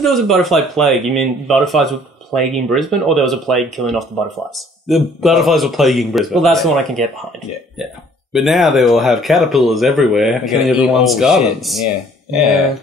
said there was a butterfly plague, you mean butterflies were plaguing Brisbane, or there was a plague killing off the butterflies? The butterflies were plaguing Brisbane. Well, that's the one I can get behind. Yeah. yeah. But now they will have caterpillars everywhere, killing everyone's gardens. shit. Yeah. Yeah.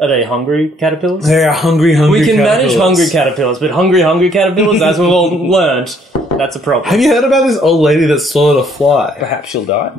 Are they hungry caterpillars? They are hungry, hungry we can manage hungry caterpillars, but hungry, hungry caterpillars, as we've all learned, that's a problem. Have you heard about this old lady that swallowed a fly? Perhaps she'll die.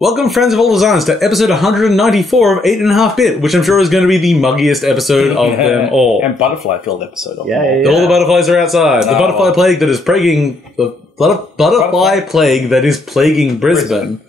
Welcome, friends of all designs, to episode 194 of 8.5 Bit, which I'm sure is going to be the muggiest episode of them all. And butterfly filled episode of Yeah, them all. yeah, All the butterflies are outside. The Oh. butterfly plague that is plaguing the butter- butterfly plague that is plaguing Brisbane.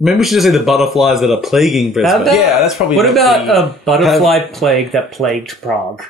Maybe we should just say the butterflies that are plaguing Brisbane. about- Yeah, that's probably What about the- a butterfly plague that plagued Prague?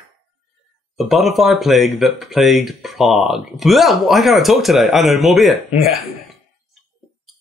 the butterfly plague that plagued Prague. Blah, I can't talk today. I know more beer. Yeah.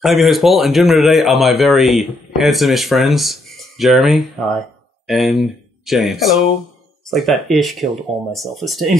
I'm your host Paul, and joining me today are my very handsome-ish friends, Jeremy Hi. and James. Hello. It's like that ish killed all my self esteem.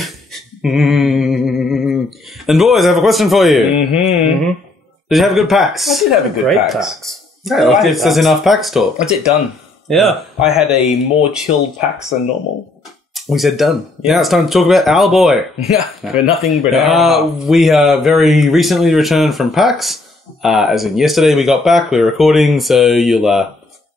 Mm. And boys, I have a question for you. Mm-hmm. Did you have a good PAX? I did have a good Great PAX. packs. Okay, well, I had if there's enough PAX talk. That's it done. Yeah. I had a more chilled PAX than normal. We said done. Now it's time to talk about Our Boy. Yeah. For nothing but an hour Uh, and a half. we uh, very recently returned from PAX. Uh, as in yesterday, we got back. We're recording, so you'll, uh,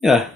you know,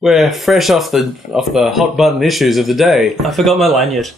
we're fresh off the off the hot button issues of the day. I forgot my lanyard.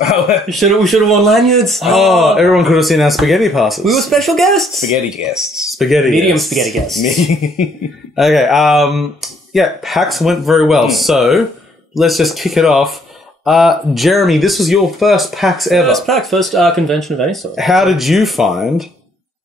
Oh, We should have we should have worn lanyards. Oh, everyone could have seen our spaghetti passes. we were special guests. spaghetti guests. spaghetti. Medium yes. spaghetti guests. Okay. Um. Yeah, PAX went very well. Hmm. So let's just kick it off. Uh, Jeremy, this was your first PAX ever. First pack, first uh, convention of any sort. How did you find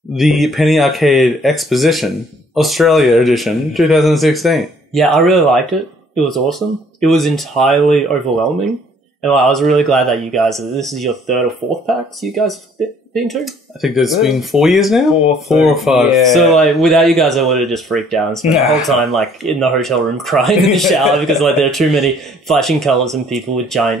the Penny Arcade Exposition Australia Edition 2016? Yeah, I really liked it. It was awesome. It was entirely overwhelming. And I was really glad that you guys, this is your third or fourth packs you guys have been to. I think there's been four years now. Four, four or five. yeah. So like without you guys, I would have just freaked out and spent the whole time like in the hotel room crying in the shower because like there are too many flashing colors and people with giant.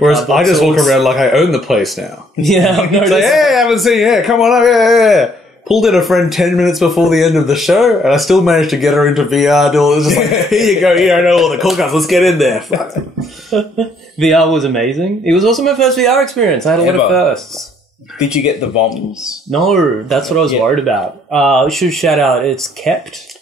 Whereas I just walk around like I own the place now. Yeah, I've Say, noticed. hey, I haven't seen you. Yeah, come on up. Yeah, yeah, yeah. Pulled in a friend 10 minutes before the end of the show, and I still managed to get her into VR. Do It was just like, here you go, here, I know all the cool guys, let's get in there. VR was amazing. It was also my first VR experience. I had a lot of firsts. Did you get the bombs? No, that's what I was worried about. Uh, we should shout out. It's kept.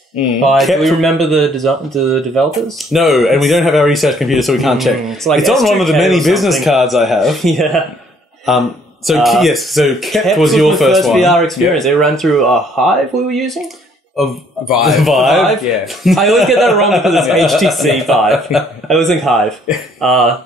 By, Kept do we remember the desi- the developers? No, and we don't have our research computer, so we can't check. it's like it's on one of the many business cards I have. yeah. Um, so yes, so Kept, Kept was your my first, one VR experience. It ran through a Hive we were using. of Vive. Vive. Yeah. I always get that wrong because it's HTC Vive. I always think Hive. Uh,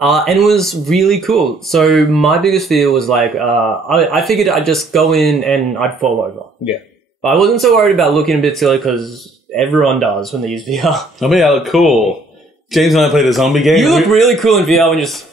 uh, and it was really cool. So my biggest fear was like, uh, I, I figured I'd just go in and I'd fall over. Yeah. But I wasn't so worried about looking a bit silly because everyone does when they use VR. I mean, I look cool. James and I played a zombie game. You look We- really cool in VR when you just.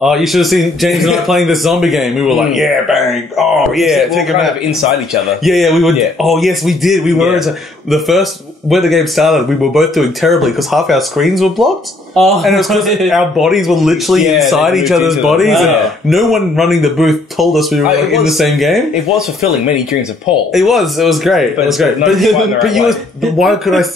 Oh, you should have seen James and I playing this zombie game. We were like, yeah, bang. Oh, yeah, take a kind of inside each other. Yeah, yeah, we were. Yeah. Oh, yes, we did. We were. Yeah. the first where the game started, we were both doing terribly because half our screens were blocked, Oh, and it was because our bodies were literally Yeah, inside each moved other's other. bodies, Wow. and no one running the booth told us we were Uh, it in the was- same game. It was fulfilling many dreams of Paul. It was. It was great. But it was great. not But, quite you, the right but you way. was, but why could I?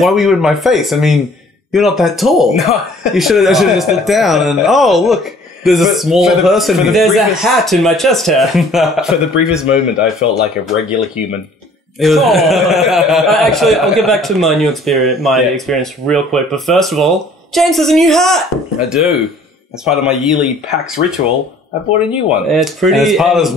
Why were you in my face? I mean, you're not that tall. No. You should have. I should have just looked down and oh look, there's a small for the- person. for the here. There's a hat in my chest hair. For the briefest moment, I felt like a regular human. It was- Uh, Actually, I'll get back to my new experience, my Yeah. experience real quick. But first of all, James has a new hat. I do. As part of my yearly PAX ritual, I bought a new one. It's pretty. and as part of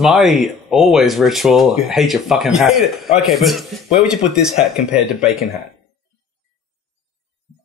my always ritual, hate your fucking hat. okay, but where would you put this hat compared to Bacon Hat?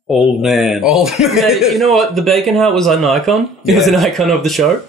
Old man. Oh, Yeah, you know what? The bacon hat was an icon. It was an icon of the show.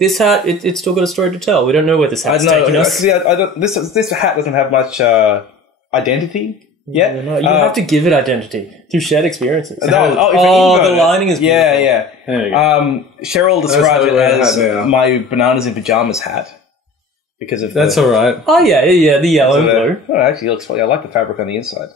This hat, it, it's still got a story to tell. We don't know where this I hat's know. taking us. See, I, I don't, this this hat doesn't have much uh, identity yet. No, you Uh, have to give it identity through shared experiences. no, oh, Oh, you the it- lining is yeah, beautiful. yeah. There you go. Um, Cheryl described it we wear a as my bananas in pajamas hat because of That's the, all right. Oh yeah, yeah, yeah, the yellow and the- blue. Well, it actually looks. I like the fabric on the inside,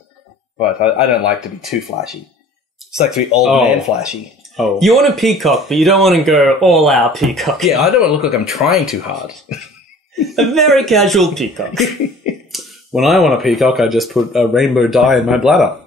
but I, I don't like to be too flashy. It's like to be old Oh. man flashy. Oh, You want a peacock, but you don't want to go all out peacock. Yeah, I don't want to look like I'm trying too hard. A very casual peacock. when I want a peacock, I just put a rainbow dye in my bladder.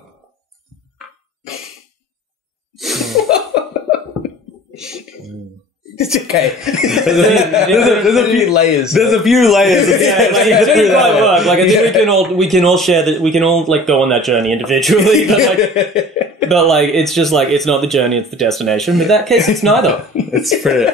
It's okay. there's a, there's a few- layers. There's a few layers. yeah, like, it didn't quite work. Like I think we can all we can all share that we can all like go on that journey individually, but like, but like it's just like it's not the journey, it's the destination. But in that case, it's neither. It's pretty.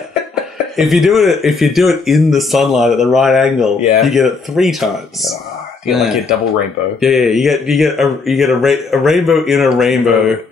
If you do it, if you do it in the sunlight at the right angle, Yeah. you get it three times. Ah, you get like Yeah. your double rainbow. Yeah, yeah, you get you get a you get a, ra- a rainbow in a rainbow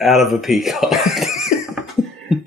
out of a peacock,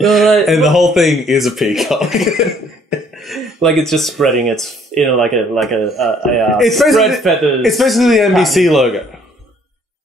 But, and the whole thing is a peacock. like it's just spreading its you know like a like a, a, a uh, It's spread basically- feathers. it's basically the NBC logo.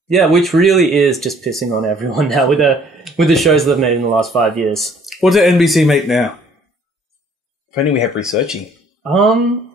yeah, which really is just pissing on everyone now with the with the shows they've made in the last five years. What did NBC make now? If only we have researching. Um,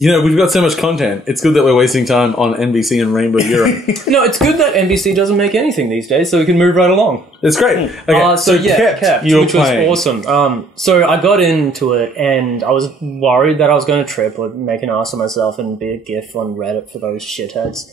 You know, we've got so much content. It's good that we're wasting time on NBC and Rainbow Europe. no, it's good that NBC doesn't make anything these days, so we can move right along. it's great. Okay, Uh, so, yeah, kept, kept, you were which playing. was awesome. Um, so I got into it, and I was worried that I was going to trip or make an ass of myself and be a gif on Reddit for those shitheads.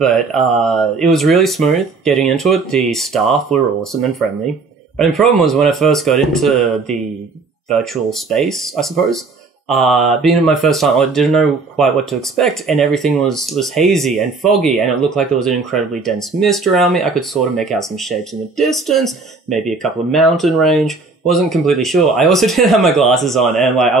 But uh, it was really smooth getting into it. The staff were awesome and friendly. And the problem was when I first got into the virtual space, I suppose. Uh, being in my first time, I didn't know quite what to expect, and everything was was hazy and foggy, and it looked like there was an incredibly dense mist around me. I could sort of make out some shapes in the distance, maybe a couple of mountain range. Wasn't completely sure. I also didn't have my glasses on, and like I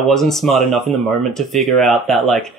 wasn't smart enough in the moment to figure out that like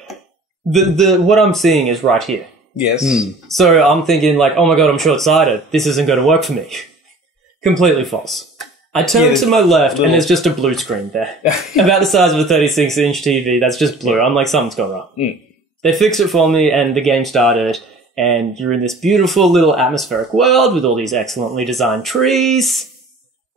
the the what I'm seeing is right here. Yes. So I'm thinking like, oh my god, I'm short sighted. This isn't going to work for me. Completely false. I turn Yeah, to my left little- and there's just a blue screen there, about the size of a 36 inch TV. That's just blue. I'm like, something's gone wrong. Hmm. They fixed it for me, and the game started. And you're in this beautiful little atmospheric world with all these excellently designed trees.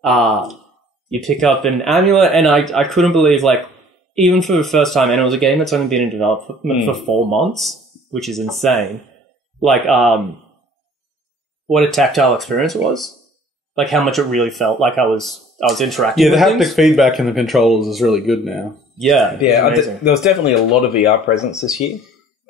Uh, you pick up an amulet, and I, I couldn't believe, like, even for the first time, and it was a game that's only been in development Hmm. for four months, which is insane. Like, um, what a tactile experience it was. Like how much it really felt like I was I was interacting. Yeah, the with haptic things. feedback in the controllers is really good now. Yeah, it Yeah, I th- there was definitely a lot of VR presence this year.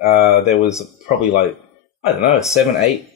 Uh, there was probably like I don't know, seven, eight,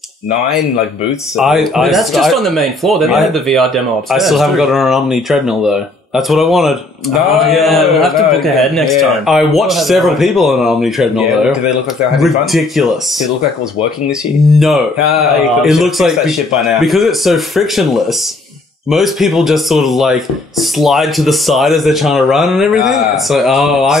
nine like booths. I- But I- that's just I- on the main floor. Then they I- had the VR demo I still haven't too. got an Omni treadmill though. That's what I wanted. no, yeah, we'll have to no, book ahead next yeah. time. I watched have several people on an Omni treadmill Yeah, though. did they look like they were having fun? Ridiculous. Did it look like it was working this year? No. Ah, Uh, it looks like that be- shit by now. because it's so frictionless. Most people just sort of like slide to the side as they're trying to run and everything. Ah. it's like, oh, I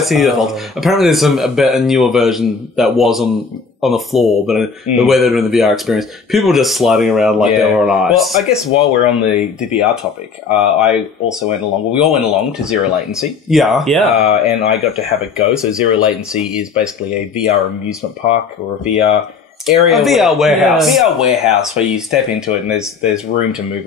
see the whole. Apparently, there's some a better, newer version that was on on the floor, but uh, the way they're doing the VR experience, people were just sliding around like they were on ice. Well, I guess while we're on the, the VR topic, uh, I also went along. Well, we all went along to zero latency. yeah, Yeah, uh, and I got to have a go. So zero latency is basically a VR amusement park or a VR area, A VR where- warehouse. VR warehouse where you step into it and there's there's room to move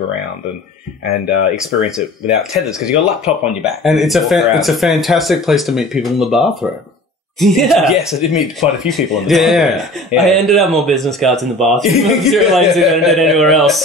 around and and uh, experience it without tethers because you've got a laptop on your back and it's a fa- it's a fantastic place to meet people in the bathroom. yeah. yes. I did meet quite a few people in the Yeah. Yeah. I ended up more business cards in the bathroom of zero latency than I did anywhere else.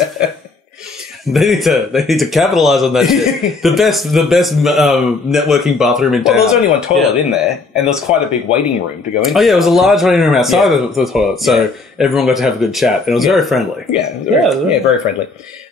They need to they need to capitalize on that shit. the best the best um, networking bathroom in Well, there was only one toilet in there, and there was quite a big waiting room to go in. oh yeah, it was a large waiting room outside the, the toilet, so everyone got to have a good chat, and it was very friendly. Yeah, it was very, Yeah, yeah, very friendly.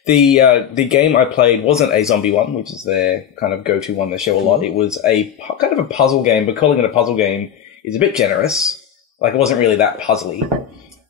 The uh, the game I played wasn't a zombie one, which is their kind of go to one they show a lot. It was a pu- kind of a puzzle game, but calling it a puzzle game is a bit generous. Like it wasn't really that puzzly,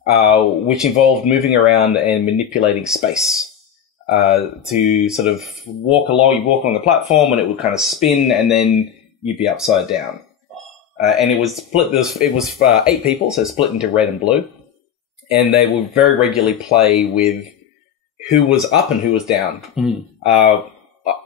uh, which involved moving around and manipulating space uh, to sort of walk along. You walk along the platform, and it would kind of spin, and then you'd be upside down. Uh, and it was split. There was, it was uh, eight people, so split into red and blue, and they would very regularly play with who was up and who was down. Uh,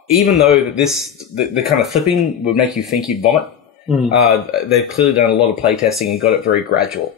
even though this the, the kind of flipping would make you think you'd vomit, uh, they've clearly done a lot of playtesting and got it very gradual.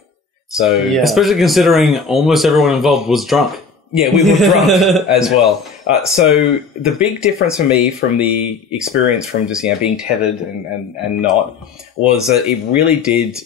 So Yeah. Especially considering almost everyone involved was drunk. Yeah, we were drunk as well. Uh, so the big difference for me from the experience from just you know being tethered and, and, and not was that it really did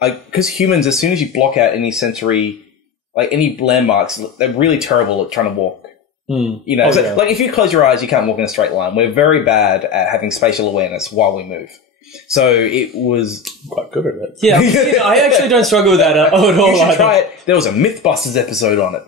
because humans as soon as you block out any sensory like any landmarks they're really terrible at trying to walk. You know, Oh, so, yeah. like if you close your eyes, you can't walk in a straight line. We're very bad at having spatial awareness while we move. So it was. Quite good at it. Yeah, yeah, I actually don't struggle with that at, at all. You should either. try it. There was a MythBusters episode on it.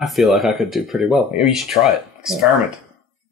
I feel like I could do pretty well. Maybe you should try it. Experiment.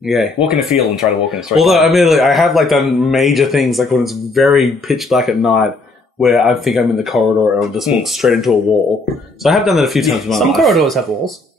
Yeah. Walk in a field and try to walk in a straight Although, line. admittedly, I have like done major things, like when it's very pitch black at night, where I think I'm in the corridor and I'll just walk straight into a wall. So I have done that a few times in my Some life. corridors have walls.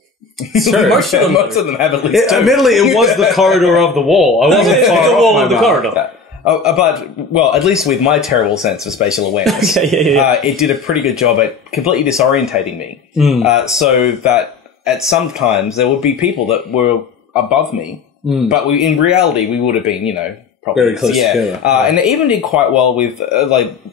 Sure. most, of them, most of them have at least It- two. admittedly, it was the corridor of the wall. I wasn't the far off wall my of the mark. corridor. Uh, uh, but well, at least with my terrible sense of spatial awareness, Yeah, yeah, yeah. Uh, it did a pretty good job at completely disorientating me. Uh, so that at some times there would be people that were above me, but we, in reality we would have been, you know, probably Very close yeah. together. Uh, and it even did quite well with uh, like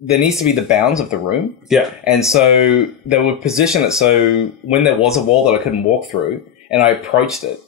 there needs to be the bounds of the room. Yeah. And so they would position it so when there was a wall that I couldn't walk through and I approached it,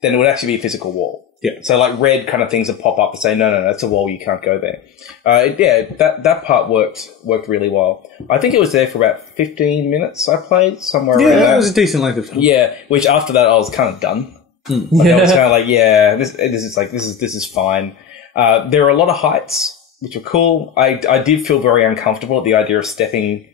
then it would actually be a physical wall. Yeah. So like red kind of things that pop up and say, no, no, no, that's a wall. You can't go there. Uh, yeah, that, that part worked, worked really well. I think it was there for about 15 minutes I played somewhere Yeah, around that was a decent length of time. Yeah, which after that I was kind of done. Like, I was kind of like, yeah, this, this is like this is this is fine. Uh, there are a lot of heights which are cool. I I did feel very uncomfortable at the idea of stepping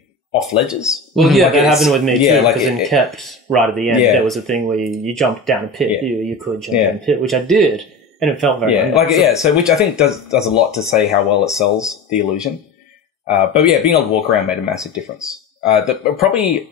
off ledges. Well, yeah, Like that happened with me yeah, too. like Because it- in it- kept right at the end, Yeah. there was a thing where you, you jumped down a pit. Yeah. You you could jump Yeah. down a pit, which I did, and it felt very Yeah, like unnatural. yeah, so which I think does does a lot to say how well it sells the illusion. Uh, but yeah, being able to walk around made a massive difference. Uh, the, probably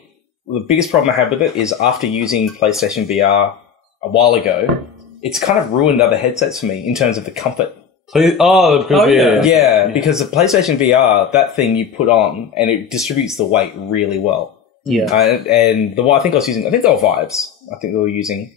the biggest problem I had with it is after using PlayStation VR a while ago, it's kind of ruined other headsets for me in terms of the comfort. Please, oh, the, Oh, yeah. yeah. Yeah, because the PlayStation VR, that thing you put on and it distributes the weight really well. yeah. Uh, and the one I think I was using, I think they were Vives. I think they were using.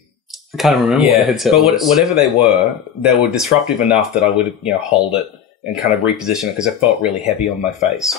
I can't remember what the Yeah, headset but what, was. whatever they were, they were disruptive enough that I would you know hold it and kind of reposition it because it felt really heavy on my face.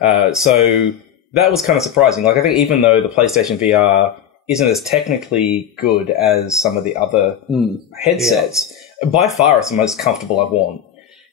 Uh, so that was kind of surprising. Like I think even though the PlayStation VR isn't as technically good as some of the other Hmm. headsets, by far it's the most comfortable I've worn.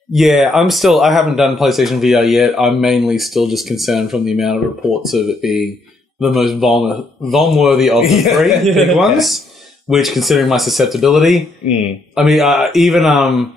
Yeah, I'm still. I haven't done PlayStation VR yet. I'm mainly still just concerned from the amount of reports of it being the most vom vom worthy of the three big ones. Which, considering my susceptibility, Mm. I mean, uh, even um,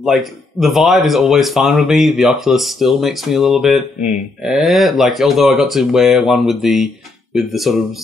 like the Vive is always fine with me. The Oculus still makes me a little bit. Mm. Eh, like, although I got to wear one with the with the sort of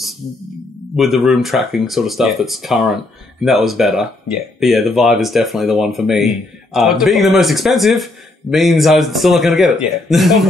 with the room tracking sort of stuff Yeah. that's current, and that was better. Yeah. But yeah, the Vive is definitely the one for me. Uh, being the most expensive means I'm still not going to get it. Yeah. Well,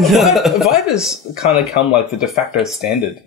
Vive, Vive has kind of come like the de facto standard,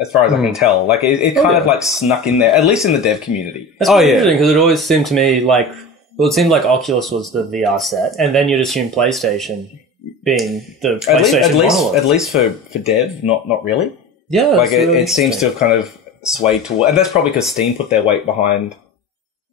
as far as I can tell. Like it, it kind of like snuck in there, at least in the dev community. That's Oh, yeah. interesting because it always seemed to me like well, it seemed like Oculus was the VR set, and then you'd assume PlayStation being the At PlayStation least, at least, monolith. at least for, for dev, not not really. yeah, Like it, really it seems to have kind of swayed toward, and that's probably because Steam put their weight behind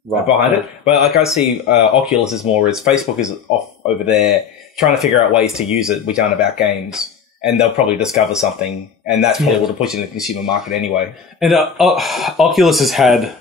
behind it. But like I see, uh, Oculus is more as Facebook is off over there trying to figure out ways to use it, which aren't about games. And they'll probably discover something, and that's probably what will push in the consumer market anyway. And uh, uh, Oculus has had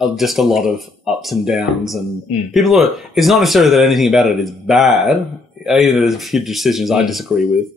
uh, just a lot of ups and downs, and Hmm. people are. It's not necessarily that anything about it is bad. Mean, there's a few decisions Hmm. I disagree with,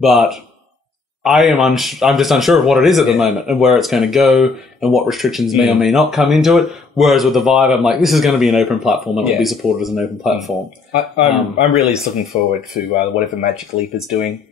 but I am uns- I'm just unsure of what it is at the moment and where it's going to go and what restrictions may or Hmm. may not come into it. Whereas with the Vive, I'm like, this is going to be an open platform and Yeah. it'll be supported as an open platform. I, I'm I'm really just looking forward to uh, whatever Magic Leap is doing,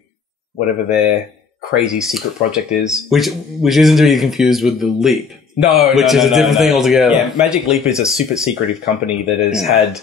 whatever their crazy secret project is. Which which isn't to be confused with the Leap. No, Which no, is no, a no, different no. thing altogether. Yeah, Magic Leap is a super secretive company that has had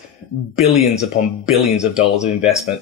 billions upon billions of dollars of investment.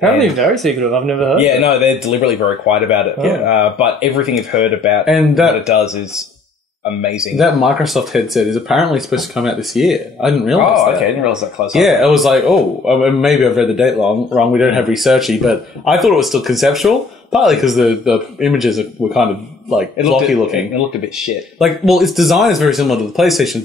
Apparently And- very secretive. I've never heard. yeah, no, they're deliberately very quiet about it. Oh. Uh, but everything I've heard about And that- what it does is amazing. That Microsoft headset is apparently supposed to come out this year. I didn't realize oh, that. okay, I didn't realize that close. up. Yeah, I was like, oh, maybe I've read the date long, wrong. We don't have researchy, but I thought it was still conceptual. Partly because the, the images were kind of like it blocky looking. It looked a bit shit. Like, well, its design is very similar to the PlayStation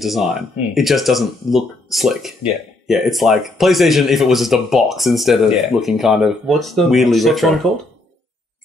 design. It just doesn't look slick. Yeah, Yeah, it's like PlayStation if it was just a box instead of Yeah. looking kind of What's the Weirdly what's retro. one called?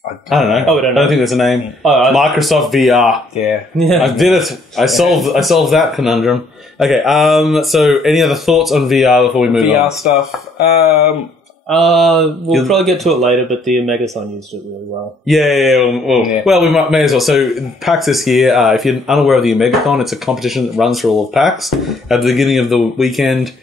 I don't know. Oh, we don't I know. don't think there's a name. Oh, I- Microsoft VR. Yeah. Yeah. I did it. I solved. I solved that conundrum. Okay. Um. So, any other thoughts on VR before we move VR on? stuff. Um, Uh, we'll probably get to it later, but the Megathon used it really well. Yeah, yeah, yeah, well, Yeah. well, we might, may as well. So, PAX this year, uh, if you're unaware of the Omegathon, it's a competition that runs through all of PAX. At the beginning of the weekend,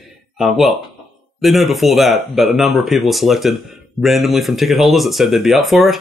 uh, well, they know before that, but a number of people are selected randomly from ticket holders that said they'd be up for it,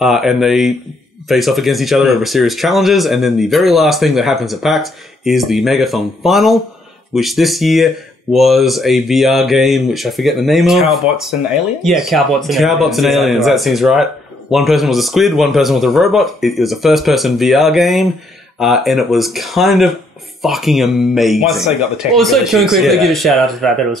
uh, and they face off against each other over serious challenges. And then the very last thing that happens at PAX is the Megathon final, which this year was a VR game, which I forget the name of. Cowbots and aliens. Yeah, Cowbots and Aliens. Cowbots and Exactly aliens. right. That seems right. One person was a squid. One person was a robot. It, it was a first-person VR game, uh, and it was kind of fucking amazing. Once they got the technical Also, can we issues. quickly Yeah. give a shout out to the fact that it was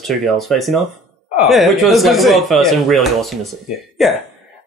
two girls facing off? Oh, Yeah, Which I was like say, world first yeah. and really awesome to see. Yeah.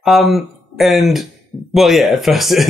Um, and well, yeah. At first, they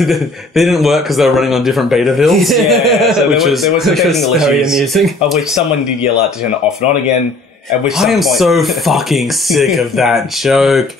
didn't work because they were running on different beta builds. Yeah, so Which there, was, was- there was which was very amusing. of which someone did yell out to turn it off and on again. At which I am point, so fucking sick of that joke.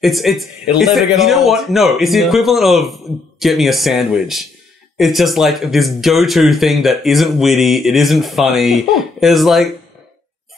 It's it's It'll it's never the- get You know what? No, it's the equivalent of get me a sandwich. It's just like this go-to thing that isn't witty. It isn't funny. It's like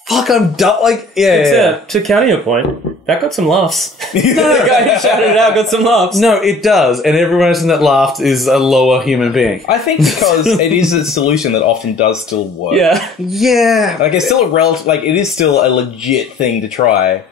fuck. I'm done. Like yeah. yeah, yeah. Yeah, to counter your point, that got some laughs. the guy who shouted it out got some laughs. No, it does, and everyone else in that laughed is a lower human being. I think because it is a solution that often does still work. Yeah. Yeah, Like it's still a relative, like it is still a legit thing to try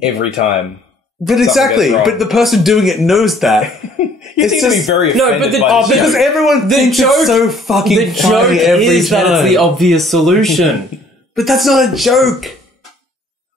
every time. But exactly. But the person doing it knows that. You It's seem to be just- very No, but the- by oh, this Because joke. everyone thinks joke- it's so fucking The funny joke every is time. that it's the obvious solution. but that's not a joke.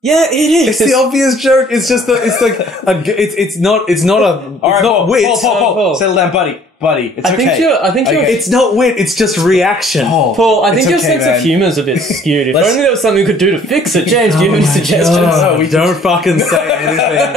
yeah, it is. It's the obvious joke. It's just that it's like a, g- it's it's not it's not a it's All right, not Paul, wit. Paul, Paul, Paul, Paul. settle down, buddy, buddy. It's I okay. think you're. I think you're. It's not wit. It's just reaction. Oh, Paul, I think your okay, sense man. of humour is a bit skewed. If Let's- only there was something we could do to fix it. James, do you have any oh suggestions? Oh, we don't fucking say anything,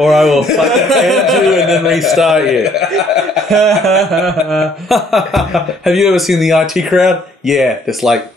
or I will fucking end you and then restart you. have you ever seen the IT crowd? Yeah, there's like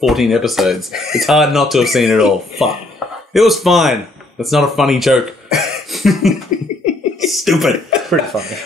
14 episodes. It's hard not to have seen it all. Fuck. It was fine. That's not a funny joke. Stupid. Pretty funny.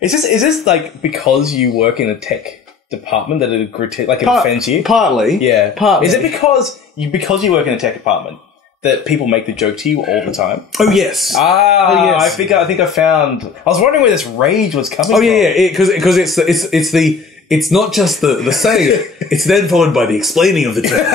Is this is this like because you work in a tech department that it grati- like it offends you? Partly. yeah. Partly. Is it because you because you work in a tech department that people make the joke to you all the time? Oh, yes. Ah, yes. I think I think I found. I was wondering where this rage was coming Oh from. yeah, yeah, because because it's the- it's it's the it's not just the the saying it; it's then followed by the explaining of the joke.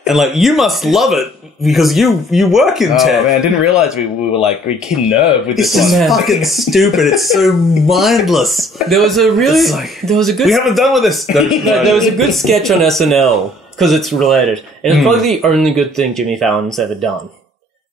and like you must love it because you you work in Oh tech. man, I didn't realize we, we were like we kid nerve with It's this just fucking stupid. It's so mindless. There was a really. Like- there was a good. We haven't done with this. no, there was a good sketch on SNL because it's related. And it's probably the only good thing Jimmy Fallon's ever done.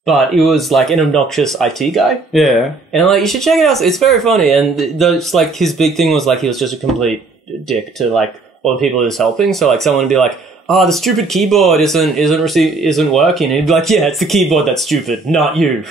But it was like an obnoxious IT guy, yeah. and I'm like, you should check it out. It's very funny. And the, the, it's like his big thing was like he was just a complete dick to like all the people he was helping. So like someone would be like, "Oh, the stupid keyboard isn't isn't receive, isn't working," and he'd be like, "Yeah, it's the keyboard that's stupid, not you."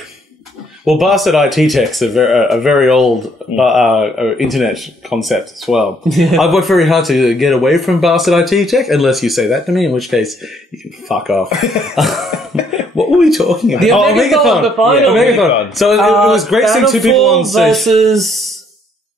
Well, bastard IT tech's a very, a very old uh, uh, internet concept as well. I've worked very hard to get away from bastard IT tech, unless you say that to me, in which case you can fuck off. what were we talking about? The oh, Omegathon, the final. Yeah, Omegathon. So it, it was great seeing two people on stage. versus.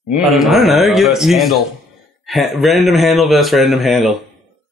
I don't know. I don't know. You- handle. ha- random handle versus random handle.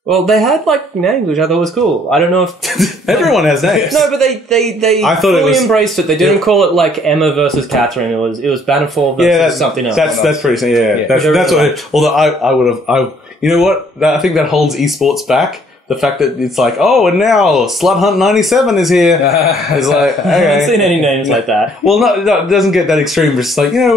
Well, they had like names, which I thought was cool. I don't know if Everyone has names. no, but they they they I thought it fully was- embraced it. They didn't Yeah. call it like Emma versus Catherine. It was it was Bannerfall versus yeah, that's something else. That's that's pretty. Yeah, that's They're that's really what. although I I would have I you know what that, I think that holds esports back. The fact that it's like oh and now Slut Hunt ninety seven is here. It's like I haven't seen okay. any names like that. Well, no, no, it doesn't get that extreme. But it's like you know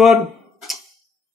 what.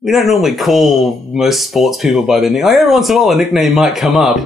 We don't normally call most sports people by their name. Like, every once in a while, a nickname might come up.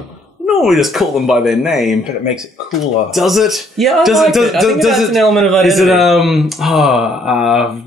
Normally, just call them by their name. But it makes it cooler. Does it? Yeah, I does liked it? Does, it. I think does, that's it, an element of identity. Is it um oh, uh,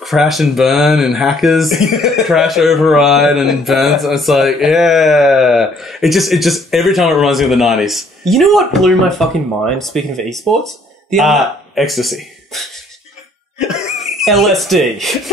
crash and burn and hackers crash override and burn? It's like yeah, it just it just every time it reminds me of the nineties. You know what blew my fucking mind? Speaking of esports, the Uh, ecstasy. LSD.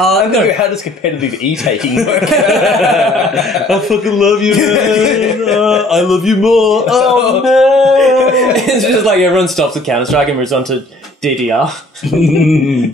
uh, no, How does competitive e-taking work? I fucking love you, man. Uh, I love you more. Oh no. it's just like everyone stops at Counter Strike and moves on to DDR.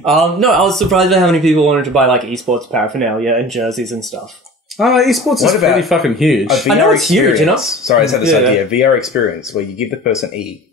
um, no, I was surprised by how many people wanted to buy like esports paraphernalia and jerseys and stuff. Oh, esports is about- pretty fucking huge. A I know VR it's huge, you know? Sorry, I just had this Yeah. idea. VR experience where you give the person E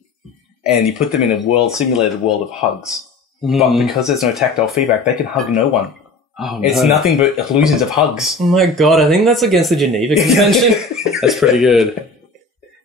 and you put them in a world simulated world of hugs. But hmm. because there's no tactile feedback, they can hug no one. oh, It's nothing but illusions of hugs. Oh my god, I think that's against the Geneva Convention. That's pretty good.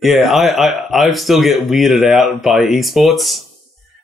Yeah, I, I, I still get weirded out by esports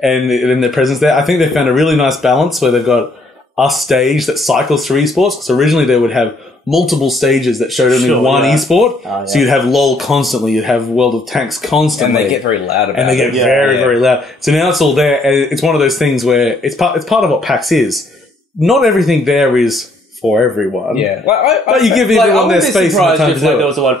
and in their presence there. I think they found a really nice balance where they've got a stage that cycles through esports. Because originally they would have multiple stages that showed only Sure, one yeah. esport. Ah, So you'd have LOL constantly, you'd have World of Tanks constantly. And constantly. they get very loud about and they get. Yeah, very, yeah. very loud. So now it's all there, and it's one of those things where it's part. It's part of what PAX is. Not everything there is for everyone. Yeah. Like, I, I, but you give like, I everyone their wouldn't be space and surprised time if to like, there was a lot of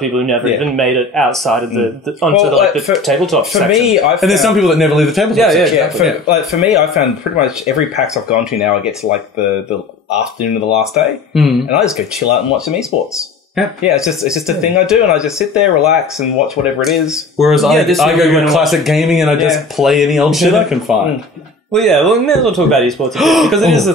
people who never Yeah. even made it outside of the, the onto Well, the, like, like, the for- tabletop For section. me, I And there's some people that never leave the tabletop. Yeah, yeah, section. Yeah, Exactly. for, like for me, I found pretty much every PAX I've gone to now, I get to like the, the afternoon of the last day, Hmm. and I just go chill out and watch some esports. Yeah. Yeah, it's just it's just a thing I do, and I just sit there, relax, and watch whatever it is. Whereas I, Yeah, this I go we to went and classic gaming and I just play any old shit I can find. Well, yeah, well, we may as well talk about esports a bit, because it is the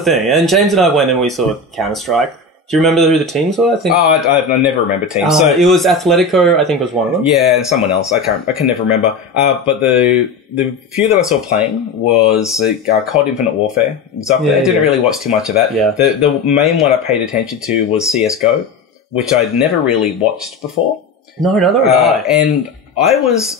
thing. And James and I went and we saw Counter Strike. Do you remember who the teams were? I think Oh, I, I, I never remember teams. uh, so it was Atletico. I think was one of them. yeah, and someone else. I can't. I can never remember. Uh, but the the few that I saw playing was uh, COD Infinite Warfare. It was up there. I didn't yeah. really watch too much of that. Yeah. The the main one I paid attention to was CS:GO, which I'd never really watched before. No, neither had Uh, I. and I was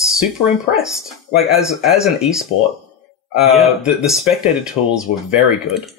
super impressed. Like as as an esport, uh, Yeah. the the spectator tools were very good.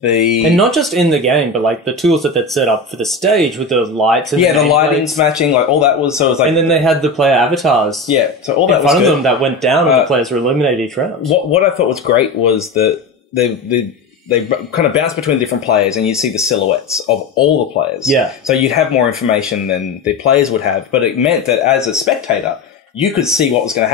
The And not just in the game, but like the tools that they'd set up for the stage with the lights and yeah, the nameplates. lighting's matching, like all that was so it was like And then they had the player avatars yeah, so all in that was front of good. them that went down and Uh, the players were eliminated each round. What what I thought was great was that they they they kind of bounce between the different players, and you see the silhouettes of all the players. Yeah. So you'd have more information than the players would have, but it meant that as a spectator, you could see what was going to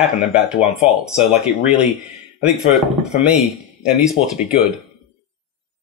happen and about to unfold. So like it really, I think for for me, an esport to be good,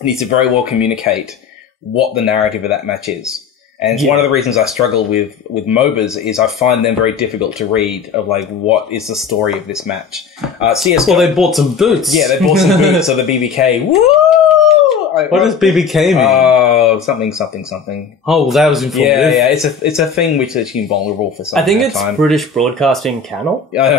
it needs to very well communicate what the narrative of that match is. And it's one of the reasons I struggle with with MOBAs is I find them very difficult to read of like what is the story of this match. Uh, CS:GO, Well, they bought some boots. yeah, they bought some boots So the BBK. Woo! I- What does BBK mean? Oh, something, something, something. oh, well, that was informative. Yeah, yeah. It's a it's a thing which is invulnerable for some I think it's time. British Broadcasting Channel.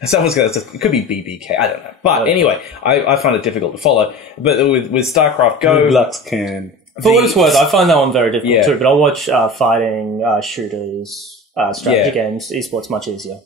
I don't know. Someone's gonna. It could be BBK. I don't know. But anyway, I, I find it difficult to follow. But with with StarCraft Go, Lux can. For what it's worth, I find that one very difficult Yeah. too. But I'll watch uh, fighting uh, shooters, uh, strategy Yeah. games, esports much easier.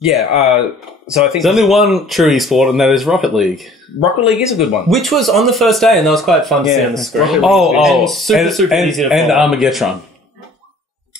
yeah. Uh, so I think There's only one true esport, and that is Rocket League. Rocket League is a good one. Which was on the first day, and that was quite fun to see on the screen. Rocket. Oh, oh, And super, super and, easy to and follow. Armageddon.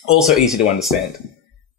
Also easy to understand.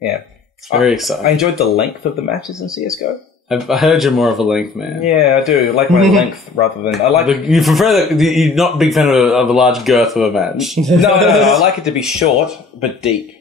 Yeah, Very I exciting. enjoyed the length of the matches in CS:GO. I've, heard you're more of a length man. Yeah, I do I like my length rather than I like. But You prefer that you're not a big fan of a, of a large girth of a match. no, no, no, I like it to be short but deep.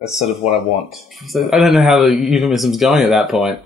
That's sort of what I want. So I don't know how the euphemism's going at that point.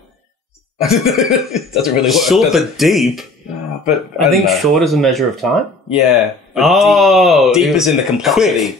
it doesn't really work. Short does it? but deep. Ah, but I think know. short is a measure of time. Yeah. Oh, deep, deep is in the complexity.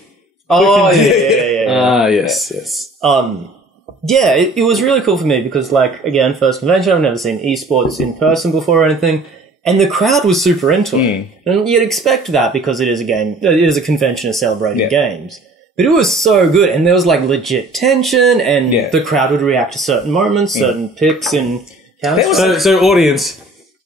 Oh, yeah, yeah, yeah, yeah. yeah. Ah, yes, yes. um, yeah, it, it was really cool for me because, like, again, first convention, I've never seen esports in person before or anything, and the crowd was super into it. Hmm. And you'd expect that because it is a game, uh, it is a convention of celebrating Yeah. games. But it was so good, and there was like legit tension, and Yeah. the crowd would react to certain moments, hmm. certain picks, and Counter was- So, so audience,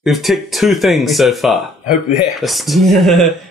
we've ticked two things so far. Hope, yeah.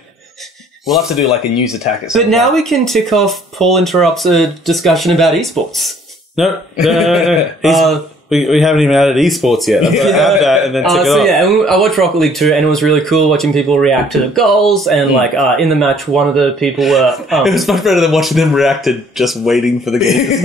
We'll have to do like a news attack at some But now point. we can tick off Paul interrupts a discussion about esports. No, no, no, no. no. Uh, we, we haven't even added esports yet. I've got to add that and then tick Uh, so yeah, and I watched Rocket League 2 and it was really cool watching people react to the goals and like uh, in the match one of the people were It um, was much better than watching them react to just waiting for the game to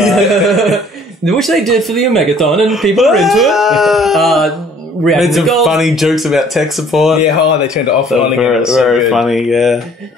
start. which they did for the Omegathon and people were into it. Uh, reacting Made to some goals. funny jokes about tech support. Yeah, oh, they turned it off and on again. very, It so funny. Yeah.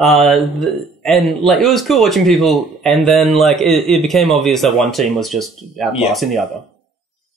Uh, th- and like it was cool watching people and then like it, it became obvious that one team was just outclassing the other.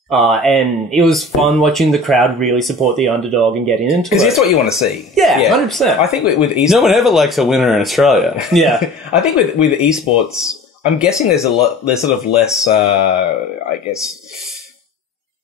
Uh, and it was fun watching the crowd really support the underdog and getting into it. Because that's what you want to see. Yeah, 100%. I think with, with esports, No one ever likes a winner in Australia. yeah. I think with with esports, I'm guessing there's a lot. There's sort of less. Uh, I guess.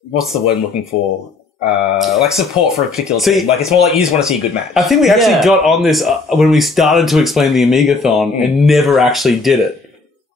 What's the word I'm looking for? Uh, like support for a particular See- team. Like it's more like you just want to see a good match. I think we actually Yeah. got on this uh, when we started to explain the Omegathon and never actually did it.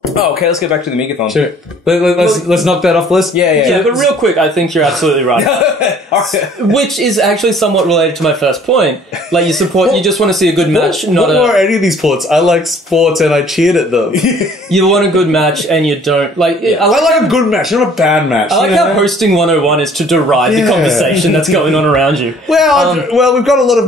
Oh, okay, let's get back to the Megathon. Sure. Let, let, us let's knock that off the list. Yeah, yeah, Yeah, but real quick, I think you're absolutely right. Which is actually somewhat related to my first point. Like you support, you just want to see a good match, not what were a. any of these ports? I like sports and I cheered at them. You want a good match, and you don't like. I I like. like a good match, not a bad match. I like you how know? hosting 101 is to deride Yeah. the conversation that's going on around you. Well, um, I've- well, we've got a lot of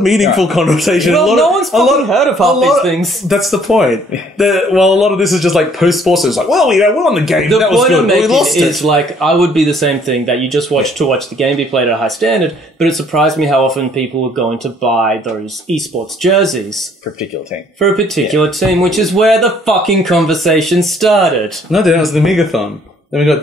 meaningful conversation. Well, a lot no of, one's a lot fucking of, heard of a half these lot- things. That's the point. The, well, a lot of this is just like post sports. It's like, well, you know, we're on the game. The that was point good. I'm but we making lost is it. like I would be the same thing that you just watch to watch the game be played at a high standard, but it surprised me how often people were going to buy those esports jerseys for a particular team. for a particular team, which is where the fucking conversation started. No, that was the Megathon. Then we got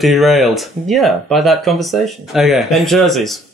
derailed. Yeah, by that conversation. Okay, And jerseys.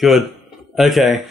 good. Okay.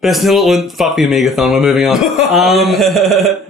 Best thing, well, fuck the Omegathon. We're moving on. Um,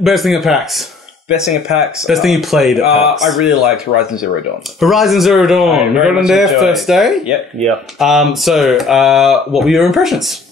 best thing at PAX. Best thing at PAX. Best thing you played at uh, PAX. I really liked Horizon Zero Dawn. Horizon Zero Dawn. We Very got much on there enjoyed. first day. Yep. Yep. Um, so, uh, what were your impressions?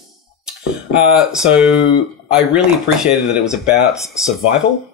Uh, so I really appreciated that it was about survival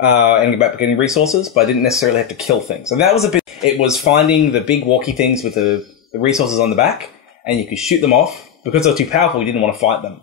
uh, and about getting resources, but I didn't necessarily have to kill things. And that was a bit. It was finding the big walkie things with the, the resources on the back, and you could shoot them off because they were too powerful. You didn't want to fight them,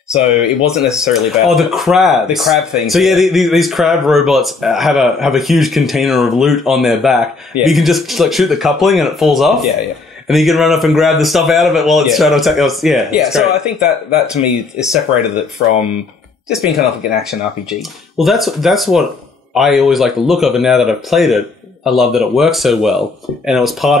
so it wasn't necessarily about. Oh, the crabs. The crab thing. So yeah, the, the, these crab robots have a have a huge container of loot on their back. Yeah. You can just like shoot the coupling and it falls off. yeah, yeah. And then you can run up and grab the stuff out of it while it's Yeah. trying to attack. Yeah, Yeah, so. I think that that to me is separated it from just being kind of like an action RPG. well, that's that's what I always like the look of, and now that I've played it, I love that it works so well, and it was part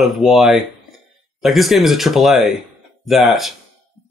of why, like this game is a AAA that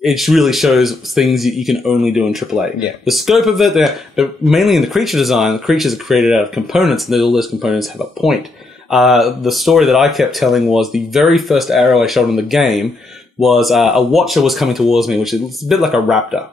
it really shows things that you can only do in AAA. Yeah. The scope of it, they're, they're mainly in the creature design. The creatures are created out of components, and all those components have a point. Uh, the story that I kept telling was the very first arrow I shot in the game was uh, a watcher was coming towards me, which is a bit like a raptor.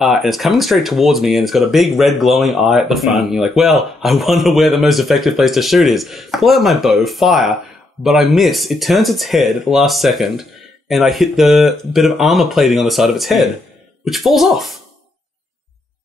Uh, and it's coming straight towards me, and it's got a big red glowing eye at the front. And you're like, well, I wonder where the most effective place to shoot is. Pull out my bow, fire, but I miss. It turns its head at the last second, and I hit the bit of armor plating on the side of its head, which falls off.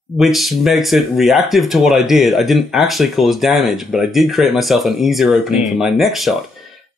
Which makes it reactive to what I did. I didn't actually cause damage, but I did create myself an easier opening hmm. for my next shot.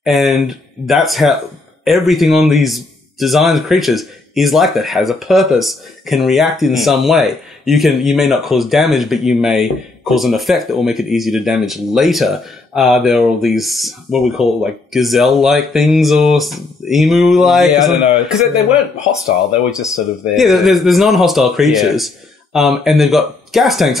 And that's how everything on these designs of creatures is like that, has a purpose, can react in hmm. some way. You can, you may not cause damage, but you may cause an effect that will make it easier to damage later. Uh, there are all these, what we call like gazelle-like things or emu-like. Yeah, or I don't know because they, weren't hostile; they were just sort of there. Yeah, there's, there's non-hostile creatures, um, and they've got gas tanks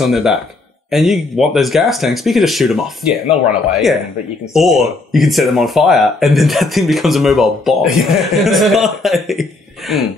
on their back. And you want those gas tanks, but you can just shoot them off. yeah, and they'll run away. Yeah. and- but you can. Or you can set them on fire, and then that thing becomes a mobile bomb. It's like-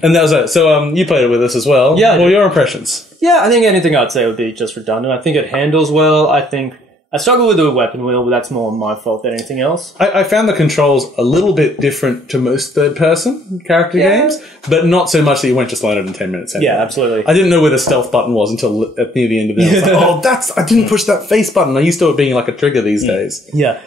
And that was it. So um, you played it with us as well. Yeah, What were your impressions? Yeah, I think anything I'd say would be just redundant. I think it handles well. I think I struggle with the weapon wheel, but that's more my fault than anything else. I, I found the controls a little bit different to most third-person character Yeah. games, but not so much that you went just learn it in ten minutes. Anyway. Yeah, absolutely. I didn't know where the stealth button was until li- at uh, near the end of it. I was like, oh, that's I didn't push that face button. I used to it being like a trigger these days. Yeah,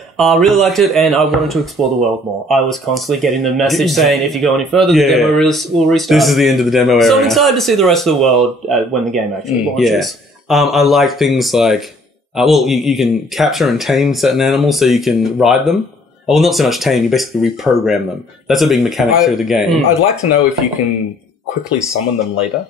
I really liked it, and I wanted to explore the world more. I was constantly getting the message saying, if you go any further, Yeah. the demo re- will restart. This is the end of the demo so I'm area. excited to see the rest of the world uh, when the game actually Mm, Yeah. launches. Um, I like things like, uh, well, you, you can capture and tame certain animals so you can ride them. Oh, Well, not so much tame, you basically reprogram them. That's a big mechanic I- through the game. I'd like to know if you can quickly summon them later.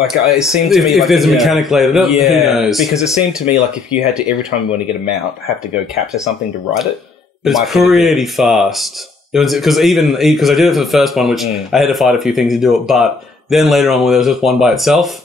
Like it seemed to if me, if like there's a mechanic later, who Yeah, knows? because it seemed to me like if you had to every time you want to get a mount, have to go capture something to ride it. But it's be a bit- pretty fast. Because even because I did it for the first one, which Mm. I had to fight a few things to do it, but then later on when there was just one by itself,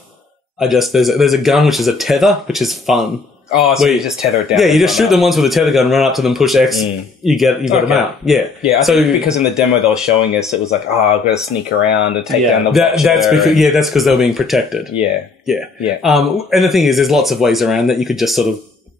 I just there's a, there's a gun which is a tether, which is fun. Oh, so Wait. you just tether it down. Yeah, you just shoot up. them once with a tether gun, run up to them, push X, you get you got them out. Yeah, Yeah, I so think because in the demo they were showing us, it was like, oh, I've got to sneak around and take Yeah. down the that, that's because and- yeah, that's because they were being protected. yeah, Yeah. yeah. Um, and the thing is, there's lots of ways around that. You could just sort of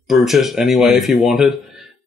brute it anyway Mm. if you wanted.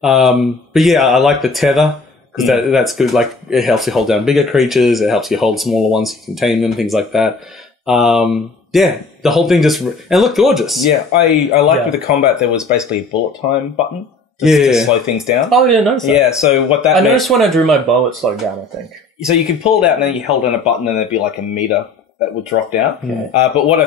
Um, but yeah, I like the tether because Mm. that, that's good. Like it helps you hold down bigger creatures. It helps you hold smaller ones. You can tame them, things like that. Um, yeah, the whole thing just and it looked gorgeous. Yeah, I, I like Yeah. with the combat there was basically a bullet time button to, Yeah, to yeah. slow things down. Oh, I didn't notice that. Yeah, so what that I meant- noticed when I drew my bow, it slowed down, I think. so you could pull it out and then you held on a button and there'd be like a meter that would drop down. Uh, but what I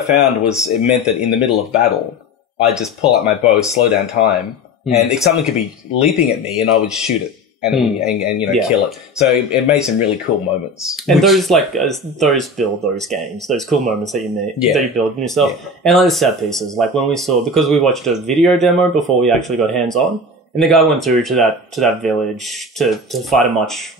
found was it meant that in the middle of battle, I'd just pull out my bow, slow down time, and if something could be leaping at me, and I would shoot it and and, and, you know Yeah. kill it. So it, it made some really cool moments. And those like uh, those build those games, those cool moments that you make, Yeah. that you build in yourself, and like the set pieces. Like when we saw because we watched a video demo before we actually got hands on, and the guy went through to that to that village to to fight a much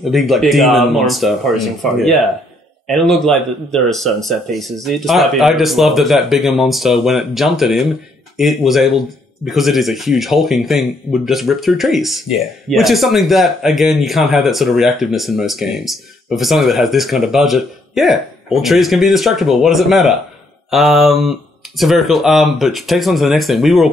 A big like bigger, demon more monster. imposing foe. Yeah. Yeah. and it looked like th- there are certain set pieces. It just I, I just love that that bigger monster, when it jumped at him, it was able, because it is a huge hulking thing, would just rip through trees. Yeah. Yeah. Which is something that, again, you can't have that sort of reactiveness in most games. But for something that has this kind of budget, yeah, all trees can be destructible. What does it matter? Um, so very cool. Um, but takes on to the next thing. We were all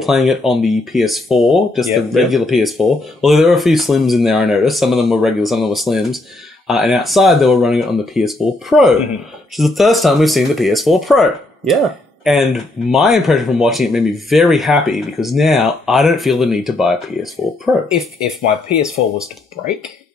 playing it on the PS4, just Yeah, the regular PS4. Although there were a few slims in there, I noticed. Some of them were regular, some of them were slims. Uh, and outside, they were running it on the PS4 Pro, which is the first time we've seen the PS4 Pro. yeah. And my impression from watching it made me very happy because now I don't feel the need to buy a PS4 Pro. If if my PS4 was to break,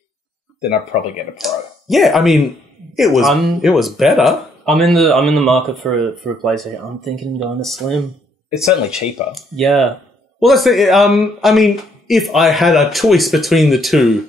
then I'd probably get a Pro. Yeah, I mean, it was Um, it was better. I'm in the I'm in the market for for a PlayStation. I'm thinking going to Slim. It's certainly cheaper. Yeah, Well, that's the um. I mean, if I had a choice between the two,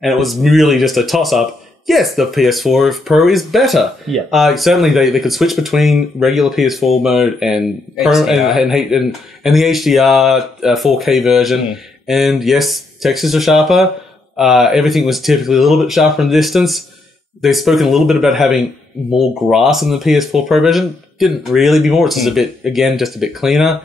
and it was really just a toss up, yes, the PS4 Pro is better. Yeah. Uh, certainly, they, they could switch between regular PS4 mode and Pro and, and and and the HDR uh, 4K version. And yes, textures are sharper. Uh, everything was typically a little bit sharper in the distance. They've spoken a little bit about having more grass in the PS4 Pro version. Didn't really be more. It's just a bit, again, just a bit cleaner.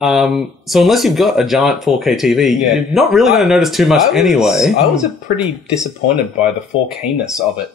Um, so unless you've got a giant 4K TV, Yeah. you're not really going to notice too much I was- anyway. I was pretty disappointed by the 4K-ness of it.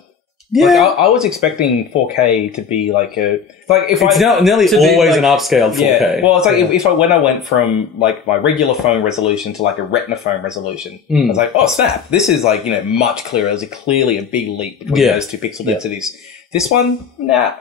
yeah, Like, I, I was expecting 4K to be like a like if it's I now, nearly always like- an upscaled 4K. yeah. Well, it's like if, if I when I went from like my regular phone resolution to like a Retina phone resolution, Hmm. I was like, oh snap! This is like you know much clearer. There's a clearly a big leap between Yeah. those two pixel densities. This one, nah,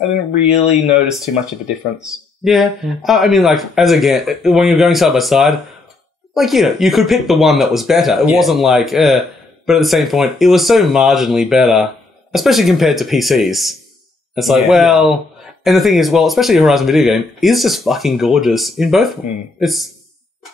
I didn't really notice too much of a difference. Yeah, Uh, I mean, like as again, when you're going side by side, like you know, you could pick the one that was better. It wasn't like, uh, but at the same point, it was so marginally better, especially compared to PCs. It's like, Yeah. well, and the thing is, well, especially Horizon video game is just fucking gorgeous in both. of them. It's,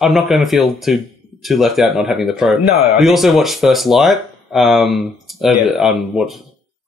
I'm not going to feel too too left out not having the Pro. No, I we also watched First Light. Um, uh, um, what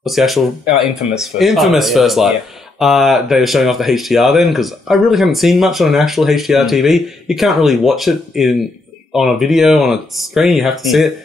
what's the actual Uh, infamous for infamous Oh, yeah, first light. Uh, they were showing off the HDR then because I really haven't seen much on an actual HDR Hmm. TV. You can't really watch it in on a video on a screen. You have to Hmm. see it,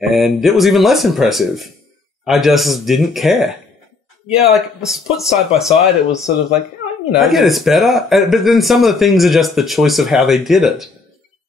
and it was even less impressive. I just didn't care. Yeah, like put side by side, it was sort of like oh, you know. I Again, it's better, uh, but then some of the things are just the choice of how they did it.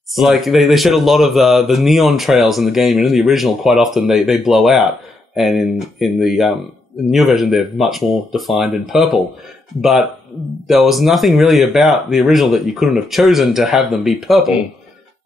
It's like they, they showed a lot of uh, the neon trails in the game, and in the original, quite often they, they blow out, and in in the um, the new version, they're much more defined in purple. But there was nothing really about the original that you couldn't have chosen to have them be purple.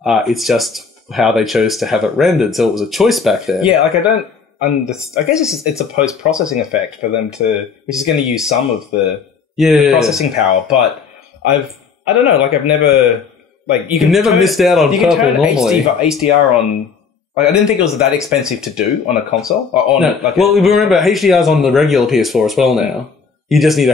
Uh, it's just how they chose to have it rendered, so it was a choice back then. Yeah, like I don't understand. I guess it's it's a post processing effect for them to, which is going to use some of the yeah. the processing power. But I've, I don't know, like I've never, like you can never turn- missed out on you can purple turn normally. HDR on. Like I didn't think it was that expensive to do on a console. Or on No, like well, a, remember HDR's on the regular PS4 as well now. You just need a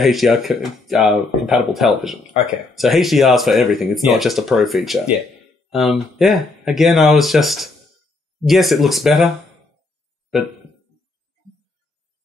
HDR co- uh, compatible television. okay, So HDR's for everything. It's Yeah. not just a pro feature. yeah, Um, yeah. Again, I was just yes, it looks better,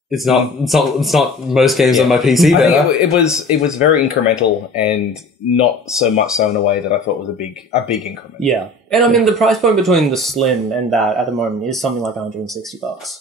it's not. It's not. It's not most games on my PC I better. think it, it was it was very incremental and not so much so in a way that I thought was a big a big increment. yeah. And I mean, the price point between the Slim and that at the moment is something like 160 bucks.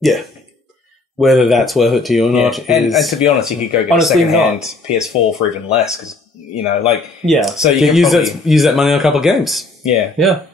yeah. Whether that's worth it to you or Yeah, not and, is and to be honest, you could go get Honestly, a secondhand PS4 for even less because you know, like, Yeah. so you Yeah, can use probably, that use that money on a couple of games. yeah. Yeah.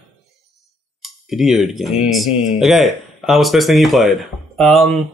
Video games. Mhm. Okay. Uh, what's the best thing you played? Um,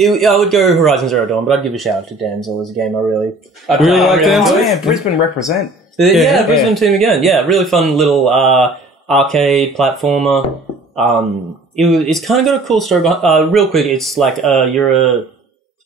it, I would go Horizon Zero Dawn, but I'd give a shout out to Damsel as a game I really, I Really I like Damsel? Oh yeah, Brisbane represent. Yeah, yeah. Brisbane team again. Yeah, really fun little uh, arcade platformer. Um, it, it's kind of got a cool story. Behind, uh, real quick, it's like uh, you're a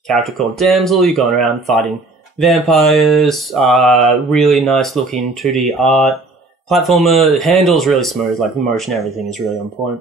character called Damsel. You're going around fighting vampires. Uh, really nice looking 2D art. Platformer handles really smooth. Like the motion, everything is really on point.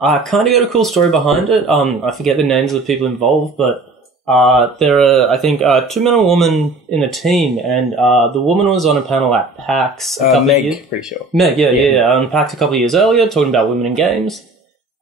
I kind of got a cool story behind it. Um, I forget the names of the people involved, but uh, there are, I think, uh, two men and a woman in a team, and uh, the woman was on a panel at PAX a Uh, couple of Meg, years. pretty sure. Meg, yeah, yeah, yeah. Um, PAX a couple of years earlier, talking about women in games.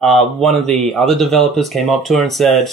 Uh, one of the other developers came up to her and said,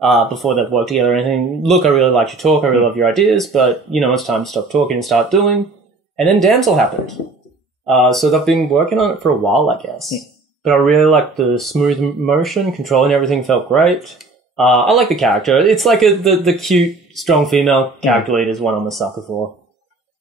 uh, before they've worked together or anything, look, I really like your talk, I really love your ideas, but, you know, it's time to stop talking and start doing. And then Damsel happened. Uh, so they've been working on it for a while, I guess. But I really like the smooth motion, controlling everything felt great. Uh, I like the character. It's like a, the, the cute, strong female character lead is one I'm a sucker for.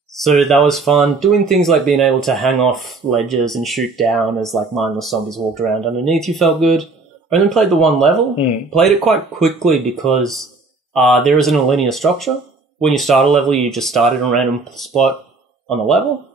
So that was fun. Doing things like being able to hang off ledges and shoot down as like mindless zombies walked around underneath you felt good. I only played the one level. Played it quite quickly because uh, there isn't a linear structure. When you start a level, you just start at a random spot on the level.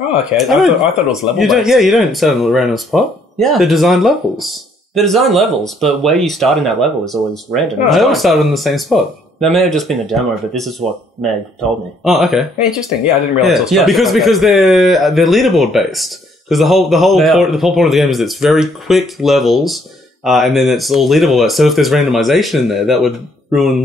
Oh, okay. I, don't- thought, I thought it was level You don't, based. yeah, you don't set on a random spot. Yeah. They're designed levels. The design levels, but where you start in that level is always random. I always started in the same spot. That may have just been a demo, but this is what Meg told me. Oh, okay. Hey, Interesting. Yeah, I didn't realize Yeah, it was structured because like that. because they're uh, they're leaderboard based. Because the whole the whole They point, the whole point of the game is it's very quick levels, uh, and then it's all leaderboard. So if there's randomization in there, that would ruin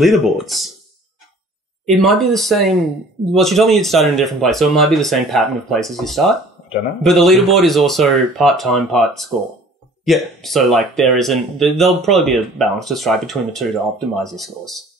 leaderboards. It might be the same. Well, she told me you'd start in a different place, so it might be the same pattern of places you start. I don't know. But the leaderboard is also part time, part score. Yeah, So, like, there isn't. there- There'll probably be a balance to strike between the two to optimize your scores.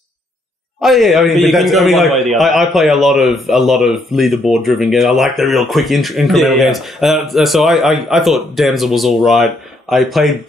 Oh yeah, I mean, But you but can that's, go I mean, one like, way or the other. I, I play a lot of a lot of leaderboard driven games. I like the real quick int- incremental Yeah, yeah. games. Uh, so I, I I thought Damsel was all right. I played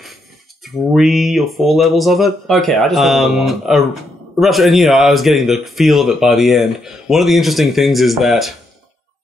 three or four levels of it. Okay, I just um, um, a Russia, and you know, I was getting the feel of it by the end. One of the interesting things is that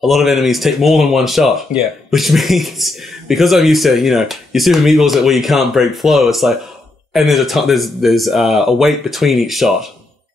a lot of enemies take more than one shot. Yeah. Which means because I'm used to, you know, your Super Meat Balls that where you can't break flow, it's like, and there's a ton, there's there's uh, a wait between each shot,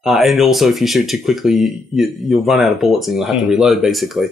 uh, and also if you shoot too quickly, you, you'll run out of bullets and you'll have to reload basically.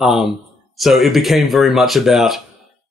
Um, so it became very much about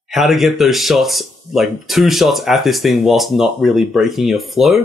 how to get those shots, like two shots at this thing whilst not really breaking your flow,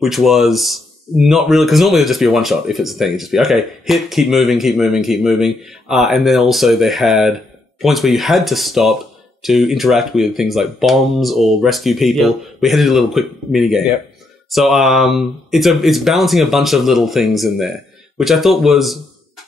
which was not really because normally it'd just be a one shot if it's a thing. It'd just be okay, hit, keep moving, keep moving, keep moving, uh, and then also they had points where you had to stop to interact with things like bombs or rescue people. We had to do a little quick mini game. Yep. So um, it's a it's balancing a bunch of little things in there, which I thought was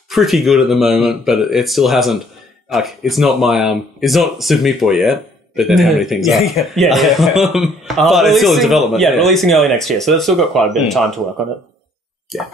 pretty good at the moment, but it, it still hasn't. Like, it's not my um, it's not Super Meat Boy yet. But then how many things are? yeah, yeah. Um, Uh, but it's still in development. Yeah, releasing early next year, so they've still got quite a bit of time to work on it. Um,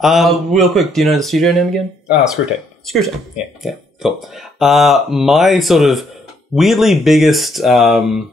Uh, real quick, do you know the studio name again? Ah, screw tape. Screwtape. Yeah. Yeah, cool. Uh, my sort of weirdly biggest, um,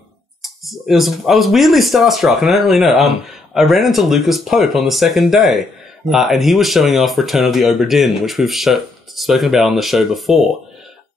it was I was weirdly starstruck, and I don't really know. Um, I ran into Lucas Pope on the second day, uh, and he was showing off Return of the Obra Dinn, which we've spoken about on the show before.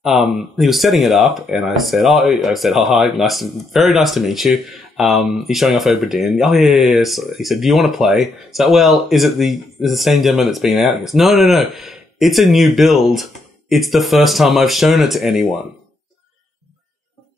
Um, he was setting it up, and I said, "Oh, I said, hi, hi, nice, to, very nice to meet you." Um, he's showing off Obra Dinn. Oh yeah, yeah, yeah. So he said, "Do you want to play?" So, well, is it the is the same demo that's been out? He goes, "No, no, no. It's a new build. It's the first time I've shown it to anyone."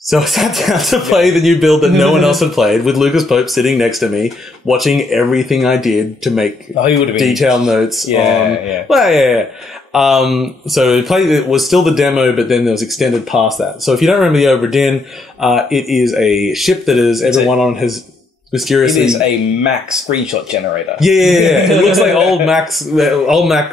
So I sat down to play the new build that no one else had played, with Lucas Pope sitting next to me, watching everything I did to make Oh, he would have been. detail notes Yeah, on. yeah. Well, yeah, yeah. Um, so play it was still the demo, but then there was extended past that. So if you don't remember the Obra Dinn, uh, it is a ship that is everyone on has mysteriously. is a Mac screenshot generator. yeah, yeah, yeah. it looks like old Mac's, old Mac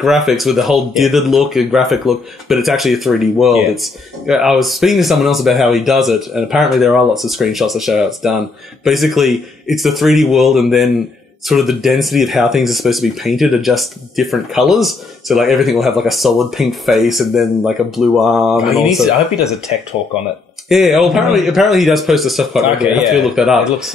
graphics with the whole dithered look and graphic look, but it's actually a 3D world. Yeah. It's. I was speaking to someone else about how he does it, and apparently there are lots of screenshots that show how it's done. Basically, it's the 3D world, and then sort of the density of how things are supposed to be painted are just different colors. So like everything will have like a solid pink face, and then like a blue arm. Oh, and he needs also- to, I hope he does a tech talk on it. yeah. Well, apparently, apparently he does post this stuff quite regularly. I have to look that up. It looks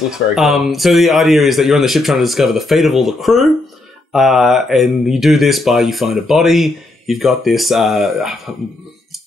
looks very cool. Um, so the idea is that you're on the ship trying to discover the fate of all the crew, uh, and you do this by you find a body. You've got this uh,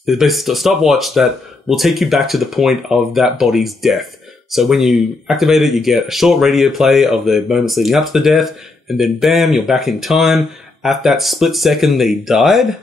basically a stopwatch that will take you back to the point of that body's death. So when you activate it, you get a short radio play of the moments leading up to the death, and then bam, you're back in time. At that split second, they died.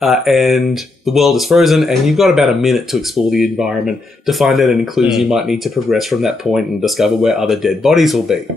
Uh, and the world is frozen, and you've got about a minute to explore the environment to find out any clues you might need to progress from that point and discover where other dead bodies will be.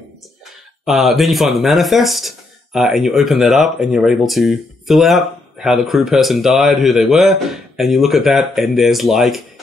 Uh, then you find the manifest, uh, and you open that up, and you're able to fill out how the crew person died, who they were, and you look at that, and there's like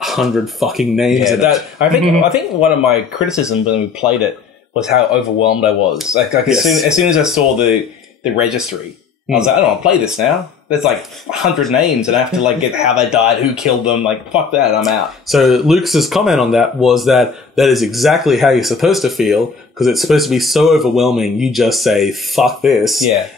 hundred fucking names Yeah, that. I think I think one of my criticisms when we played it was how overwhelmed I was. Like, like Yes. as soon as soon as I saw the the registry, I was hmm. like, I don't want to play this now. There's like hundred names, and I have to like get how they died, who killed them. Like, fuck that, I'm out. So Lucas's comment on that was that that is exactly how you're supposed to feel because it's supposed to be so overwhelming. You just say "fuck this," Yeah.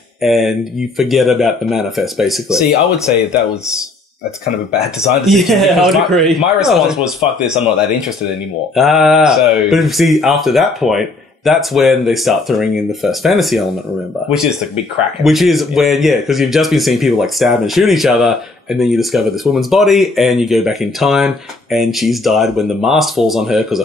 and you forget about the manifest. Basically, See, I would say that was that's kind of a bad design decision. Yeah, I'd my, agree. My response was, "Fuck this, I'm not that interested anymore." ah, So- but see, after that point, that's when they start throwing in the first fantasy element. Remember, Which is the big crack. which is when yeah, because you've just been seeing people like stab and shoot each other, and then you discover this woman's body, and you go back in time, and she's died when the mast falls on her because a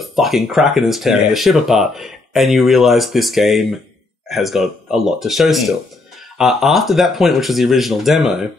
fucking kraken is tearing Yeah. the ship apart, and you realize this game has got a lot to show still. Uh, after that point, which was the original demo,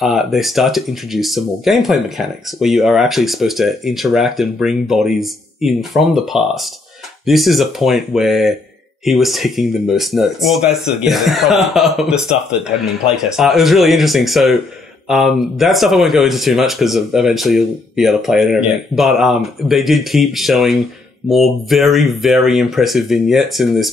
uh, they start to introduce some more gameplay mechanics where you are actually supposed to interact and bring bodies in from the past. This is a point where he was taking the most notes. well, that's the yeah, that's the stuff that hadn't been playtested. Uh, it was really interesting. So um, that stuff I won't go into too much because eventually you'll be able to play it and everything. Yeah. But um, they did keep showing more very very impressive vignettes in this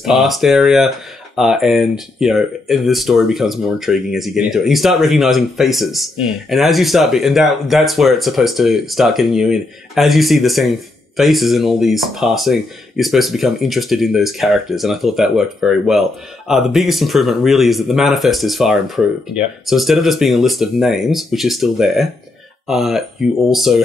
past area. Uh, and you know the story becomes more intriguing as you get into it. And you start recognizing faces, and as you start, be- and that that's where it's supposed to start getting you in. As you see the same faces in all these passing, you're supposed to become interested in those characters, and I thought that worked very well. Uh, the biggest improvement really is that the manifest is far improved. Yep. So instead of just being a list of names, which is still there, uh, you also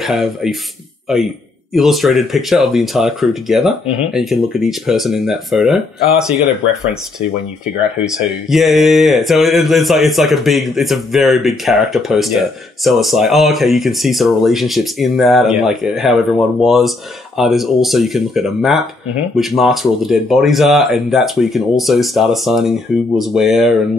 have a, f- a illustrated picture of the entire crew together, and you can look at each person in that photo. Ah, so you got a reference to when you figure out who's who. Yeah, yeah, yeah. So it, it's like it's like a big, it's a very big character poster. Yeah. So it's like, oh, okay, you can see sort of relationships in that and Yeah. like how everyone was. Uh, there's also you can look at a map which marks where all the dead bodies are, and that's where you can also start assigning who was where and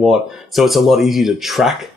what. So it's a lot easier to track.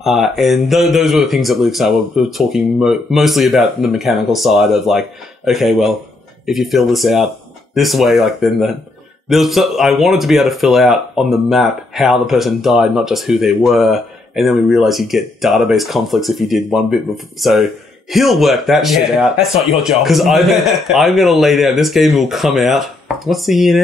Uh, and th- those were the things that Luke and I were, were talking mo- mostly about the mechanical side of like, okay, well, if you fill this out this way, like then the was, I wanted to be able to fill out on the map how the person died, not just who they were. And then we realized you get database conflicts if you did one bit. Before. So he'll work that shit out that's not your job. because I'm I'm going to lay down. This game will come out. What's the year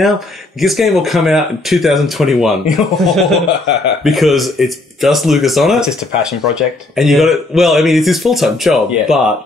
now? This game will come out in 2021 because it's just Lucas on it, It's just a passion project. and you got it. Well, I mean, it's his full time job, Yeah. but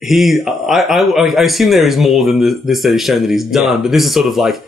he, I, I, I assume there is more than the, this that he's shown that he's done. But this is sort of like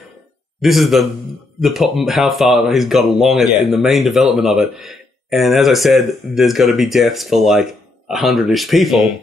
this is the the po- how far he's got along it Yeah. in the main development of it. And as I said, there's got to be deaths for like a hundred ish people. Mm.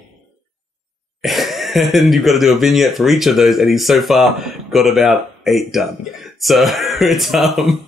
and you've got to do a vignette for each of those, and he's so far got about eight done. So it's um,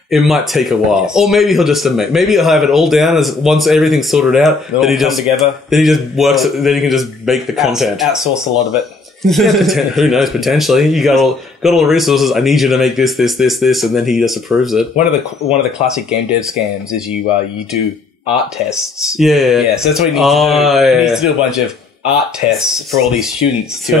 it might take a while, or maybe he'll just admit, maybe he'll have it all down as once everything's sorted out. Then he come just together. then he just works. then he can just make the content. Outsource a lot of it. Poten- Who knows? Potentially, you got all got all the resources. I need you to make this, this, this, this, and then he just approves it. One of the one of the classic game dev scams is you uh, you do art tests. Yeah, Yeah, so that's what he needs Oh, to do. yeah. He needs to do a bunch of art tests for all these students to,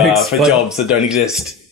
uh, for jobs that don't exist.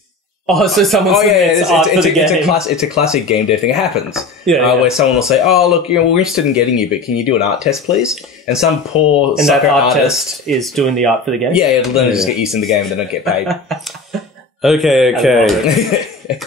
Oh, so someone's Oh yeah, submits it's, art it's, for it's, the a, it's, a game. class, it's a classic game dev thing. It happens. Yeah, uh, yeah. Where someone will say, "Oh, look, you know, we're interested in getting you, but can you do an art test, please?" And some poor and that sucker art artist, test is doing the art for the game. yeah, it'll then just get used in the game and they don't get paid. Okay, okay.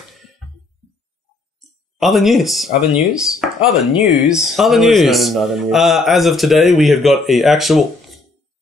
Other news. Other news? Other news? Other There was news. no other news. Uh, as of today, we have got a actual,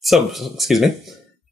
some excuse me,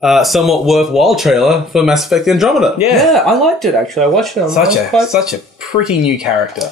uh, somewhat worthwhile trailer for Mass Effect Andromeda. Yeah, I liked it actually. I watched it. On Such I a was quite such a pretty new character.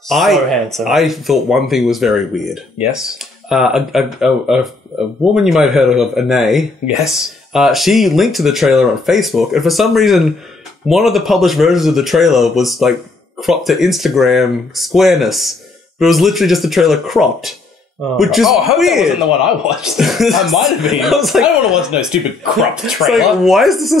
I, so handsome. I thought one thing was very weird. Yes. Uh, a, a, a, a, a woman you might have heard of, Anae, Yes. uh, she linked to the trailer on Facebook, and for some reason, one of the published versions of the trailer was like cropped to Instagram squareness, but it was literally just the trailer cropped, which is Oh, I hope that wasn't the one I watched. I might have been. I I, was like- don't want to watch no stupid cropped It's trailer. like, why is this a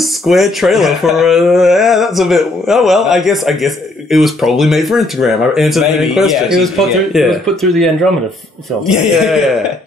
square trailer for? Uh, yeah, that's a bit. Oh well, I guess. I guess it was probably made for Instagram. I answered the Maybe, main question. yeah. it was put Yeah. through. Yeah. It was put through the Andromeda f- film. yeah, yeah, yeah, yeah.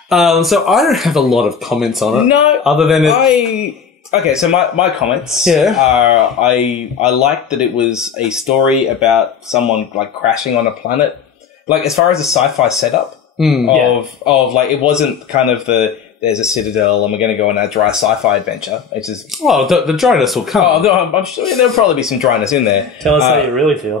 Um, so I don't have a lot of comments on it. No, other than it. I okay. So my, my comments Yeah. are I I liked that it was a story about someone like crashing on a planet. Like as far as the sci-fi setup Hmm. of of like it wasn't kind of the there's a citadel, and we're going to go on a dry sci-fi adventure. It's just Well, the, the dryness will come. oh, I'm, I'm sure there'll probably be some dryness in there. Tell us Uh, how you really feel.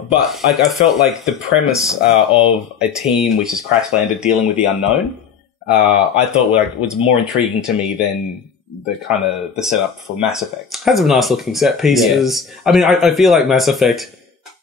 But I, I felt like the premise uh, of a team which has crash landed dealing with the unknown, uh, I thought like was more intriguing to me than the kind of the setup for Mass Effect. had some nice looking set pieces. I mean, I, I feel like Mass Effect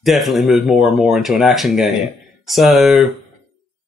definitely moved more and more into an action game. Yeah. So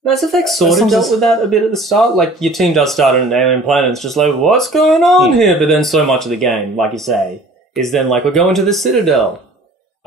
Mass Effect sort of dealt with that a bit at the start. Like your team does start on an alien planet, it's just like, what's going on here? But then so much of the game, like you say, is then like we're going to the Citadel.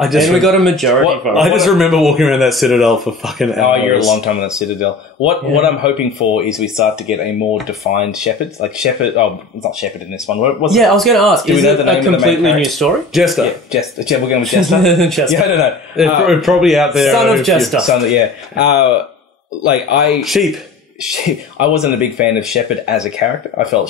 I just And we got a majority What- vote. I just remember walking around that citadel for fucking Oh, you're a long time in that Citadel. What what I'm hoping for is we start to get a more defined Shepard, like Shepard. Oh, it's not Shepard in this one. What was yeah, I was going to ask, Do we is know it the name a of the main completely new story? Jester. Yeah, Jester. Yeah, we're going with Jester. Jester. yeah, I don't know. Uh, probably out there. Son of don't know if Jester. son, yeah. Uh, like I, Sheep. she, I wasn't a big fan of Shepard as a character. I felt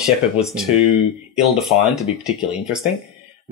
Shepard was too ill-defined to be particularly interesting.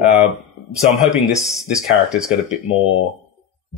Uh, so I'm hoping this this character's got a bit more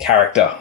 character,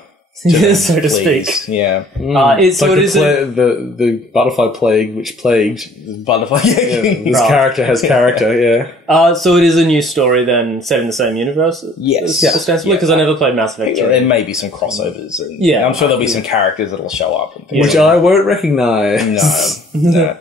so to please. speak. Yeah, Uh, it's, It's like it the, is pla- the the butterfly plague which plagued. butterfly. This Right. character has character. Yeah. uh, so it is a new story then set in the same universe? Yes. Yeah. Ostensibly, Yeah. because I never played Mass Effect Yeah, 3. there may be some crossovers, and Yeah. I'm sure there'll be some characters that'll show up. And things Which I won't recognize. no, no.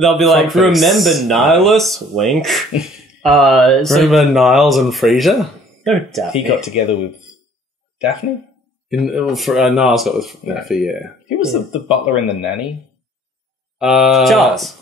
They'll be like, remember Nihlus? Wink. uh, so, Remember Niles and Frasier? no, Daphne. He got together with Daphne. In, uh, for, uh, Niles got with for yeah. He was the, the butler and the nanny. Uh, Charles.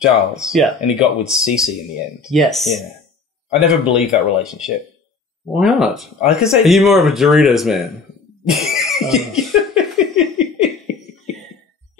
Giles. Yeah. and he got with Cece in the end. Yes. Yeah, I never believed that relationship. Why not? I because Are they, you more of a Doritos man?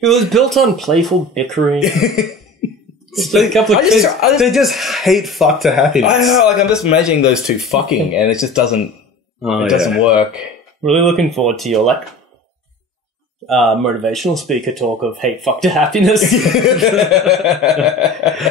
It was built on playful bickering. Just a couple of I just- kids. I just- They just hate fuck to happiness. I know, like I'm just imagining those two fucking, and it just doesn't. Oh, It doesn't work. Really looking forward to your like uh, motivational speaker talk of hate, fuck to happiness.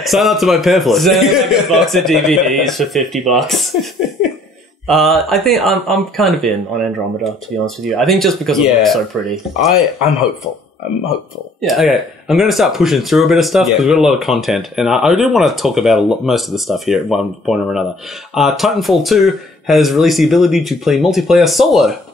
Sign up to my pamphlet. Send like a box of DVDs for fifty bucks. Uh, I think I'm I'm kind of in on Andromeda to be honest with you. I think just because it Yeah. looks so pretty. I I'm hopeful. I'm hopeful. Yeah. Okay, I'm going to start pushing through a bit of stuff Yeah. because we've got a lot of content, and I, I do want to talk about a lot, most of the stuff here at one point or another. Uh, Titanfall 2 has released the ability to play multiplayer solo.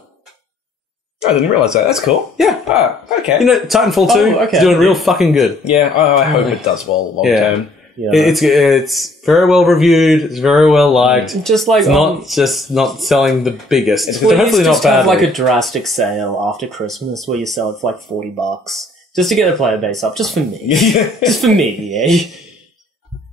I didn't realize that. That's cool. Yeah. Ah, okay. You know, Titanfall 2 Oh, okay. is doing real fucking good. yeah, I, I hope it does well long Yeah. term. Yeah. It's it's very well reviewed. It's very well liked. just like It's not just not selling the biggest. It's Well, hopefully you not just have badly. like a drastic sale after Christmas where you sell it for like forty bucks just to get the player base up, just for me, just for me?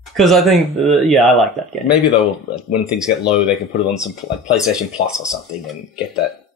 Because I think, uh, yeah, I like that game. Maybe they'll like, when things get low, they can put it on some like PlayStation Plus or something and get that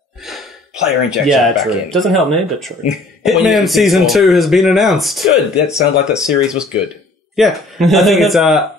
player injection Yeah, back true. in. Doesn't help me, but true. Hitman Season well, 2 has been announced. Good. That sounds like that series was good. Yeah, I think it's uh,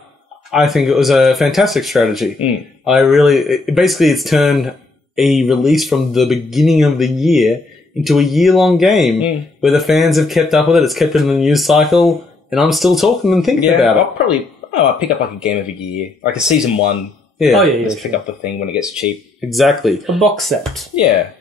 I think it was a fantastic strategy. Hmm. I really, it, basically, it's turned a release from the beginning of the year into a year-long game Hmm. where the fans have kept up with it. It's kept in the news cycle, and I'm still talking and thinking Yeah, about I'll it. probably oh, I'll pick up like a game of a year, like a season one. Yeah, Oh yeah, yeah. Just pick up the thing when it gets cheap. exactly. A box set. Yeah.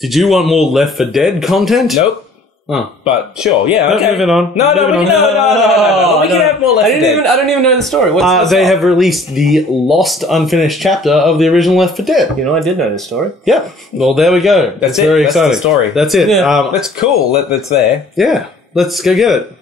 Did you want more Left 4 Dead content? Nope. Oh. But sure, yeah. No, Okay. moving on. No, no, Moving we, no, on. no, no, no, no, no. We can have more Left I 4 didn't Dead. even. I don't even know the story. What's, Uh, what's they up? have released the lost unfinished chapter of the original Left 4 Dead. You know, I did know the story. Yep. Well, there we go. That's it's it. very That's the exciting. story. That's it. Yeah. Um, That's cool. That, that's there. yeah. Let's go get it.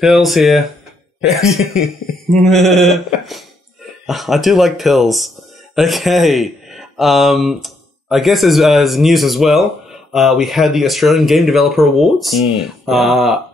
Pills here. I do like pills. Okay. Um, I guess as, as news as well, uh, we had the Australian Game Developer Awards. uh,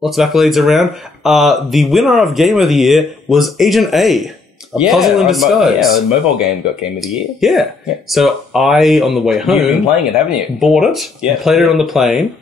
lots of accolades around. Uh, the winner of Game of the Year was Agent A, a puzzle in disguise. Yeah, the mobile game got game of the year. Yeah. So I, on the way You've been home, playing it, haven't you? bought it, Yeah. played it on the plane,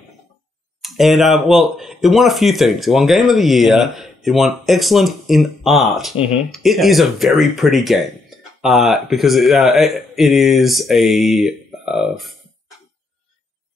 and um, well, it won a few things. It won Game of the Year. Mm-hmm. It won Excellent in Art. Mm-hmm. It is a very pretty game uh, because it, uh, it is a uh,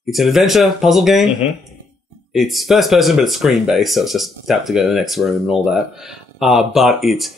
it's an adventure puzzle game. Mm-hmm. It's first person, but it's screen based, so it's just tap to go to the next room and all that. Uh, but it's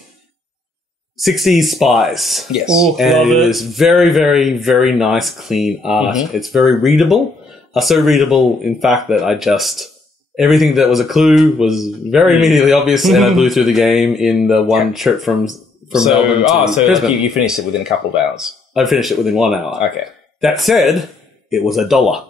60s spies. Yes. Ooh. And Love it it. is very, very, very nice, clean art. Mm-hmm. It's very readable. Uh, so readable, in fact, that I just everything that was a clue was very immediately obvious, and I blew through the game in the one trip from from So, Melbourne to oh, so like Brisbane. you, you finished it within a couple of hours. I finished it within one hour. Okay. That said, it was a dollar.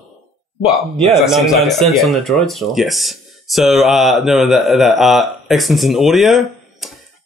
Well, Yeah, that seems 99 like a- cents yeah. on the droid store. Yes. So uh, no, that that uh, excellence in audio.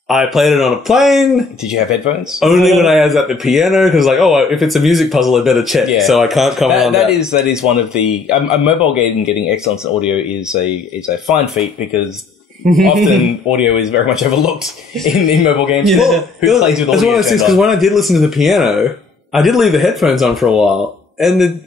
I played it on a plane Did you have headphones? only when I was at the piano because like oh if it's a music puzzle I better check Yeah. so I can't comment That, on that that. is that is one of the um, a mobile game getting excellence in audio is a is a fine feat because Mm-hmm. often audio is very much overlooked in, in mobile games. Yeah. Who plays with That's audio? one of those things because when I did listen to the piano, I did leave the headphones on for a while, and it,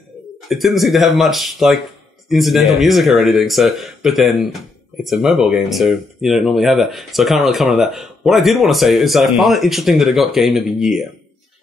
it didn't seem to have much like incidental Yeah. music or anything. So, but then it's a mobile game, so mm. you don't normally have that. So I can't really comment on that. What I did want to say is that I mm. found it interesting that it got Game of the Year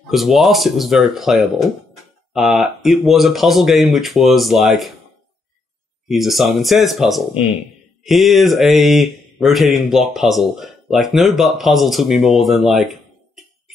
because whilst it was very playable, uh, it was a puzzle game which was like here's a Simon Says puzzle. Mm. Here's a rotating block puzzle. Like no but puzzle took me more than like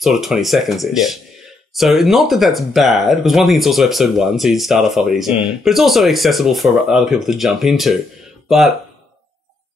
sort of 20 seconds ish. Yeah. So not that that's bad, because one thing it's also episode one, so you start off of it easy, mm. but it's also accessible for other people to jump into. But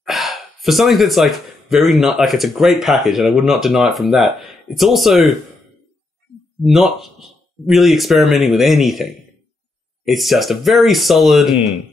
for something that's like very not like it's a great package, and I would not deny it from that. It's also not really experimenting with anything. It's just a very solid mm.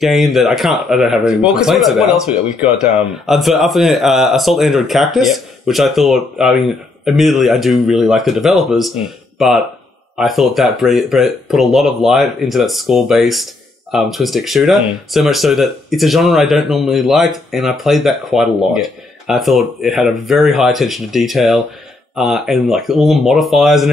Game that I can't. I don't have any Well, because complaints what, about. what else we got? We've got um, Uh, for, uh, for, uh, Assault Android Cactus, Yep. which I thought, I mean, admittedly, I do really like the developers, Hmm. but I thought that put a lot of light into that score based um, twin stick shooter, Hmm. so much so that it's a genre I don't normally like, and I played that quite a lot. Yeah. I thought it had a very high attention to detail. Uh, and like all the modifiers and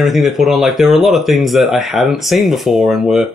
everything they put on, like there were a lot of things that I hadn't seen before and were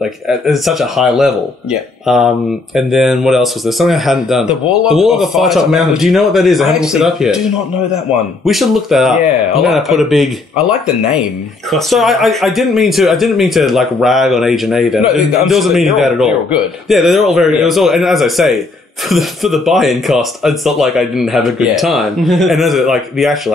like at, at such a high level. yeah. Um, and then what else was there? Something I hadn't done. The Warlock the Warlock of of Firetop Mountain. Mountain. Do you know what that is? I, I haven't looked it up yet. I do not know that one. We should look that up. Yeah, I'm I gonna like- put a big. I like the name. So I, I, I didn't mean to. I didn't mean to like rag on Agent A. Then No, it, I'm wasn't mean that all- at all. they're all good. Yeah, they're all very. It was all, and as I say, for the for the buy-in cost, it's not like I didn't have a good Yeah. time. and as it like the actual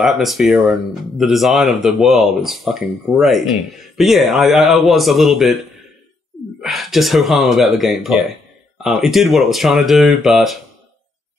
atmosphere and the design of the world is fucking great. Hmm. But yeah, I, I I was a little bit just ho hum about the gameplay. Um, it did what it was trying to do, but.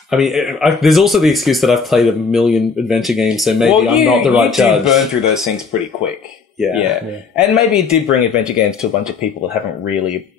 I mean, it, I, there's also the excuse that I've played a million adventure games, so maybe I'm not the right you judge. did burn through those things pretty quick. Yeah. Yeah. And maybe it did bring adventure games to a bunch of people that haven't really,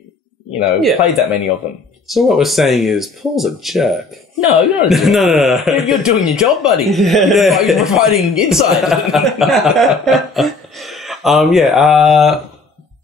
you know, Yeah. played that many of them. So what we're saying is, Paul's a jerk. No, you're not. No, no, no. no. You're doing your job, buddy. You're providing insight. Um, yeah, uh,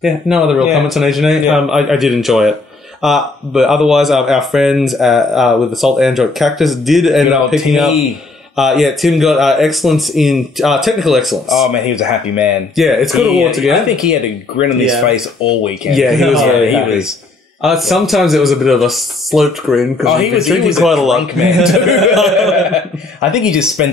yeah, no other real Yeah. comments on Agent A. Um, I, I did enjoy it. Uh, but otherwise, uh, our friends uh, uh, with Assault Android Cactus did end up picking Timmy. up. Uh, yeah, Tim got uh, excellence in uh, technical excellence. Oh man, he was a happy man. yeah, it's good He- awards again. I think he had a grin on his Yeah. face all weekend. Yeah, he was very he happy. was. uh, sometimes it was a bit of a sloped grin because Oh, he'd he was. He drinking was quite a a lot. man. I think he just spent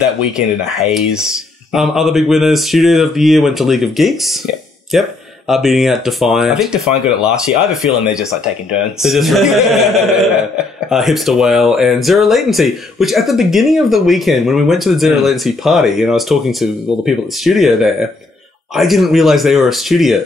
that weekend in a haze. Um, other big winners: Studio of the Year went to League of Geeks. Yep. Yep. Uh, beating out Defiant. I think Defiant got it last year. I have a feeling they're just like taking turns. They just uh, Hipster Whale and Zero Latency, which at the beginning of the weekend, when we went to the. Zero Latency party and I was talking to all the people at the studio there, I didn't realize they were a studio.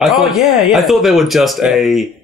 I Oh, thought, yeah, yeah. I thought they were just a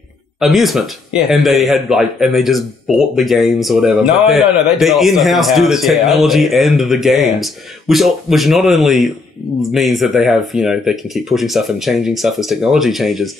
amusement. Yeah. And they had like, and they just bought the games or whatever. No, no, no, they They in-house do the in-house, yeah, technology and the games, which which not only means that they have, you know, they can keep pushing stuff and changing stuff as technology changes,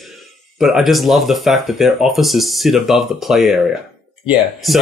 but I just love the fact that their offices sit above the play area. yeah. So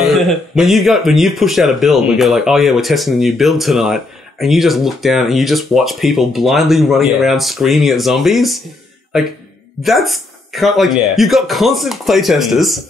when you got when you pushed out a build, Mm. we go like, oh yeah, we're testing the new build tonight, and you just look down and you just watch people blindly running Yeah. around screaming at zombies. Like that's like Yeah. Mm. you've got constant playtesters,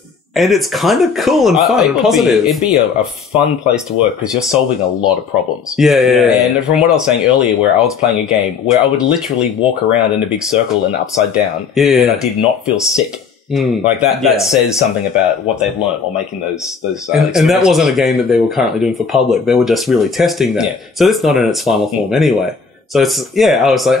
and it's kind of cool and I- fun it and positive. Be, it'd be a, a fun place to work because you're solving a lot of problems. yeah, yeah, yeah. And from what I was saying earlier, where I was playing a game where I would literally walk around in a big circle and upside down, Yeah, yeah. and I did not feel sick. Like that, that Yeah. says something about what they've learned while making those those. Uh, and, and that wasn't a game that they were currently doing for public. They were just really testing that. Yeah. So it's not in its final form anyway. So it's yeah. I was like,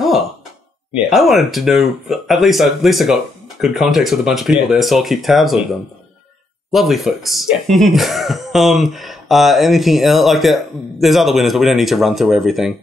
oh, yeah. I wanted to know at least at least I got good contacts with a bunch of people Yeah. there, so I'll keep tabs with them. Lovely folks. Yeah. um, uh, anything else? Like there, there's other winners, but we don't need to run through everything.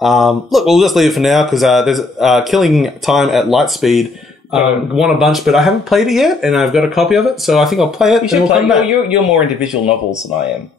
Um, look, we'll just leave it for now because uh, there's uh, killing time at light speed Um, won a bunch, but I haven't played it yet, and I've got a copy of it, so I think I'll play it. You should we'll play. come You're, back. you're, you're more into visual novels than I am,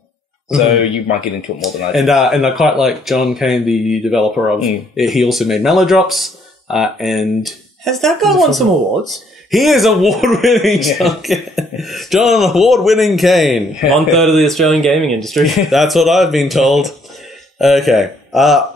so you might get into it more than I do. And uh, and I quite like John Kane, the developer of. Mm. He also made Melodrops, uh, and Has that guy won some awards? He is award winning. John, John award winning Kane. One third of the Australian gaming industry. That's what I've been told. Okay. Uh,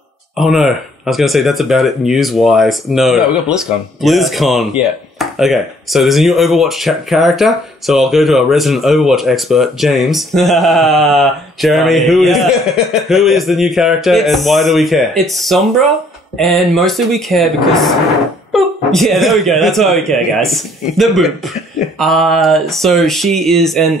oh no, I was going to say that's about it news wise. No, no, we got BlizzCon. BlizzCon. Yeah. Okay, so there's a new Overwatch cha- character. So I'll go to our resident Overwatch expert, James. Jeremy, who is who is the new character, and why do we care? It's Sombra, and mostly we care because. Boop. Yeah, there we go. That's why we care, guys. The boop. Uh, so she is an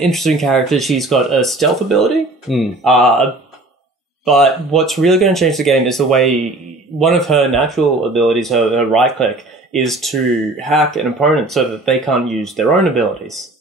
interesting character. She's got a stealth ability. Uh, but what's really going to change the game is the way one of her natural abilities, her, her right click, is to hack an opponent so that they can't use their own abilities.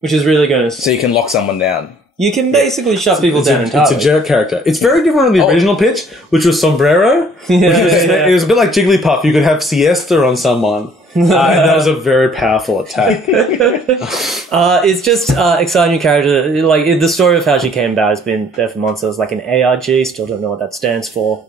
Which is really going to. So you can lock someone down. You can basically shut people It's down a, entirely. it's a jerk character. It's very different from the original pitch, which was Sombrero. Which was, yeah. It was a bit like Jigglypuff. You could have Siesta on someone. Uh, and that was a very powerful attack. Uh, it's just uh, exciting character. Like it- the story of how she came about has been there for months. It was like an ARG. Still don't know what that stands for.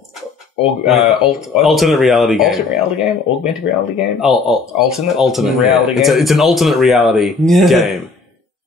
Or, uh, alt, Alternate reality game. alternate reality game? Augmented reality game? Al- al- alternate? alternate reality yeah. It's, game? a, it's an alternate reality game.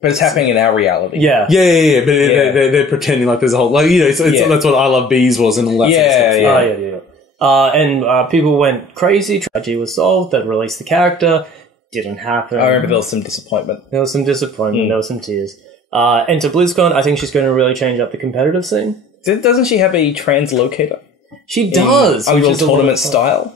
But it's happening in our reality. Yeah, Yeah, yeah, yeah. But Yeah. They, they, they're pretending like there's a whole like you know. It's, it's, Yeah. That's what I Love Bees was and all that. sort of Yeah, stuff. yeah. Oh, yeah, yeah. yeah. Uh, and uh, people went crazy. Tragedy was solved. They released the character. Didn't happen. I remember there was some disappointment. There was some disappointment. There was some tears. Uh, and to BlizzCon, I think she's going to really change up the competitive scene. Did- Doesn't she have a translocator? She does, Unreal which is a lot Tournament style?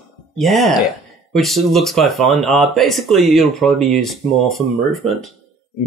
Yeah. Yeah. which looks quite fun. Uh, basically, it'll probably be used more for movement.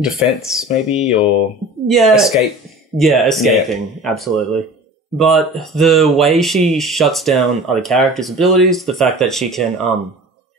Defense, maybe? Or Yeah, escape? Yeah, escaping, absolutely. But the way she shuts down other characters' abilities, the fact that she can um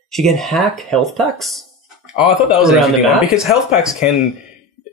she can hack health packs. Oh, I thought that was Around the map? because health packs can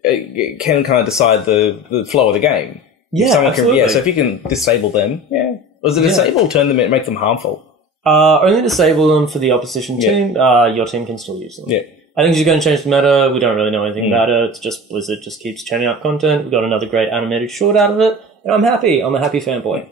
uh, can kind of decide the, the flow of the game. Yeah, Someone can, yeah. So if you can disable them, yeah. Was it disable? Turn them, make them harmful. Uh, only disable them for the opposition team. Uh, your team can still use them. Yeah. I think she's going to change the meta. We don't really know anything about it. It's just Blizzard just keeps churning out content. We got another great animated short out of it, and I'm happy. I'm a happy fanboy.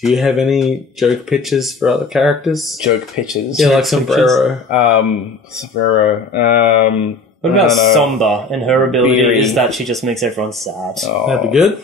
Do you have any joke pitches for other characters? Joke pitches. Yeah, like Sombrero. um, Sombrero. Um, What about don't. Somba and her ability Beery. is that she just makes everyone sad. Oh, That'd be good.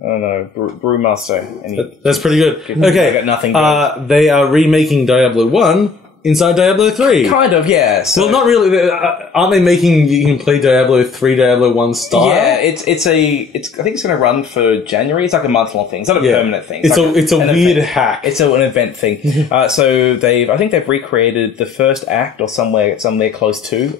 I don't know. Brew, Brewmaster. And That's pretty good. I Okay, got nothing. uh, they are remaking Diablo One inside Diablo Three. kind of, yeah. So, Well, not really. Uh, Aren't they making you can play Diablo Three, Diablo One style? Yeah, it's it's a it's. I think it's going to run for January. It's like a month long thing. It's not a Yeah. permanent thing. It's like a it's a weird event. hack. It's a, an event thing. uh, so they've, I think they've recreated the first act or somewhere, somewhere close to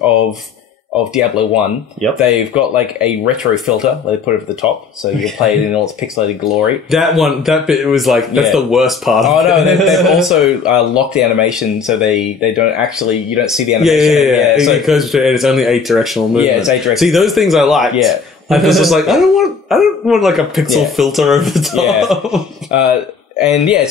of of Diablo One. Yep. They've got like a retro filter. They put it at the top, so you play it in all its pixelated glory. that one, that bit was like that's Yeah. the worst part. Oh of no! it. They've, they've also uh, locked the animation, so they they don't actually you don't see the Yeah, animation. yeah, yeah. yeah. so it goes between, and it's only eight directional movement. it's eight directional. See, those things I liked. Yeah. I was just like, I don't want, I don't want like a pixel Yeah. filter over the top. uh, and yeah, it's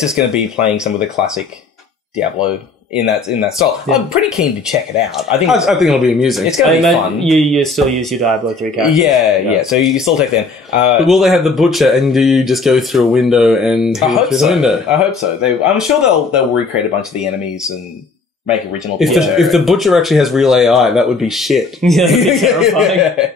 just going to be playing some of the classic Diablo in that in that style. I'm pretty keen to check it out. I think I, I think it'll be amusing. it's going I to be mean, fun. you you still use your Diablo three character. yeah, yeah, So you still take them. Uh, Will they have the butcher, and do you just go through a window and I hope through so. the window? I hope so. They, I'm sure they'll they'll recreate a bunch of the enemies and make original. If the if the butcher actually has real AI, that would be shit. yeah, that'd be terrifying.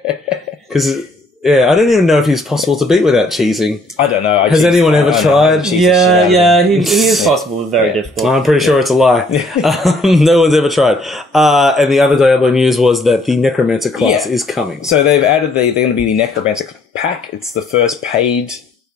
Because yeah, I don't even know if he's possible to beat without cheesing. I don't know. I Has cheat- anyone ever I know, tried? I cheat the shit yeah, of yeah, it. he, he is possible, but very Yeah. difficult. I'm pretty sure it's a lie. um, no one's ever tried. Uh, and the other Diablo news was that the Necromancer class Yeah. is coming. So they've added the they're going to be the Necromancer pack. It's the first paid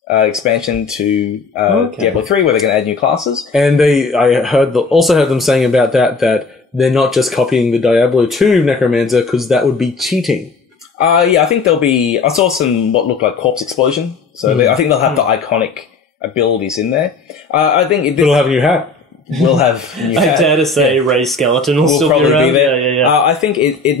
uh, expansion to uh, Okay. Diablo three, where they're going to add new classes. And they, I heard, the, also heard them saying about that that they're not just copying the Diablo 2 Necromancer because that would be cheating. Uh, yeah, I think there'll be. I saw some what looked like corpse explosion. So they, I think they'll have the iconic abilities in there. Uh, I think it It'll have a new hat. We'll have. New I hat. dare to say Ray Skeleton will, will still probably be around. be there. Yeah, yeah, yeah. Uh, I think it, it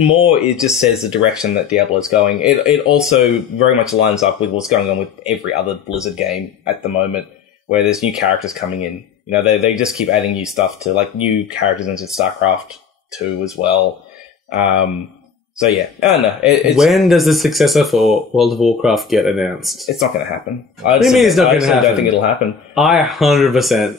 more it just says the direction that Diablo's going. It it also very much lines up with what's going on with every other Blizzard game at the moment, where there's new characters coming in. You know, they they just keep adding new stuff to like new characters into StarCraft two as well. Um, so yeah, I don't know. It, it's, When does the successor for World of Warcraft get announced? it's not going to happen. I do you mean it's not gonna actually happen? don't think it'll happen. I hundred percent.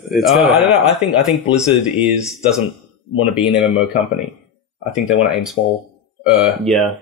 It's Uh, gonna I don't know. I think I think Blizzard is doesn't want to be an MMO company. I think they want to aim small. Uh, Yeah.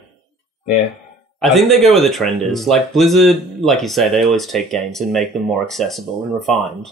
yeah. I think they go where the trend is. Like Blizzard, like you say, they always take games and make them more accessible and refined.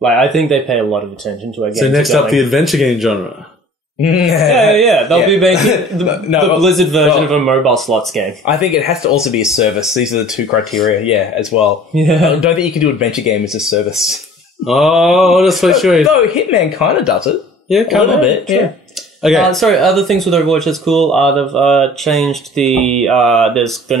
Like I think they pay a lot of attention to our games. So next are up, the adventure game genre. Yeah, yeah, they'll be making the, No, the well- Blizzard version well- of a mobile slots game. I think it has to also be a service. These are the two criteria. Yeah, as well. Yeah. I don't think you can do adventure game as a service. Oh, let's play sure. Though Hitman kind of does it. Yeah, A little on. bit. Yeah. Okay. Uh, sorry, other things with Overwatch that's cool. Uh, they've uh, changed the. Uh, there's going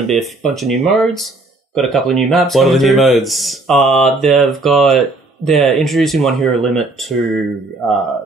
to be a bunch of new modes. Got a couple of new maps. what are the coming new modes? Uh, they've got they're introducing one hero limit to uh,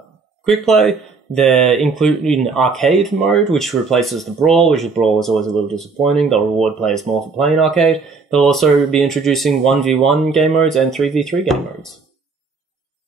quick play. They're including arcade mode, which replaces the brawl, which the brawl was always a little disappointing. They'll reward players more for playing arcade. They'll also be introducing one v one game modes and three v three game modes.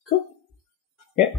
Cool. Yeah.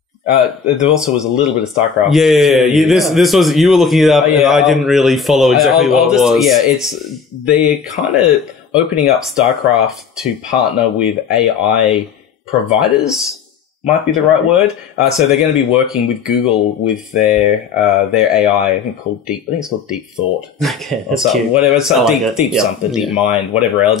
Uh, there also was a little bit of StarCraft. Yeah, yeah, yeah. You, this this was you were looking it up, Oh, yeah, and I I'll- didn't really follow exactly I'll- what I'll it just- was. Yeah, it's they're kind of opening up StarCraft to partner with AI providers. Might be the right word. Uh, so they're going to be working with Google with their uh, their AI. I think called Deep. I think it's called Deep Thought. Okay, or that's something. cute. Whatever. It's I like like deep, it. deep Yeah. something, DeepMind, whatever else.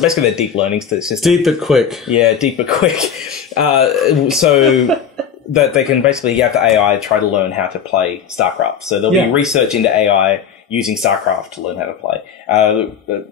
Basically, their deep learning system. Deep but quick. Yeah, deep but quick. Uh, so that they can basically have the AI try to learn how to play StarCraft. So there'll Yeah. be research into AI using StarCraft to learn how to play. Uh,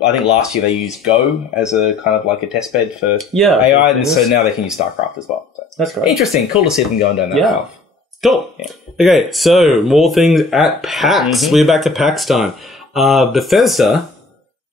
I think last year they used Go as a kind of like a test bed for Yeah, AI, and so now they can use StarCraft as well. That's great. interesting. Cool to see them going down that Yeah. path. Cool. Okay, so more things at PAX. We're back to PAX time. Uh, Bethesda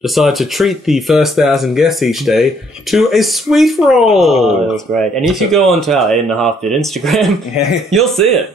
decided to treat the first thousand guests each day to a sweet Oh, that was great. And if you go onto our eight and a half bit Instagram, you'll see it.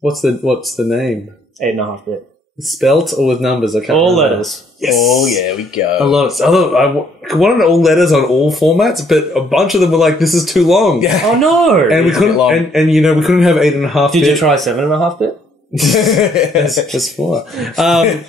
what's the What's the name? Eight and a half bit. Spelt or with numbers? I can't All remember. letters. Yes. Oh yeah, we I go. love it. I, love, I wa- I wanted all letters on all formats, but a bunch of them were like, "This is too long," Oh no! and we couldn't. long. And, and you know, we couldn't have eight and a half. Did bit. you try seven and a half bit? Just four. Um,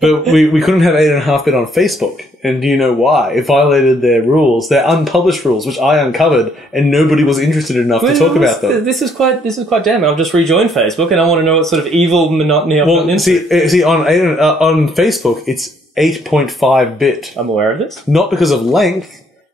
but we, we couldn't have eight and a half bit on Facebook. And do you know why? It violated their rules, their unpublished rules, which I uncovered, and nobody was interested enough to talk about them. This is quite. This is quite damning. I've just rejoined Facebook, and I want to know what sort of evil monotony I've gotten Well, into. see, uh, see on eight, and- uh, on Facebook, it's eight point five bit, I'm aware of this. not because of length,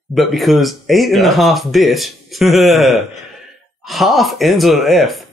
but because eight and a half bit, half ends on an F,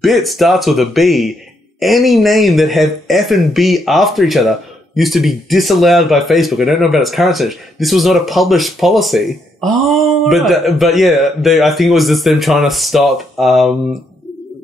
bit starts with a B. Any name that have F and B after each other used to be disallowed by Facebook. I don't know about its current stage. This was not a published policy, Oh, but th- but yeah, they, I think it was just them trying to stop um,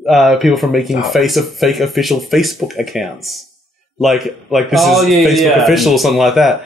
uh, people from making face of fake official Facebook accounts. Like like this Oh, is yeah, Facebook yeah. official or something like that.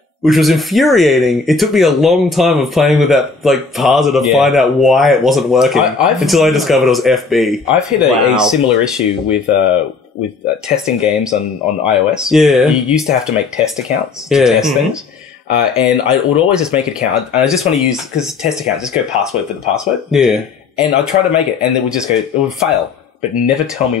Which was infuriating. It took me a long time of playing with that like parser to Yeah. find out why it wasn't working I- I've- until I discovered it was FB. I've hit a, Wow. a similar issue with uh, with uh, testing games on, on iOS. Yeah. you used to have to make test accounts to Yeah. test things, uh, and I would always just make an account, and I just want to use because test account, just go password for the password, Yeah. and I try to make it, and it would just go, it would fail, but never tell me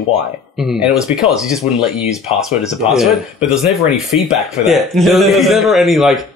why, and it was because he just wouldn't let you use password as a password, Mm-hmm. Yeah. but there's never any feedback for that. there was there was never any like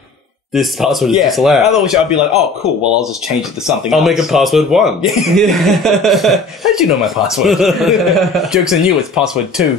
this password is Yeah, disallowed. otherwise I'd be like, oh, cool. Well, I'll just change it to something. I'll else. make a password one. How'd you know my password? Jokes on you. It's password two.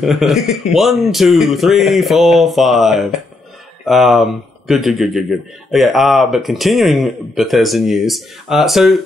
One, two, three, four, five. Um, good, good, good, good, good. Okay, uh, but continuing Bethesda news. Uh, so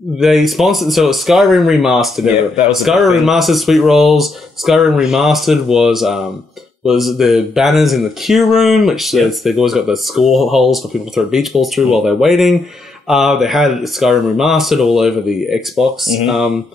they sponsored, so Skyrim Remastered. Yeah, that was Skyrim. Remastered Sweet Rolls. Skyrim Remastered was, um, was the banners in the queue room, which says they've always got the score holes for people to throw beach balls through while they're waiting. Uh, they had Skyrim Remastered all over the Xbox Mm-hmm. um,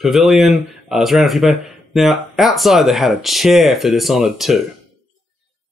pavilion. Uh, it's around a few. pa- Now, outside they had a chair for Dishonored 2.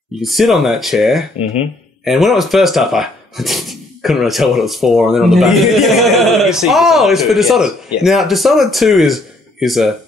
You could sit on that chair, Mm-hmm. and when it was first up, I couldn't really tell what it was for, and then on the back, see oh, it's for yes, Dishonored. yes. Now, Dishonored 2 is is a,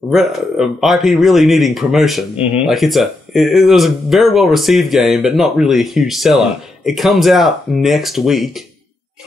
re- IP really needing promotion. Mm-hmm. Like it's a it, it was a very well received game, but not really a huge seller. Mm. It comes out next week.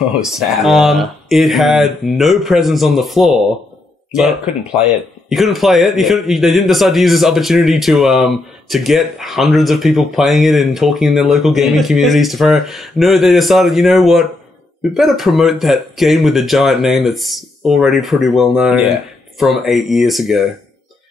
Oh, sad. Um, it had no presence on the floor. yeah, couldn't play it. You couldn't play it. You couldn't. You, they didn't decide to use this opportunity to um to get hundreds of people playing it and talking in their local gaming communities to pro. No, they decided. You know what? We better promote that game with a giant name that's already pretty well known Yeah. from eight years ago.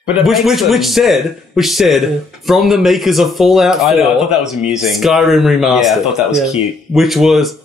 But Which which them- which said which said from the makers of Fallout Four, I know. I thought that was amusing. Skyrim remastered yeah, I thought that was Yeah. cute. which was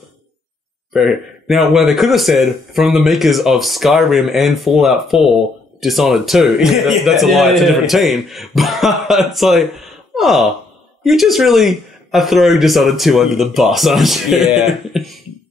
very now where they could have said from the makers of Skyrim and Fallout 4 Dishonored 2 That- that's a lie it's a Yeah, different team but it's like oh you just really are throwing Dishonored 2 under the bus aren't you Yeah,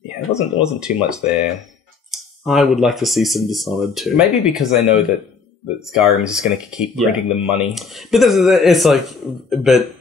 yeah. It wasn't. There wasn't too much there. I would like to see some Dishonored 2 Maybe because they know that that Skyrim is just going to keep Yeah. printing them money. but that's, it's like but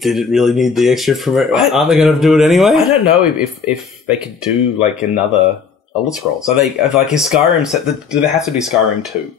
did it really need the extra promo- I- aren't they going to do it anyway? I anyway don't know if if, if they could do like another Elder Scrolls. Are they if, like is Skyrim set? Do they have to do Skyrim two?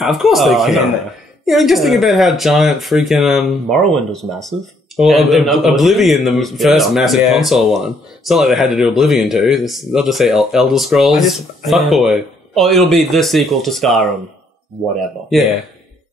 of course Oh, they I can don't know. Yeah I mean, just think about how giant freaking um Morrowind was massive. Well, And Ob- Ob- Oblivion Oblivion, the first massive Yeah. console one. It's not like they had to do Oblivion too. This, they'll just say El- Elder Scrolls. just- Fuckboy. Oh, it'll be the sequel to Skyrim. Whatever. Yeah.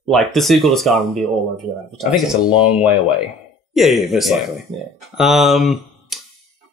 Like the sequel to Skyrim will be all over their advertising. I think it's a long way away. Yeah, yeah, most Yeah. likely. Yeah. Um,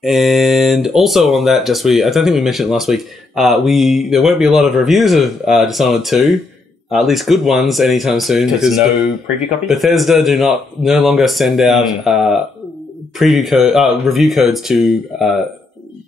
and also on that, just we, I don't think we mentioned it last week. Uh, we there won't be a lot of reviews of uh, Dishonored two, uh, at least good ones, anytime soon because no preview copy. Bethesda do not no longer send out uh, preview code uh, review codes to uh,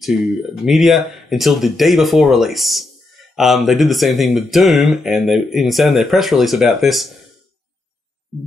to media until the day before release. Um, they did the same thing with Doom, and they even said in their press release about this.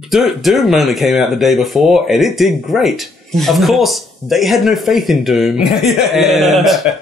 Do- Doom only came out the day before, and it did great. Of course, they had no faith in Doom, and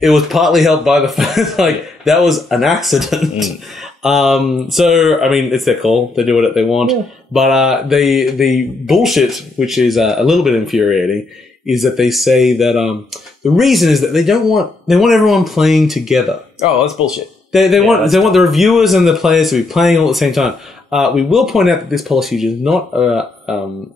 it was partly helped by the fact like that was an accident. Um, so I mean, it's their call; they do what they want. But uh, the the bullshit, which is uh, a little bit infuriating, is that they say that um, the reason is that they don't want they want everyone playing together. oh, that's bullshit. They, they want that's they want the reviewers and the players to be playing all at the same time. Uh, we will point out that this policy does not uh, um,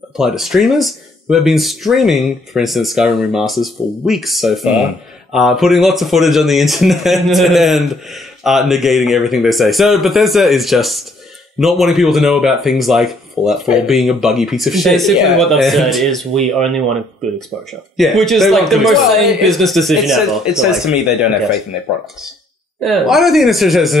apply to streamers who have been streaming, for instance, Skyrim remasters for weeks so far, uh, putting lots of footage on the internet and uh, negating everything they say. So Bethesda is just not wanting people to know about things like Fallout 4 being a buggy piece of shit. Basically, Yeah. what they've And- said is we only want a good exposure. Yeah, which is they like want the good most exposure. sane business decision It says, ever. it says like, to me they don't have faith in their products. yeah. I don't think it necessarily says they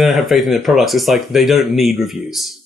don't have faith in their products. It's like they don't need reviews.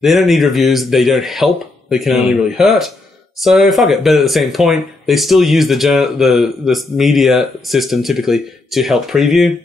They don't need reviews. They don't help. They can only really hurt. So fuck it. But at the same point, they still use the jour- the the media system typically to help preview.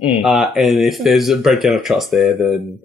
Uh, and if there's a breakdown of trust there, then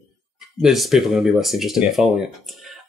there's people going to be less interested in following it.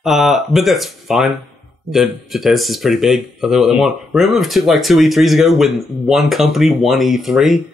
Uh, but that's fine. The Bethesda is pretty big. They'll do what they want. Remember, two, like two E3s ago, when one company won E3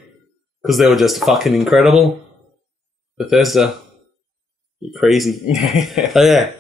because they were just fucking incredible. Bethesda, you're crazy. oh yeah,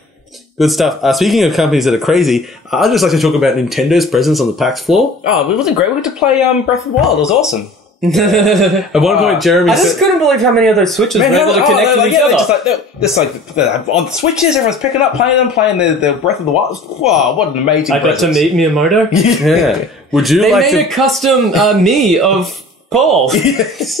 good stuff. Uh, speaking of companies that are crazy, I'd just like to talk about Nintendo's presence on the PAX floor. Oh, it wasn't great. We got to play um, Breath of the Wild. It was awesome. At one point, Jeremy I just said, couldn't believe how many of those switches were able to oh, connect they're to like, each yeah, other. just like, they're, this like they're on switches. Everyone's picking up, playing them, playing the, the Breath of the Wild. Wow, what an amazing! I got to meet Miyamoto. "Yeah, would you They like made to? a custom uh, me of Paul. yes.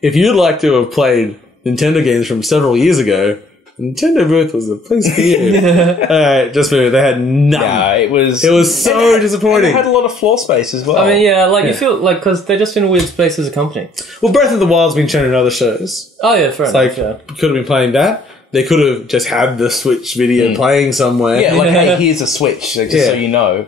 if you'd like to have played Nintendo games from several years ago, Nintendo booth was the place for you. All right, just move. it. They had none. Nah, it was. It was so and disappointing. and It had a lot of floor space as well. I mean, yeah, like Yeah. you feel like because they're just in a weird space as a company. Well, Breath of the Wild's been shown in other shows. Oh yeah, fair Like, enough. Yeah. could have been playing that. They could have just had the Switch video playing somewhere. yeah, like hey, here's a switch, like, just so you know.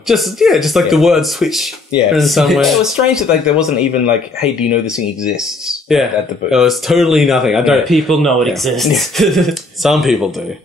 just yeah, just like the word Switch. Yeah, in somewhere. it was strange that like there wasn't even like, hey, do you know this thing exists? yeah, at the booth. It was totally nothing. I don't. People know it exists. Some people do.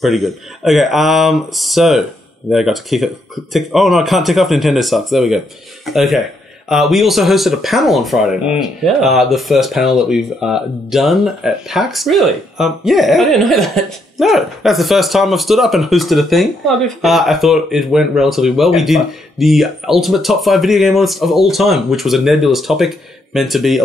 Pretty good. Okay. Um. So they got to kick it. Tick, oh no, I can't tick off. Nintendo sucks. There we go. Okay. Uh, we also hosted a panel on Friday night. yeah. Uh, the first panel that we've uh, done at PAX. really? Um, I didn't know that. No, that's the first time I've stood up and hosted a thing. Oh, good for you. Uh, I thought it went relatively well. we did fun. the ultimate top five video game list of all time, which was a nebulous topic meant to be a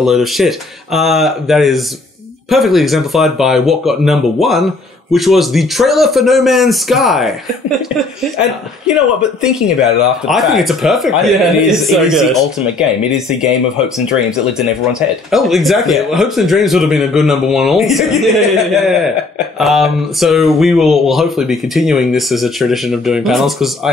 load of shit. Uh, that is perfectly exemplified by what got number one, which was the trailer for No Man's Sky. And you know what? But thinking about it after, the I think it's a perfect I think game. it is, so it is the ultimate game. It is the game of hopes and dreams that lives in everyone's head. Oh, exactly. Hopes and Dreams would have been a good number one also. yeah. Um, so we will will hopefully be continuing this as a tradition of doing panels because I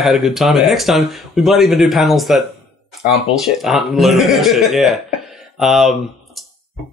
had a good time. And next time we might even do panels that aren't bullshit. aren't a load of bullshit. Yeah. Um,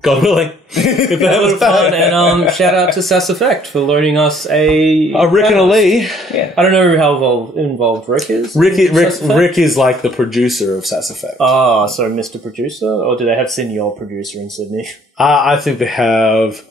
God willing. was fun, and um, shout out to Sass Effect for loaning us a. A Rick and a Lee. I don't know how involved, involved Rick is. Rick, in Rick, Sass Effect. Rick is like the producer of Sass Effect. Ah, so Mr. Producer, or do they have Senior Producer in Sydney? Uh, I think they have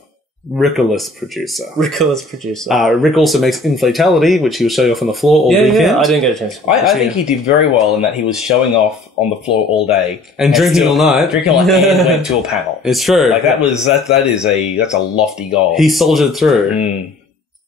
Rickolas producer. Rickles Producer. Uh, Rick also makes Inflatality, which he was showing off on the floor all yeah, weekend. yeah, I didn't get a chance. I, I think he did very well in that he was showing off on the floor all day And drinking still- all night. drinking all night, and went to a panel. It's true. Like that was that. That is a that's a lofty goal. he soldiered through. Mm.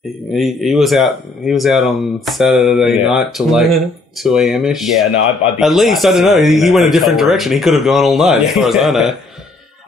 He, he was out. He was out on Saturday Yeah. night till like two a.m. ish. yeah, no, I'd, I'd be At least I don't know. He, he went a hotel different room. direction. He could have gone all night, as far as I know.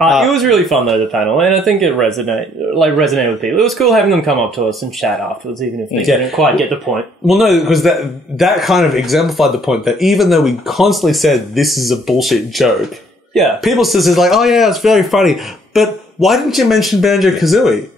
Uh, it was really fun though the panel, and I think it resonate like resonated with people. It was cool having them come up to us and chat afterwards, even if they Yeah. didn't quite get the point. Well, no, because that that kind of exemplified the point that even though we constantly said this is a bullshit joke, Yeah, people still says like, "Oh yeah, it's very funny," but why didn't you mention Banjo Kazooie?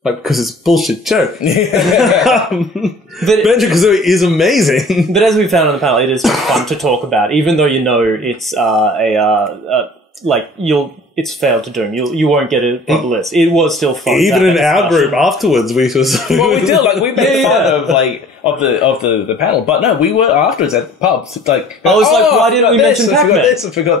Like, because it's a bullshit joke. but Banjo Kazooie is amazing. but as we found on the panel, it is fun to talk about, even though you know it's uh, a uh, uh, like you'll it's failed to doom. You you won't get it on the list. It was still fun. Even in our discussion. group afterwards, we was Well, we did like we made Yeah, fun yeah. of like of the of the, the panel, but no, we were afterwards at the pubs. Like I was like, oh, why didn't forgot we this, mention I forgot Pac-Man? this. I forgot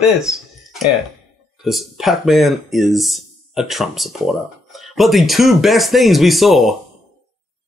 this. Yeah, because Pac-Man is a Trump supporter. But the two best things we saw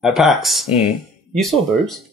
at PAX, mm. You saw boobs.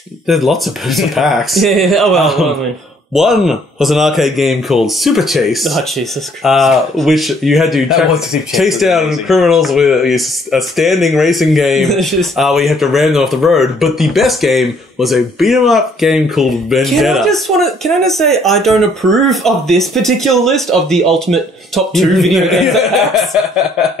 there's lots of boobs at PAX. Yeah. Oh well. Um, well I mean, One was an arcade game called Super Chase. oh Jesus Christ. uh, which you had to track, was Super Chase chase was down amazing. criminals with a, a standing racing game It's just- uh, where you have to ram them off the road. But the best game was a beat 'em up game called Vendetta. Can Vendetta. I just want to? Can I just say I don't approve of this particular list of the ultimate top two video games at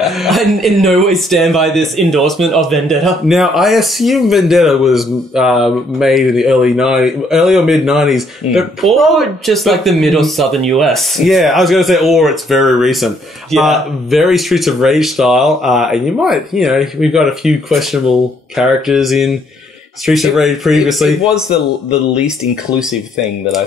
I in- in no way stand by this endorsement of Vendetta. now, I assume Vendetta was uh, made in the early 90s, early or mid 90s. Hmm. But Or just like the middle southern US. Yeah, I was going to say, or it's very recent. Yeah. Uh, very Streets of Rage style. Uh, and you might, you know, we've got a few questionable characters in Streets of Rage previously. it, was the the least inclusive thing that I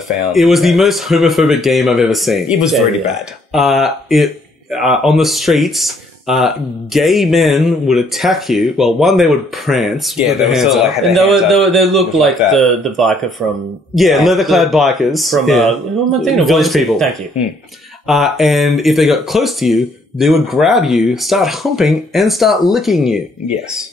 found. It was the most homophobic game I've ever seen. It was really yeah. bad. Uh, it uh, on the streets, uh, gay men would attack you. Well, one they would prance. Yeah, with they their were hands sort of like up. had And their they, were, hands they, up. were, they looked like that. the, the biker from yeah, leather-clad bikers. from yeah. uh, who am I thinking of? Village People. Thank you. Uh, and if they got close to you, they would grab you, start humping, and start licking you. Yes.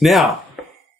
Now,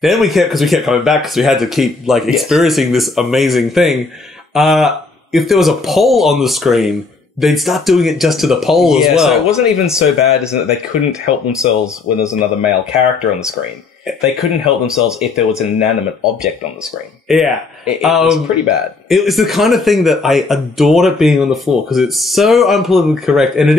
then we kept because we kept coming back because we had to keep like experiencing this amazing thing. Uh, if there was a pole on the screen, they'd start doing it just to the pole Yeah, as well. so it wasn't even so bad as that they couldn't help themselves when there was another male character on the screen. They couldn't help themselves if there was an inanimate object on the screen. yeah, It, it Um, was pretty bad. It was the kind of thing that I adored it being on the floor because it's so unpolitically correct and it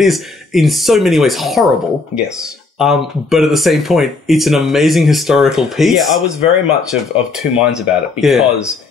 is in so many ways horrible. Yes. Um, but at the same point, it's an amazing historical piece. Yeah, I was very much of, of two minds about it because,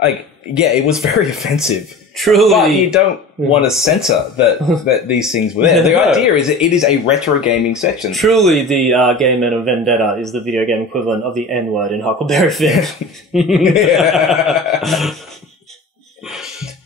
like, yeah, it was very offensive. Truly. But you don't want to censor that that these things were there. The No. idea is it is a retro gaming section. Truly, the uh, game men of Vendetta is the video game equivalent of the N word in Huckleberry Finn.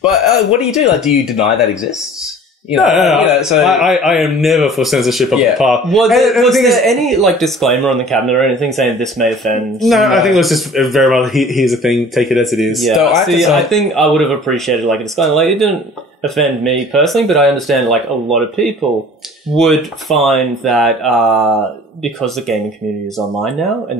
But uh, what do you do? Like, do you deny that exists? You know, No, no, no. you know, so I, I, I am never for censorship of Yeah. the part. Was, And- and was thing there is- any like disclaimer on the cabinet or anything saying this may offend? No, I think it was just very well. Here's a thing. Take it as it is. Yeah, So I see, say- I think I would have appreciated like a disclaimer. Like it didn't offend me personally, but I understand like a lot of people would find that uh, because the gaming community is online now, and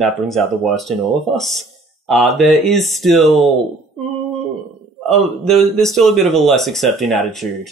that brings out the worst in all of us. Uh, there is still mm, oh, there, there's still a bit of a less accepting attitude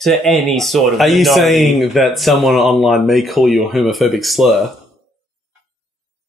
to any sort of. Are you minority. saying that someone online may call you a homophobic slur?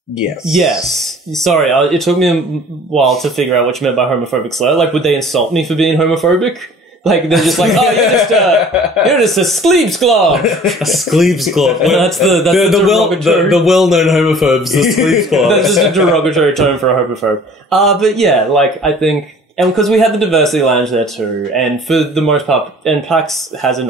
yes, Yes. Sorry, uh, it took me a while to figure out what you meant by homophobic slur. Like, would they insult me for being homophobic? Like, they're just like, oh, you're just, uh, Here it is, a Skleeb's glove. A Skleeb's glove. that's the that's the, the, the, well the, the well known homophobes, the Skleeb's glove. That's just a derogatory term for a homophobe. Uh, but yeah, like I think, and because we had the diversity lounge there too, and for the most part, and PAX has an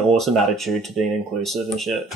awesome attitude to being inclusive and shit.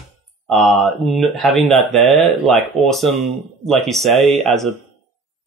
Uh, n- having that there, like awesome, like you say, as a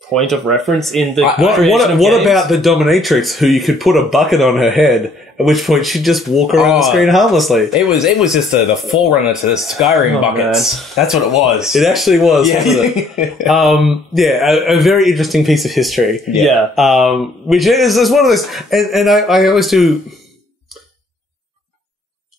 point of reference in the What, creation what, what games. about the dominatrix who you could put a bucket on her head, at which point she'd just walk around the Oh. screen harmlessly? It was it was just the, the forerunner to the Skyrim buckets. That's what it was. It actually was, wasn't it? Um, yeah, a, a very interesting piece of history. Yeah, um, which is, is one of those, and, and I, I always do.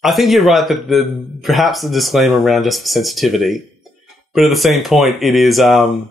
I think you're right that the perhaps the disclaimer around just for sensitivity, but at the same point, it is. Um,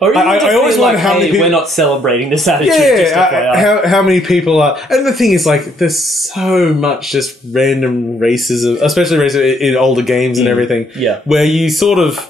or even I- I always being wonder like, how many hey, people- we're not celebrating this attitude. yeah, just FYI. how how many people are, and the thing is, like, there's so much just random racism, especially racism in, in older games and everything. Yeah. where you sort of.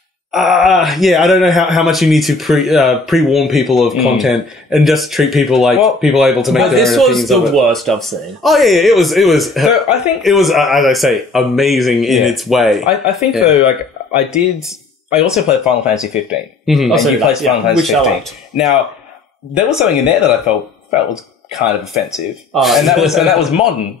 Uh, yeah, I don't know how, how much you need to pre uh, pre warn people of content and just treat people like Well, people able to make but their this own was opinions the of it. worst I've seen. Oh yeah, yeah, it was it was So I think it was uh, as I say amazing in Yeah. its way. I, I think though, like I did, I also played Final Fantasy 15, mm-hmm. and Also you played yeah, Final Fantasy which I 15. liked. Now, there was something in there that I felt felt was kind of offensive, Oh. and that was and that was modern.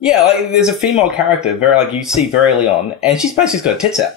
Yeah, like there's a female character, very like you see very early on, and she's basically got tits out.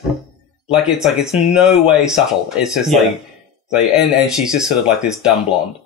Like it's like it's no way subtle. It's just Yeah. like like and and she's just sort of like this dumb blonde.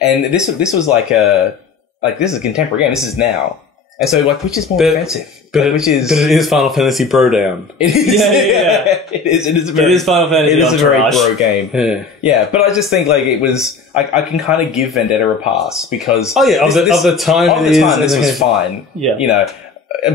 And this this was like a like this is a contemporary game. This is now, and so like which is more But- offensive? but Like, which is but it is Final Fantasy Bro Down. it is Yeah, yeah, yeah. it is it is a very is Final Fantasy it is a very Entourage. bro game. Yeah. Yeah, but I just think like it was. I, I can kind of give Vendetta a pass because Oh, yeah, of the- of the time of it the is time this and was fine. Yeah. you know,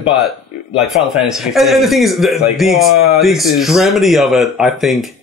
but like Final Fantasy 15. And, and the thing is, the, like, the, ex- "Wow, the this is-" extremity of it, I think.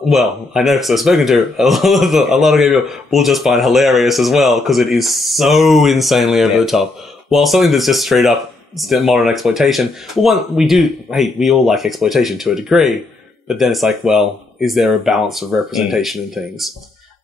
Well, I know because I've spoken to a lot of the, a lot of people will just find hilarious as well because it is so insanely over Yeah. the top. While something that's just straight up modern exploitation, well, one we do. Hey, we all like exploitation to a degree, but then it's like, well, is there a balance of representation in things?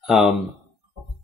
Um,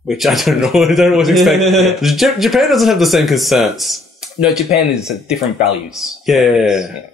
which I don't know. I don't always expect. J- Japan doesn't have the same concerns. no, Japan is different values. Yeah.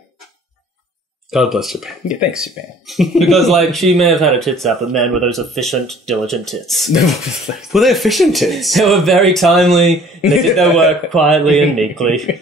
God bless Japan. Yeah, thanks, Japan. because like she may have had her tits out, but man, were those efficient, diligent tits. Were they efficient tits? they were very timely. They did their work quietly and meekly.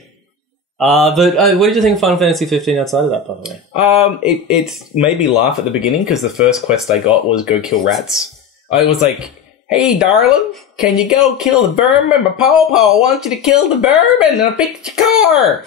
Uh, but uh, what did you think of Final Fantasy 15 outside of that, by the way? Um, it it made me laugh at the beginning because the first quest I got was go kill rats. I was like, "Hey, darling, can you go kill the vermin? My pawpaw wants you to kill the vermin, and I picked your car."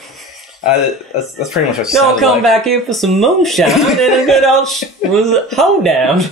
Uh, that's, that's pretty much what she I'll come like. back here for some moonshine and a good old sh- was hoedown.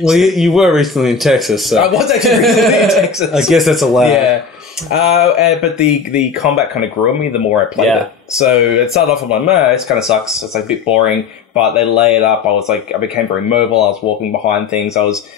Well, you, you were recently in Texas, so I was actually recently in Texas. I guess that's allowed. Yeah. Uh, uh, but the the combat kind of grew on me the more I played Yeah. it. So it started off with like, meh, this kind of sucks. It's like a bit boring. But they lay it up. I was like, I became very mobile. I was walking behind things. I was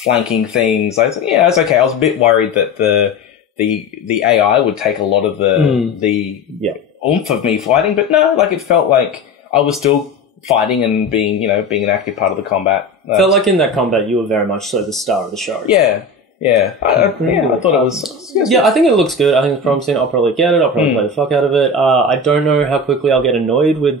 flanking things. I was like, yeah, it's okay. I was a bit worried that the the the AI would take a lot of the the Yeah. Oomph of me fighting. But no, like it felt like I was still fighting and being you know being an active part of the combat. Uh, Felt like in that combat you were very much so the star of the show. yeah, yeah, I, I, yeah. I thought it was. Yeah, I think it looks good. I think it's promising. I'll probably get it. I'll probably play the fuck out of it. Uh, I don't know how quickly I'll get annoyed with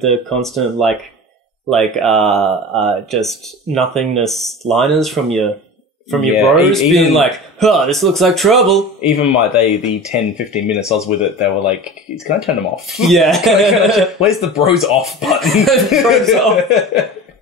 the constant like, like, uh, uh, just nothingness liners from your from your Yeah, bros e- being like, "Huh, this looks like trouble." even my they the 10 15 minutes I was with it they were like can I turn them off Yeah, where's the bros off button Bros off.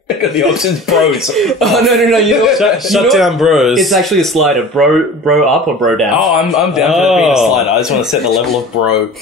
got the options bros oh no, no, no! You know, Shut, you shut know- down, bros. It's actually a slider, bro, bro up or bro down, oh I'm, I'm down for being a Oh. slider I just want to set the level of bro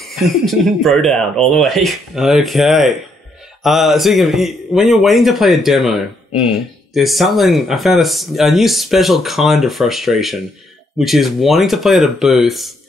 bro down, all the way. okay. Uh, speaking of, y- when you're waiting to play a demo, there's something I found a new special kind of frustration, which is wanting to play at a booth,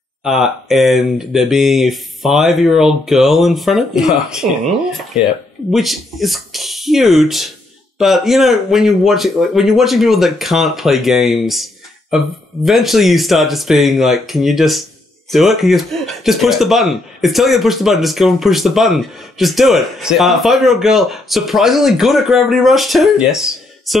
uh, and there being a five year old girl in front of you. yeah which is cute, but you know when you're watching like, when you're watching people that can't play games, eventually you start just being like, "Can you just do it? Can you just, just push the button? It's telling you to push the button. Just go and push the button. Just do it." Uh, Five year old girl, surprisingly good at Gravity Rush too. yes So,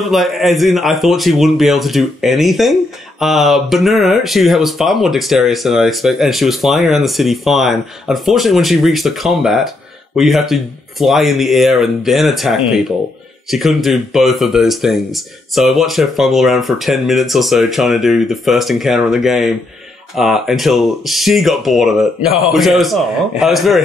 like, as in, I thought she wouldn't be able to do anything. Uh, but no, no, no, she was far more dexterous than I expect, and she was flying around the city fine. Unfortunately, when she reached the combat, where you have to fly in the air and then attack people, she couldn't do both of those things. So I watched her fumble around for 10 minutes or so trying to do the first encounter in the game. Uh, until she got bored of it, Oh, which I was Aw. I was very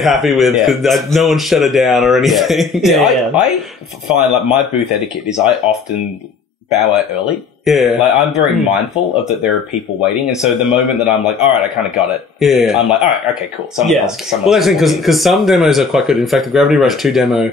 happy with Yeah. because no one shut her down or anything. Yeah, I, yeah. I f- find like my booth etiquette is I often bow out early. yeah, Like I'm very mindful of that there are people waiting, and so the moment that I'm like, all right, I kind of got it. yeah. I'm like, all right, okay, cool. Someone Yeah. else. Someone Well, else actually, can because some demos are quite good. In fact, the Gravity Rush 2 demo,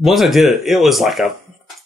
once I did it, it was like a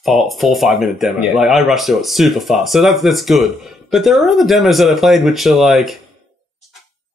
four, four or five minute demo. Yeah. Like, I rushed through it super fast. So that's, that's good. But there are other demos that I played which are like,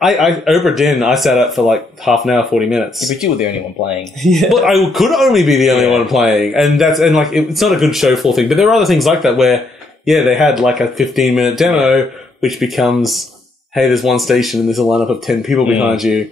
I, I Obra Dinn, I sat up for like half an hour, 40 minutes. but you were the only one playing. yeah. But I could only be the only Yeah. one playing, and that's and like it- it's not a good show full thing. But there are other things like that where, yeah, they had like a fifteen minute demo, which becomes, hey, there's one station and there's a lineup of ten people mm. behind you,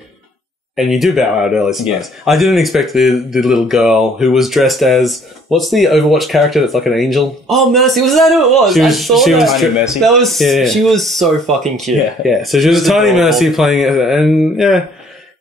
and you do bow out early. Sometimes. I didn't expect the the little girl who was dressed as what's the Overwatch character that's like an angel. Oh, Mercy, was that who it was? She was- I saw she that. was- Tiny Mercy. that was Yeah, yeah. she was so fucking cute. Yeah. Yeah, so she was, a tiny adorable. Mercy playing it, and yeah.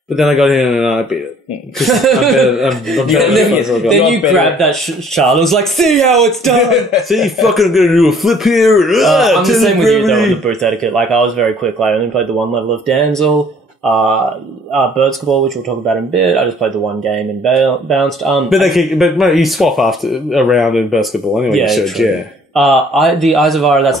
But then I got in and I beat it. I'm better, I'm, I'm better And than then, the first little girl. then You're you grabbed that sh- child and was like, "See how it's done." You fucking gonna do a flip here? and, Uh, ah, I'm the same with you though on the booth etiquette. Like I was very quick. Like I only played the one level of Damsel, uh, uh, Bird's Ball, which we'll talk about in a bit. I just played the one game and ba- bounced. Um, But they kick, but no, you swap after around in basketball anyway. Yeah, you should, true. yeah, uh, I the Eyes of Ara. That's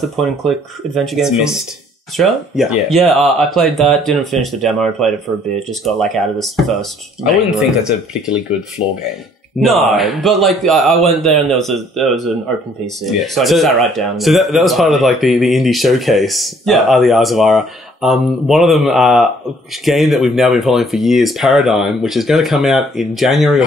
the point and click adventure game. It's from missed. Australia. yeah, Yeah. Yeah, uh, I played that. Didn't finish the demo. I played it for a bit. Just got like out of this first. I wouldn't main think that's a particularly good floor game. No, but like I, I went there and there was a there was an open PC, Yeah. so I just So- sat right down. So that, that was part of like the, the indie showcase. Yeah. uh, are the Eyes of Ara. Um, one of them, uh, game that we've now been following for years, Paradigm, which is going to come out in January or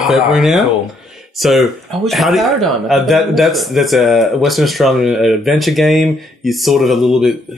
February now. Ah, Cool. So Oh, which how do Paradigm? I Uh, think I that missed that's that's a Western Australian adventure game. You're sort of a little bit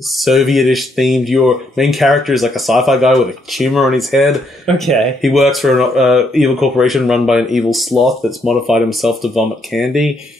Sovietish themed. Your main character is like a sci-fi guy with a tumor on his head. okay. He works for an uh, evil corporation run by an evil sloth that's modified himself to vomit candy.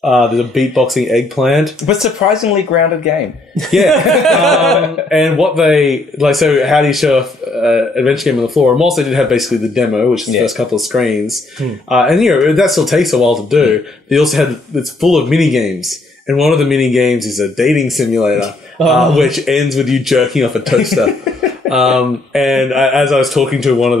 Uh, there's a beatboxing eggplant. But surprisingly grounded game. Yeah. um, and what they like, so how do you show uh, adventure game on the floor? And whilst they did have basically the demo, which is the Yeah. first couple of screens, uh, and you know that still takes a while to do. They also had it's full of mini games, and one of the mini games is a dating simulator, uh, which ends with you jerking off a toaster. um, and I, as I was talking to one of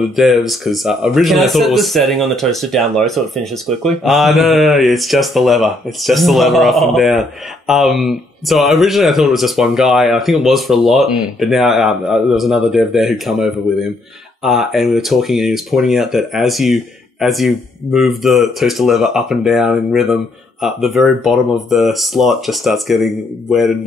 the devs, because uh, Can originally I I, thought set it the was setting on the toaster down low so it finishes quickly? Ah, no, no, no, it's just the lever. It's just the lever up and down. Um, so originally I thought it was just one guy. and I think it was for a lot, but now um, uh, there was another dev there who'd come over with him, uh, and we were talking, and he was pointing out that as you as you move the toaster lever up and down in rhythm, uh, the very bottom of the slot just starts getting wet and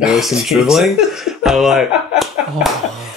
moist and dribbling. I'm like,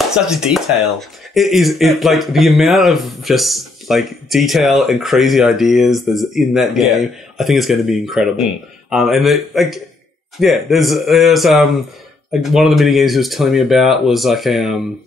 Such a detail. it is it like the amount of just like detail and crazy ideas there's in that game. I think it's going to be incredible. Um, and the, like, yeah, there's there's um like one of the mini games he was telling me about was like um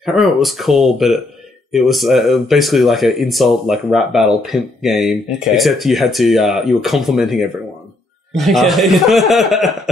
I can't remember what it was called, but it, it was uh, basically like an insult like rap battle pimp game. Okay. Except you had to uh, you were complimenting everyone. Okay.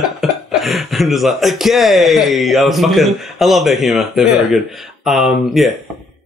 I'm just like, okay, I was fucking, I love their humor. They're very good. Um, yeah.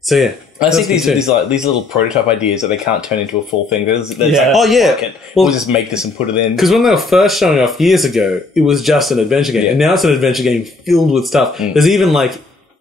So yeah, I think these these like these little prototype ideas that they can't turn into a full thing. There's, there's Yeah. like, Oh, yeah. it. Well- we'll just make this and put it in. because when they were first showing off years ago, it was just an adventure game, Yeah. and now it's an adventure game filled with stuff. There's even like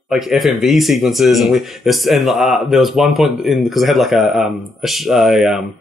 like FMV sequences, and we there's, and uh, there was one point in because I had like a um a, a um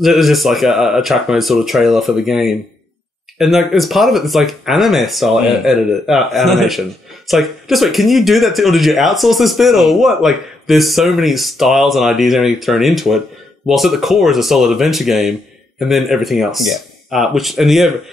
there was just like a, a track mode sort of trailer for the game. And like as part of it, it's like anime style e- edited uh, animation. it's like, just wait, can you do that? To, or did you outsource this bit, or what? Like, there's so many styles and ideas and everything thrown into it. Whilst at the core is a solid adventure game, and then everything else. Yeah. Uh, which and the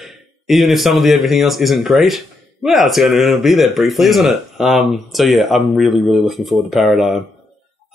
even if some of the everything else isn't great, well, it's going to be there briefly, isn't it? Um. So yeah, I'm really really looking forward to Paradigm.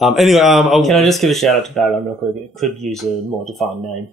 Um. Anyway, um. I'll, Can I just give a shout out to Paradigm real quick? It could use a more defined name.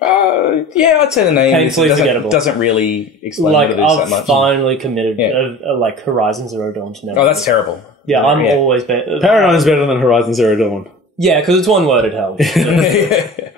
Uh, yeah, I'd say the name Painfully doesn't, forgettable. doesn't really explain Like what it is that I've much. finally committed Yeah. uh, uh, like Horizon Zero Dawn to never. Oh, that's terrible. yeah. I'm Yeah. always be- uh, Paradigm's better than Horizon Zero Dawn. Yeah, because it's one worded hell.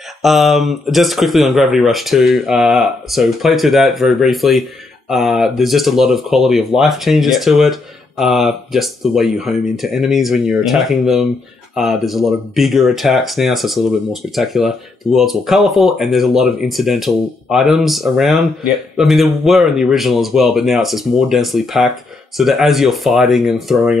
Um, just quickly on Gravity Rush 2. Uh, so played through that very briefly. Uh, there's just a lot of quality of life changes Yep. to it. Uh, just the way you home into enemies when you're attacking them. Uh, there's a lot of bigger attacks now, so it's a little bit more spectacular. The world's more colorful, and there's a lot of incidental items around. Yep. I mean, there were in the original as well, but now it's just more densely packed. So that as you're fighting and throwing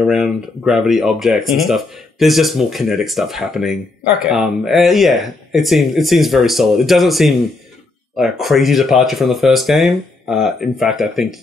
around gravity objects and stuff, there's just more kinetic stuff happening. Okay. Um, uh, yeah, it seems it seems very solid. It doesn't seem like a crazy departure from the first game. Uh, in fact, I think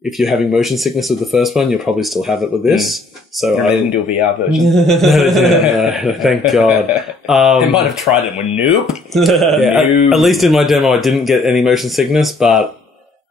if you're having motion sickness with the first one, you'll probably still have it with this. So And they I, didn't do a VR version. no, thank God. they Um, might have tried it and went, nope. yeah, at, at least in my demo, I didn't get any motion sickness, but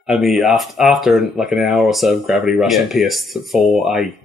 I mean, after after like an hour or so of Gravity Rush Yeah. on PS4, I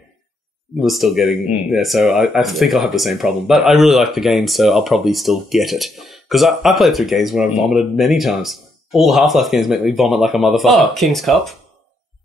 was still getting Mm. yeah. So I, I think I'll have the same problem, but I really like the game, so I'll probably still get it because I, I played through games when I've Mm. vomited many times. All the Half Life games make me vomit like a motherfucker. Oh, King's Cup.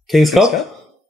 King's Cup.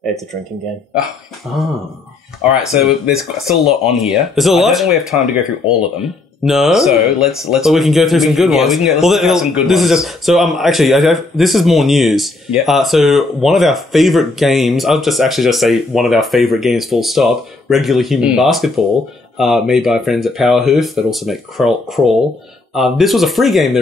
It's a drinking game. Oh. Oh. All right, so there's still a lot on here. There's still a I lot? don't think we have time to go through all of them. No. So let's let's. But we can go through we- some good yeah, ones. we can go, let's well, look then- some good this ones. is just so. Um, actually, I have, this is more news. Yeah. Uh, so one of our favorite games. I'll just actually just say one of our favorite games. Full stop. Regular human Hmm. basketball, uh, made by our friends at Powerhoof that also make Crawl. Crawl. Um, this was a free game they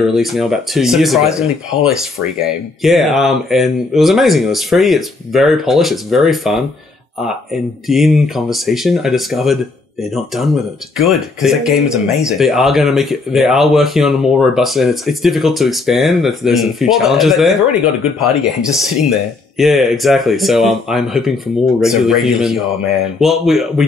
released now about two years ago. surprisingly polished free game. Yeah, um, and it was amazing. It was free. It's very polished. It's very fun. Uh, and in conversation, I discovered they're not done with it. Good because that game is amazing. They are going to make it. They are working on a more robust, and it's it's difficult to expand. There's, there's a few Mm. Well, challenges they, there. They've already got a good party game just sitting there. Yeah, exactly. So um, I'm hoping for more So regular regular, human. oh man, Well, we we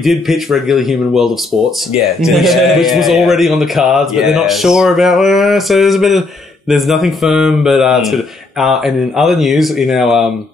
did pitch regular human World of Sports, yeah, which, yeah, which yeah, was yeah. already on the cards, but they're not sure about. Uh, so there's a bit of there's nothing firm, but uh, it's good. Uh, and in other news, in our um,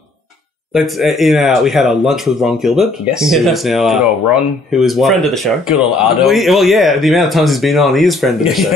let's uh, in our we had a lunch with Ron Gilbert. Yes. who is now Good uh, old Ron, who is one Friend of the show. good old Ardo. well, yeah, well, yeah, the amount of times he's been on, he is friend of the show.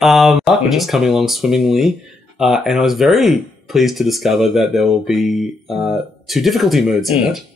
Um, which Mm-hmm. is coming along swimmingly, uh, and I was very pleased to discover that there will be uh, two difficulty modes in Mm. it,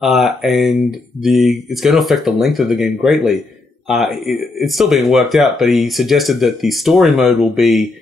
uh, and the it's going to affect the length of the game greatly. Uh, it, it's still being worked out, but he suggested that the story mode will be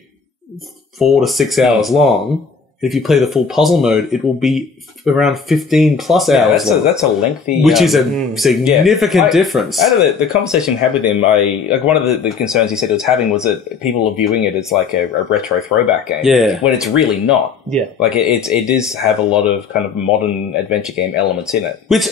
four to six hours long. If you play the full puzzle mode, it will be around fifteen plus Yeah, hours that's a, that's a lengthy, which um, is a significant I- difference. Out of the, the conversation we had with him, I like one of the, the concerns he said he was having was that people are viewing it as like a, a retro throwback game, Yeah. when it's really not. Yeah. Like it, it, it does have a lot of kind of modern adventure game elements in it. Which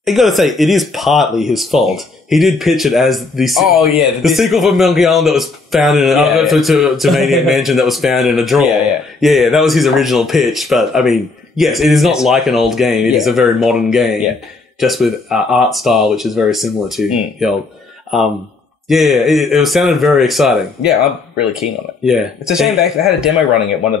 I gotta say, it is partly his fault. He did pitch it as the se- Oh yeah, the this- sequel for Monkey Island that was found in a, uh, yeah. to, to Maniac Mansion that was found in a drawer. Yeah, yeah. yeah, yeah, That was his original pitch. But I mean, yes, it is not like an old game. It is Yeah. a very modern game, Yeah. just with uh, art style which is very similar to Hmm. the old. Um, yeah, yeah, it, it sounded very exciting. yeah, I'm really keen on it. Yeah, It's a shame they they had a demo running at one of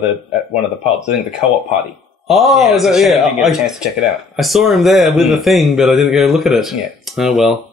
the at one of the pubs. I think the co-op party. Oh, yeah, is it's a yeah. I didn't get a I, chance to check it out. I saw him there with the thing, but I didn't go look at it. Yeah. Oh well.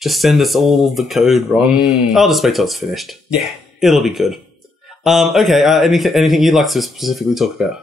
Just send us all the code, Ron. I'll just wait till it's finished. Yeah. It'll be good. Um, okay. Uh, anything, anything you'd like to specifically talk about?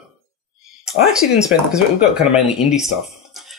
I actually didn't spend because we've got kind of mainly indie stuff.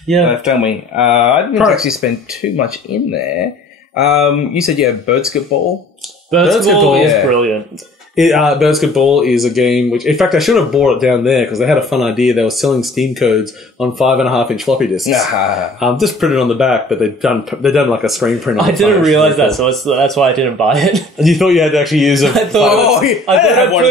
Yeah. left, don't we? Uh, I didn't Right. actually spend too much in there. Um, you said yeah, Birdsketball. Basketball is yeah. brilliant. It, uh, Birdsketball is a game which, in fact, I should have bought it down there because they had a fun idea. They were selling Steam codes on five and a half inch floppy disks. Ah, Um, just printed on the back, but they've done they've done like a screen print. On I the didn't realize that, Pretty so that's why I didn't buy it. And you thought you had to actually use a. I thought, Oh, I I thought have I'd one of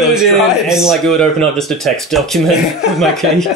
those it in drives. and like it would open up just a text document with my key.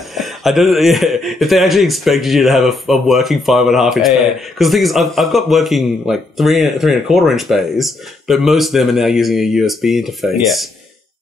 I don't. Yeah, if they actually expected you to have a, a working five and a half inch Yeah. bay, because the thing is, I've, I've got working like three three and a quarter inch bays, but most of them are now using a USB interface. Yeah.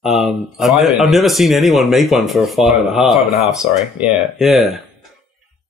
Um, I've, ne- I've never seen anyone make one for a five and a half. five and a half. Sorry. Yeah. Yeah.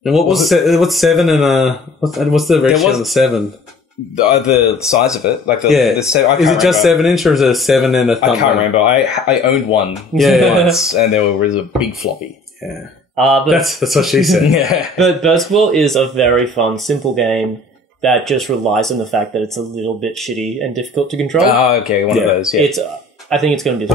And what was se- what's seven and a what's, what's the ratio was- on the seven? The, uh, the size of it, like the, Yeah, the se- I is can't it just seven inch or is it a seven and a thumb? I can't remember. I I owned one Yeah, yeah. once, and there was a big floppy. Yeah, Uh, but, that's that's what she said. Yeah. but Birdsketball is a very fun, simple game that just relies on the fact that it's a little bit shitty and difficult to control. Oh, okay, one Yeah. of those. Yeah. It's, uh, I think it's going to be a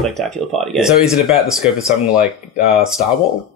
spectacular party game. so is it about the scope of something like uh, Star Wars?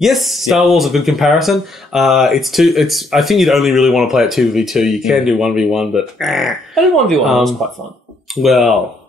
Yes, Star Wars a good comparison. Uh, it's two. It's I think you'd only really want to play it two v two. You can do one v one, but I did one v one. it was Um, quite fun. well,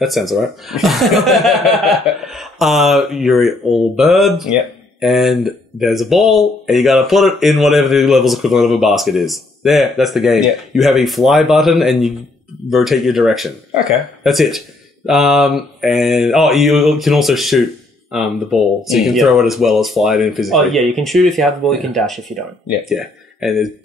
That sounds alright. uh, you're all bird, Yep. and there's a ball, and you gotta put it in whatever the level's equivalent of a basket is. There, that's the game. Yeah. You have a fly button, and you rotate your direction. Okay. That's it. Um, and oh, you can also shoot um, the ball, so you can yeah. throw it as well as fly it in physically. Oh yeah, you can shoot if you have the ball. You can dash if you don't. Yeah. Yeah, and it's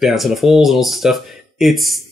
bouncing off walls and all sorts of stuff. It's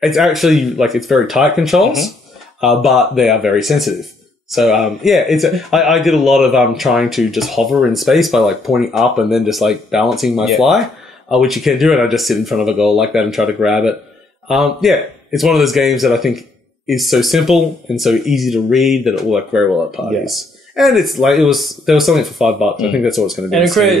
it's actually like it's very tight controls, uh, but they are very sensitive. So um, yeah, it's a, I, I did a lot of um, trying to just hover in space by like pointing up and then just like balancing my Yeah. fly, uh, which you can do, and I just sit in front of a goal like that and try to grab it. Um, yeah, it's one of those games that I think is so simple and so easy to read that it will work very well at parties. And it's like it was there was something for five bucks. I think that's all it's going to do. And it, It's be crea-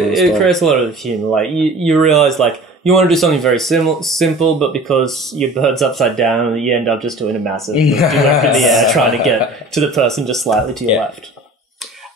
one as it creates a lot of humor. Like you, you realize like you want to do something very sim- simple, but because your bird's upside down, you end up just doing a massive do up in the air, trying to get to the person just slightly to your Yeah. left.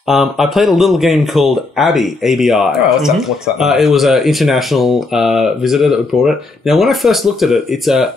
Um, I played a little game called Abby, ABI. Oh, what's that? What's that? Uh, it was an international uh, visitor that brought it. Now, when I first looked at it, it's a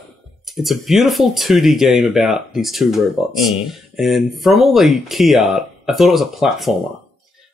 it's a beautiful 2D game about these two robots. And from all the key art, I thought it was a platformer.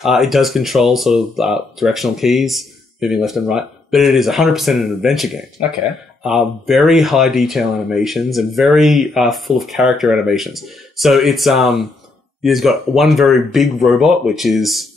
Uh, it does control sort of uh, directional keys, moving left and right, but it is 100% an adventure game. okay. Uh, very high detail animations and very uh, full of character animations. So it's um, it's got one very big robot, which is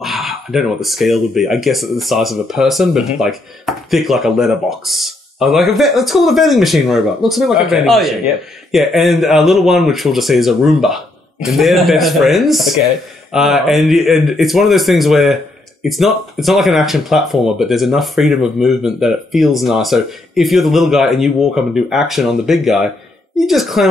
ah, I don't know what the scale would be. I guess it's the size of a person, but like thick like a letterbox. Uh, like a ve- let's call it a vending machine robot. Looks a bit like a Okay. vending Oh, yeah, machine. yeah. yeah. And a little one, which we'll just say is a Roomba, and they're best friends. Okay. Uh, and and it's one of those things where it's not it's not like an action platformer, but there's enough freedom of movement that it feels nice. So if you're the little guy and you walk up and do action on the big guy, you just climb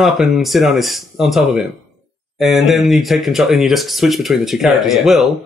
up and sit on his on top of him, and then you take control and you just switch between the two characters yeah. at will,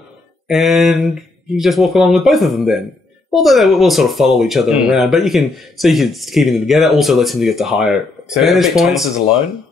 and you just walk along with both of them. Then, although they will sort of follow each other Hmm. around, but you can so you can keeping them together. Also lets him to get to higher So vantage points. Thomas is alone.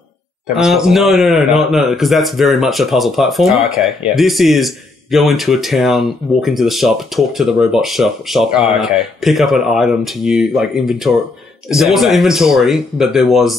Uh, no, no, no, no, no, because that's very much a puzzle platform. Oh, okay. Yeah. This is go into a town, walk into the shop, talk to the robot shop shop Oh, owner, okay. pick up an item to you, like inventory. There Seven wasn't inventory, but there was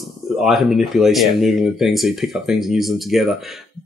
item manipulation Yeah. and moving with things. So you pick up things and use them together.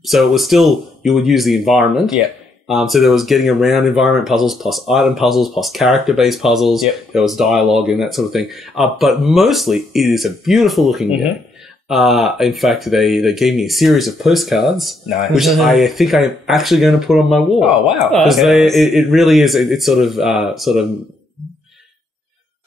So it was still you would use the environment. yeah. Um, so there was getting around environment puzzles, plus item puzzles, plus character based puzzles. Yep. There was dialogue and that sort of thing. Uh, but mostly, it is a beautiful looking Mm-hmm. game. Uh, in fact, they, they gave me a series of postcards, Nice. which I think I'm actually going to put on my wall Oh wow. because Okay. they it, it really is it, it's sort of uh, sort of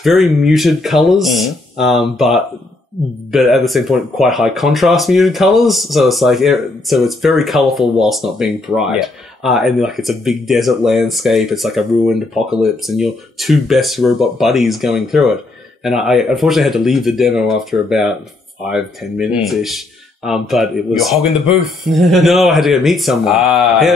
very muted colors Mm-hmm. um, but but at the same point quite high contrast muted colors so it's like er- so it's very colorful whilst not being bright Yeah. Uh, and like it's a big desert landscape it's like a ruined apocalypse and your two best robot buddies going through it and I, I unfortunately had to leave the demo after about five ten minutes ish um, but it was Mm. You're hogging the booth. no, I had to go meet someone. Ah. yeah,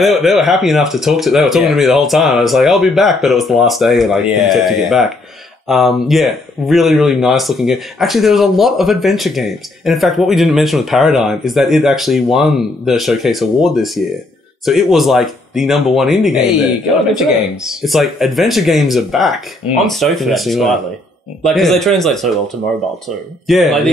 they, were- they were happy enough to talk to. They were talking Yeah. to me the whole time. I was like, "I'll be back," but it was the last day, and I Yeah, didn't get to yeah. get back. Um, yeah, really, really nice looking game. Actually, there was a lot of adventure games, and in fact, what we didn't mention with Paradigm is that it actually won the Showcase Award this year. So it was like the number one indie There game. you there. go. Adventure games. It's like adventure games are back. Mm. I'm stoked for that Interesting slightly. Like, because Yeah. they translate so well to mobile too. Yeah, Like yeah.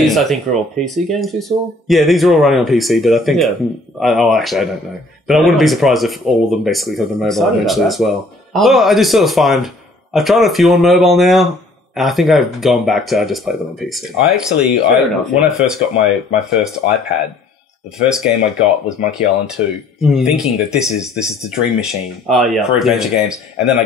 these, I think, are all PC games we saw. Yeah, these are all running on PC, but I think. Yeah. Mm, I, oh, actually, I don't know. But I wouldn't be oh. surprised if all of them basically have the mobile Excited about eventually that. as well. Um, well, I just sort of find. I've tried a few on mobile now, and I think I've gone back to I just play them on PC. I actually, I, enough, when I first got my, my first iPad, the first game I got was Monkey Island 2, Mm. thinking that this is this is the dream machine Oh, yeah. for adventure games. And then I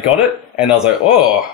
got it, and I was like, oh,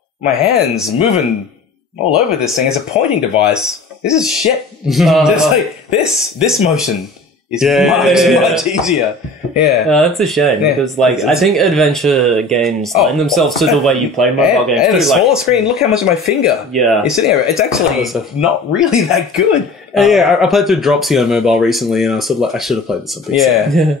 my hands moving all over this thing. It's a pointing device. This is shit. It's like this this motion is Yeah, much yeah, yeah. much easier. Yeah. Uh, that's a shame because, like, I think adventure games lend themselves to the way you play mobile and, games and a too. Like, screen. Look how much of my finger Yeah. is sitting there. It's actually not really that good. Uh, yeah, I, I played through Dropsy on mobile recently, and I was sort of like, I should have played this on PC. Yeah,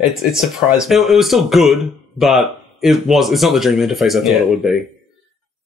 it, it surprised me. it, it was still good, but it was. It's not the dream interface I thought Yeah. it would be.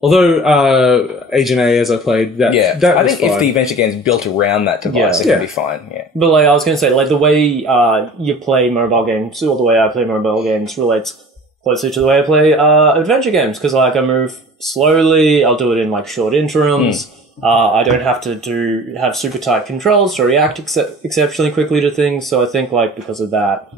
Although uh, Agent A, as I played, that Yeah, that I was think if the adventure game is built around that device, Yeah. it Yeah. can be fine. Yeah, But like I was going to say, like the way uh, you play mobile games, or the way I play mobile games, relates closer to the way I play uh, adventure games. Because like I move slowly, I'll do it in like short interims. Uh, I don't have to do have super tight controls to react ex- exceptionally quickly to things. So I think like because of that,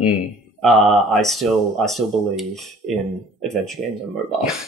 uh, I still I still believe in adventure games on mobile.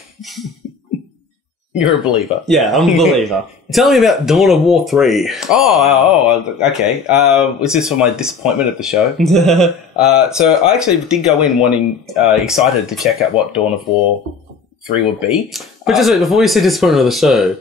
You're a believer. yeah, I'm a believer. Tell me about Dawn of War 3. Oh, oh, okay. Uh, was this for my disappointment of the show? uh, so I actually did go in wanting, uh, excited to check out what Dawn of War 3 would be. But just wait, before you say disappointment of the show,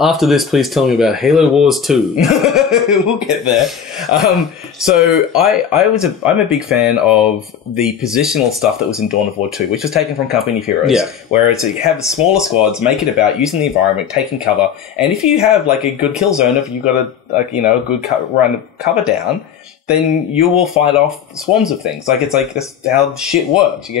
after this, please tell me about Halo Wars 2. we'll get there. Um, so I, I was a, I'm a big fan of the positional stuff that was in Dawn of War 2, which was taken from Company of Heroes. Yeah. Where it's you have smaller squads, make it about using the environment, taking cover, and if you have like a good kill zone, if you've got a like you know a good co- run cover down, then you will fight off swarms of things. Like it's like that's how shit works. You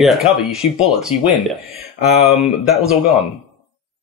get Yeah. cover, you shoot bullets, you win. Um, that was all gone.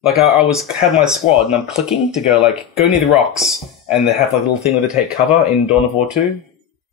Like I, I was have my squad and I'm clicking to go like go near the rocks and they have like a little thing where they take cover in Dawn of War two.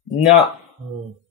Nah,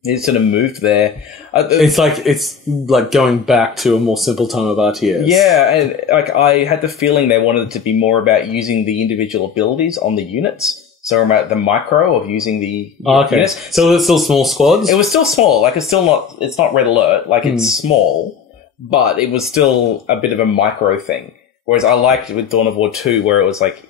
it sort of moved there. Uh, It's like it's like going back to a more simple time of RTS. yeah, and like I had the feeling they wanted it to be more about using the individual abilities on the units. So about the micro of using the Oh, okay. units. So it's still small squads. It was still small. Like it's still not. It's not red alert. Like it's Hmm. small, but it was still a bit of a micro thing. Whereas I liked it with Dawn of War two, where it was like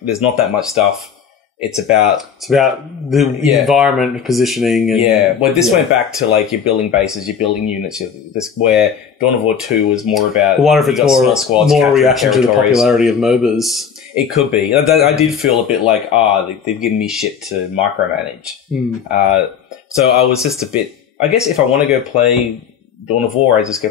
there's not that much stuff. It's about it's about the Yeah. environment positioning. And, yeah. Well, this Yeah. went back to like you're building bases, you're building units. You're, this where Dawn of War two was more about. I wonder if you it's got more, more capturing reaction to the territories. popularity of MOBAs. It could be. I did feel a bit like ah, they, they've given me shit to micromanage. Hmm. Uh, so I was just a bit. I guess if I want to go play Dawn of War, I just go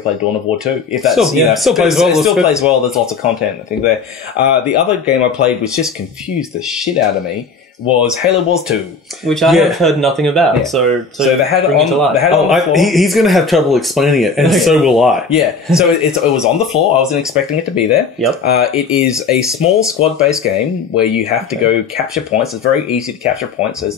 play Dawn of War two. If that's Still- you yeah, know, still plays well, It still plays well. There's lots of content. I think there. Uh, the other game I played, which just confused the shit out of me, was Halo Wars two. Which I Yeah. have heard nothing about. So, so, So they had it bring on. it to life. They had it Oh, on the I, floor. he, he's going to have trouble explaining it, and so will I. Yeah, so it, it's, it was on the floor. I wasn't expecting it to be there. Yep. Uh, it is a small squad-based game where you have to go capture points. It's very easy to capture points. There's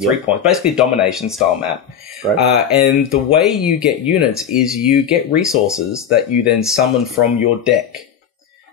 three points, basically a domination style map. Right. Uh, and the way you get units is you get resources that you then summon from your deck.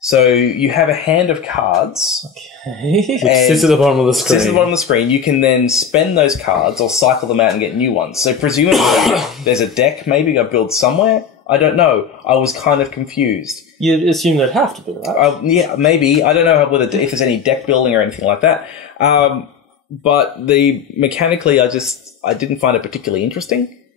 So you have a hand of cards. and Sits at the bottom of the screen. sits at the bottom of the screen. You can then spend those cards or cycle them out and get new ones. So presumably there's a deck maybe I build somewhere. I don't know. I was kind of confused. You'd assume they'd have to be, right? Uh, yeah, maybe. I don't know whether if there's any deck building or anything like that. Um, but the mechanically, I just I didn't find it particularly interesting.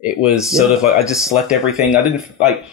It was sort of like I just select everything. I didn't like.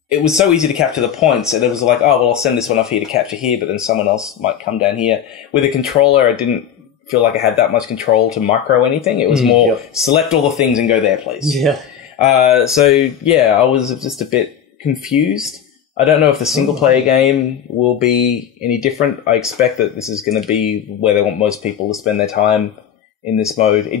It was so easy to capture the points, and it was like, oh well, I'll send this one off here to capture here, but then someone else might come down here. With a controller, I didn't feel like I had that much control to micro anything. It was more yep. select all the things and go there, please. yeah. Uh, so yeah, I was just a bit confused. I don't know if the single player game will be any different. I expect that this is going to be where they want most people to spend their time in this mode. It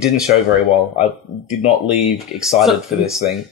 didn't show very well. I did not leave excited So- for this thing.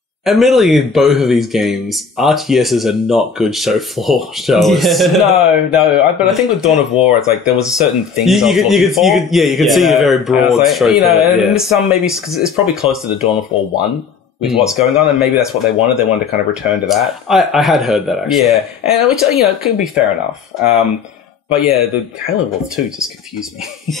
Admittedly, in both of these games, RTSs are not good show floor showers. no, no. I, but I think with Dawn of War, it's like there was a certain things You, I you was could, you could, for. you could, yeah, you could see You a very broad like, stroke. You know, and yeah. some maybe because it's probably close to the Dawn of War one with what's going on, and maybe that's what they wanted. They wanted to kind of return to that. I, I had heard that actually. Yeah, and which you know could be fair enough. Um, but yeah, the Halo Wars two just confused me.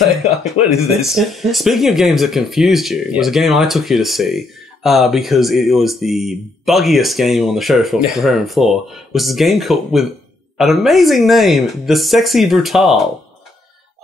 like, what is this? Speaking of games that confused you, it was a game I took you to see uh, because it was the buggiest game on the show floor, yeah. floor. Was a game called with an amazing name, The Sexy Brutale.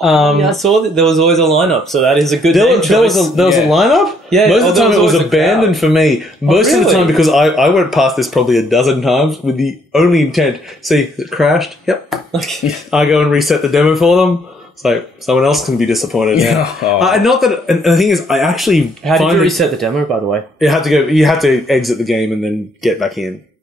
Um, Yeah, I saw that there was always a lineup, so that is a good There, name was, there was a there was Yeah. a lineup. Yeah, most oh, of the time was it was abandoned for me. Most of the time because I, I went past this probably a dozen times with the only intent. See, it crashed. Yep. I go and reset the demo for them. It's like someone else can be disappointed. Yeah. now. Uh, not that. And, and the thing is, I actually How did you reset the demo, by the way? You had to go. You had to exit the game and then get back in.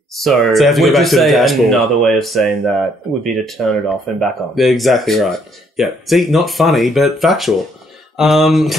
So, So you have to go back you to the say dashboard. another way of saying that would be to turn it off and back on? They're exactly right. Yeah. See, not funny, but factual. Um,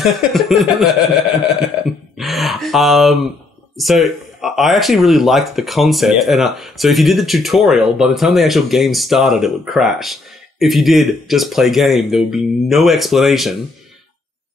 um, so I actually really liked the concept, Yep. and uh, so if you did the tutorial, by the time the actual game started, it would crash. If you did just play game, there would be no explanation,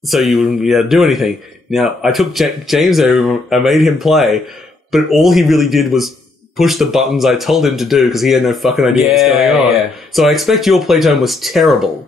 so you wouldn't be able to do anything. Now, I took J- James over, I made him play, but all he really did was push the buttons I told him to do because he had no fucking idea what was going on. yeah. So I expect your playtime was terrible.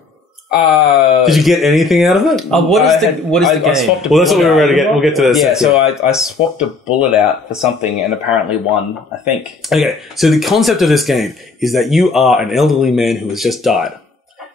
Uh, Did you get anything out of it? Uh, what is I the had- what is I- the I game? swapped a well, that's what we were going to get. We'll get to that. Yeah, second. so I, I swapped a bullet out for something and apparently won, I think. Okay, so the concept of this game is that you are an elderly man who has just died.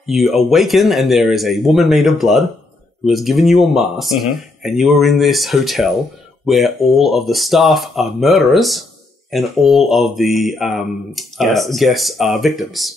You awaken, and there is a woman made of blood who has given you a mask, and you are in this hotel where all of the staff are murderers and all of the um, guests. Guests. Uh, guests are victims.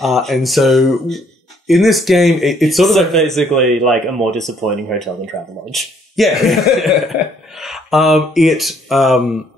Uh, and so in this game, it, it's sort of like basically, like a more disappointing hotel than Travelodge. Yeah. um, it um,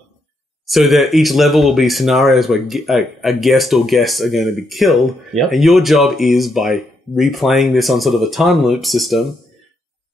so that each level will be scenarios where a, a guest or guests are going to be killed, Yep. and your job is by replaying this on sort of a time loop system,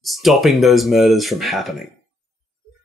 stopping those murders from happening.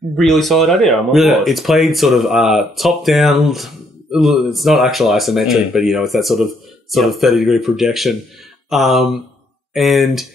Really solid idea. I'm on Really, board. it's played sort of uh, top down. It's not actual isometric, but you know, it's that sort of sort of thirty degree projection, um, and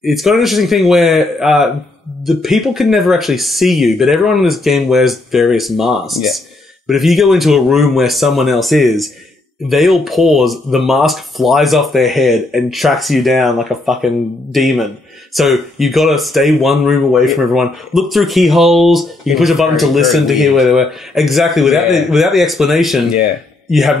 it's got an interesting thing where uh, the people can never actually see you, but everyone in this game wears various masks. Yeah. But if you go into a room where someone else is, they'll pause, the mask flies off their head and tracks you down like a fucking demon. So you got to stay one room away from everyone. Look through keyholes. You can push a button to listen to hear where they were. Exactly. Without Yeah. the without the explanation, Yeah. you have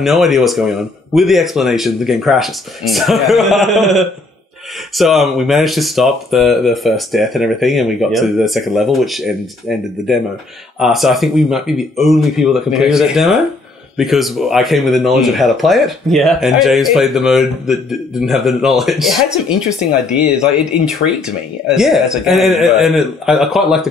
no idea what's going on. With the explanation, the game crashes. Mm. So, so um, we managed to stop the, the first death and everything, and we got to the second level, which end, ended the demo. Uh, so I think we might be the only people that completed that demo because I came with the knowledge of how to play it, yeah. and I- James it- played the mode that d- didn't have the knowledge. It had some interesting ideas. Like, it intrigued me as, yeah, as a game. and, and, and it, I, I quite like the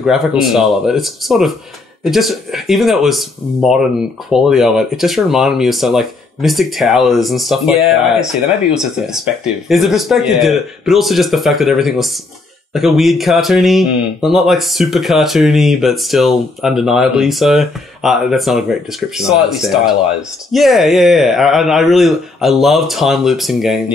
graphical Hmm. style of it. It's sort of it just even though it was modern quality of it, it just reminded me of something like Mystic Towers and stuff like that. yeah, that. I can see that. Maybe it was just the perspective. There's a perspective did it, but also just the fact that everything was like a weird cartoony, well, not like super cartoony, but still undeniably so. Uh, that's not a great description. Slightly stylized. Yeah, yeah, yeah. I- And I really, I love time loops in games.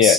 Yeah.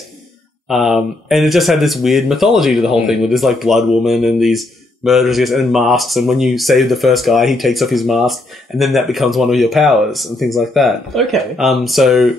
Um, and it just had this weird mythology to the whole thing with this like blood woman and these murderers yes, and masks. And when you save the first guy, he takes off his mask, and then that becomes one of your powers and things like that. okay. Um, so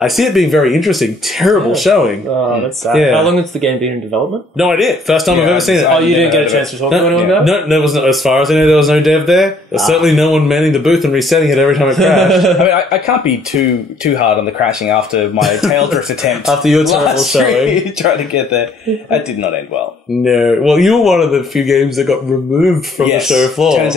I see it being very interesting. Terrible showing. Oh, that's sad. Yeah. How long has the game been in development? No idea. First time I've ever seen it. Oh, you didn't get a chance it. to talk to anyone no, about it? no, no, was no, as far as I know, there was no dev there. There's certainly no one manning the booth and resetting it every time it crashed. I mean, I, I can't be too too hard on the crashing after my tail drift attempt. After your terrible last showing. week, trying to get there. That did not end well. no. Well, you were one of the few games that got removed from Yes, the show floor. turns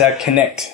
out Kinect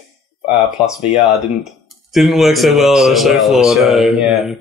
uh, plus VR didn't. Didn't work so Didn't well work on the so show well floor. the show, no, yeah. no.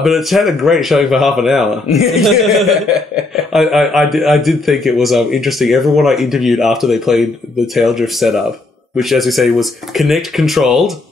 But it had a great showing for half an hour. I, I, I, did, I did think it was um, interesting. Everyone I interviewed after they played the tail drift setup, which, as we say, was Kinect controlled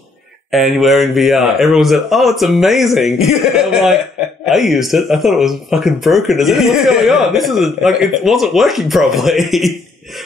and wearing VR, everyone said, "Oh, it's amazing." I'm like, I used it. I thought it was fucking broken. Is it? What's going on? This isn't like it wasn't working properly.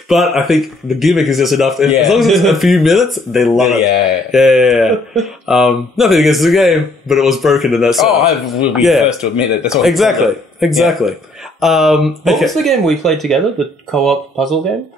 But I think the gimmick is just enough. As long as it's a few minutes, they love it. yeah. Yeah, yeah, yeah. um, nothing against the game, but it was broken in that sense. Oh, I will be Yeah. first to admit it. That's all. exactly, exactly. Um, What okay, was the game we played together? The co-op puzzle game?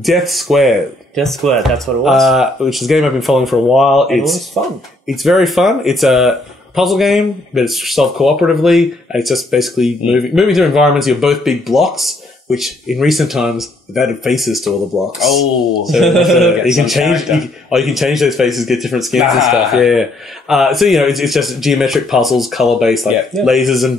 Death Squared, Death Squared. That's what it was. uh, which is a game I've been following for a while. it It's was fun. it's very fun. It's a puzzle game, but it's solved cooperatively. And it's just basically moving moving through environments. You're both big blocks, which in recent times they've added faces to all the blocks. Oh, So, so you can change, character. you can, or you can change those faces, get different skins and stuff. Yeah, yeah. Uh, so you know, it's, it's just geometric puzzles, color based, like Yeah. Yeah. lasers and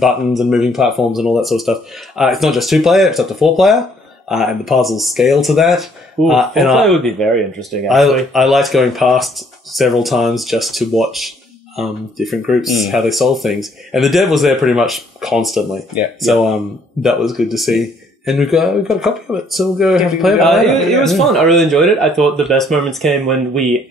buttons and moving platforms and all that sort of stuff. Uh, it's not just two player; it's up to four player, uh, and the puzzles scale to that. Ooh, uh, and I, would be very interesting, actually. I, I liked going past several times just to watch um, different groups Mm. how they solve things, and the dev was there pretty much constantly. Yeah. So um, that was good to see. And we've got we've got a copy of it, so we'll go have a play we with go. Uh, it. it, was fun. I really enjoyed it. I thought the best moments came when we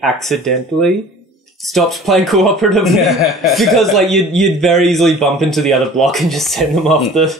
accidentally stopped playing cooperatively because, like, you'd you'd very easily bump into the other block and just send them off the.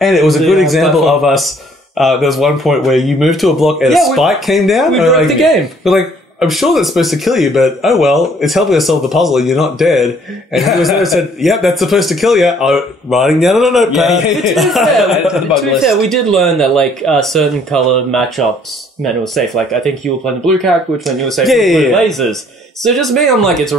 And it was a good Yeah, example platform. of us. Uh, there was one point where you moved to a block and Yeah, a we- spike came down. we and we're broke like, the game. We're like, I'm sure that's supposed to kill you, but oh well, it's helping us solve the puzzle and you're not dead. And he was there and said, Yep, that's supposed to kill you. Oh, writing down on a notepad. Yeah, yeah, To yeah. fair, to to be fair, we did learn that like uh, certain color matchups meant it was safe. Like I think you were playing the blue character, which meant you were safe Yeah, with yeah, blue yeah. lasers. So just me, I'm like, it's a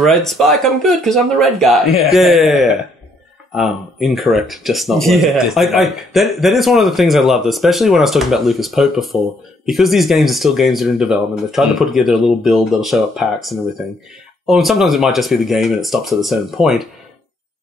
red spike. I'm good because I'm the red guy. Yeah. yeah, yeah, yeah. Um, incorrect, just not. Yeah. I, I, that that is one of the things I loved, especially when I was talking about Lucas Pope before, because these games are still games that are in development. They've tried to put together a little build that'll show up PAX and everything. Oh, and sometimes it might just be the game and it stops at a certain point.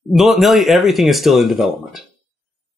Not nearly everything is still in development,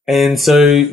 and so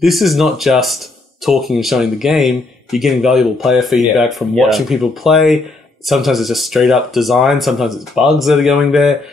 this is not just talking and showing the game. You're getting valuable player feedback from watching people play. Sometimes it's just straight up design. Sometimes it's bugs that are going there.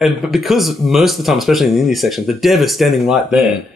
And but because most of the time, especially in the indie section, the dev is standing right there. Mm.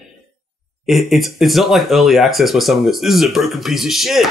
It, it's it's not like early access where someone goes, "This is a broken piece of shit."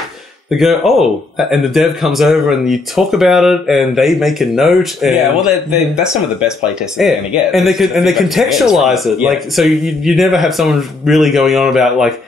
They go, "Oh," and the dev comes over and you talk about it, and they make a note. And, Yeah, well, they're, they're, that's some of the best playtests you're going to get. and they can and they feedback they're getting contextualize it. Yeah. Like so, you, you never have someone really going on about like.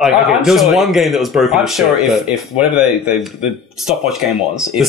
like I- okay, there was sure- one game that was broken. I'm sure shit, if, if whatever they, they, the stopwatch game was, if,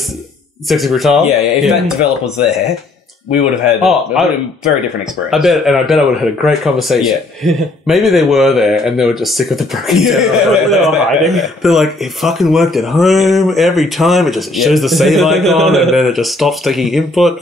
sexy brutale. yeah, yeah, if that developer was there, we would have had Oh, it would I- a very different experience. I bet, and I bet I would have had a great conversation. Yeah. Maybe they were there and they were just sick of the broken generator. They were hiding. They're like, it fucking worked at home every time. It just shows the save icon and then it just stops taking input.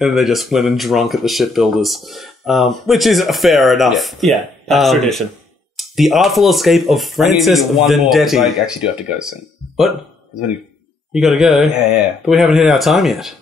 And they just went and drunk at the shipbuilders, um, which is fair enough. Yeah, that's Um, tradition. The Artful Escape of Francis one more Vendetti. I actually do have to go soon. What? you- You gotta go. Yeah, yeah. But we haven't hit our time yet.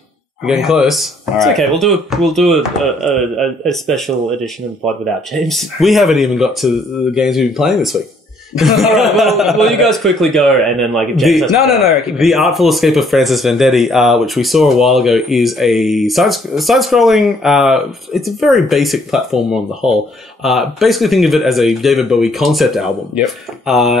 We're getting close. All It's right. okay. We'll do a we'll do a, a, a, a special edition of the pod without James. We haven't even got to the games we've been playing this week. well, well, you guys quickly go, and then like if James The- has- No, no, no. Keep The Artful Escape of Francis Vendetti, uh, which we saw a while ago, is a side side scrolling. Uh, it's a very basic platformer on the whole. Uh, basically, think of it as a David Bowie concept album. Yep. Uh,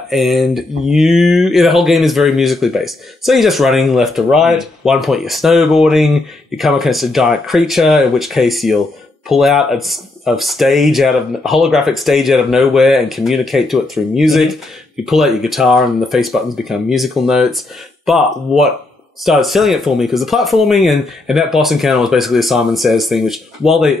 and you, yeah, the whole game is very musically based. So you're just running left to right. One point you're snowboarding. You come against a giant creature, in which case you'll pull out a, s- a stage out of holographic stage out of nowhere and communicate to it through music. You pull out your guitar, and the face buttons become musical notes. But what started selling it for me because the platforming and, and that boss encounter was basically a Simon Says thing, which while they,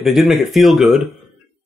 they did make it feel good,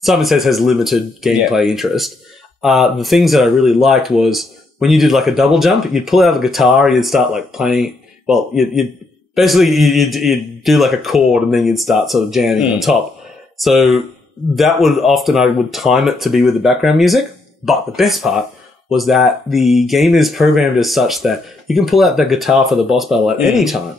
Simon Says has limited gameplay interest. Uh, the things that I really liked was when you did like a double jump, you'd pull out the guitar, and you'd start like playing. Well, you'd, you'd basically you'd, you'd do like a chord, and then you'd start sort of jamming on top. So that would often I would time it to be with the background music. But the best part was that the game is programmed as such that you can pull out the guitar for the boss battle at any time,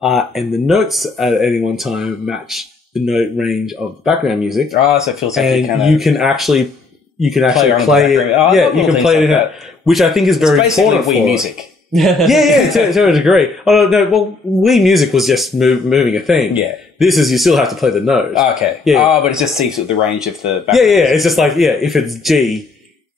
uh, and the notes at any one time match the note range of the background music Ah, so it feels like you and kind you can actually you can actually around with play, it. Oh, yeah, you can play it like it, which I think is very basically important Wii for music. yeah, yeah, to, to a degree. Oh no, well, Wii Music was just move, moving a thing. Yeah. This is you still have to play the note. Okay. Yeah. Ah, but it just seems with the range of the. yeah, yeah, it's just like yeah, if it's G,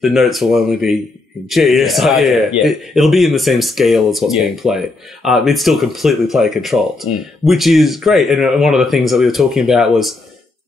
the notes will only be G. It's like okay, yeah, yeah. It, will be in the same scale as what's Yeah. being played. Um, it's still completely player controlled, Mm. which is great. And uh, one of the things that we were talking about was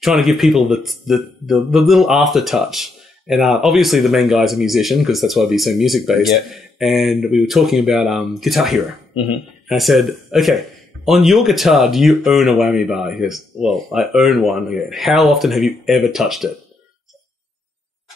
trying to give people the the, the, the little after touch. And uh, obviously, the main guy's a musician because that's why be so music based. Yeah. And we were talking about um, Guitar Hero. Mm-hmm. And I said, okay, on your guitar, do you own a whammy bar? He goes, well, I own one. I go, How often have you ever touched it?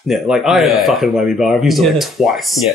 Yeah, like I own Yeah. a fucking whammy bar. I've used it like twice. Yeah.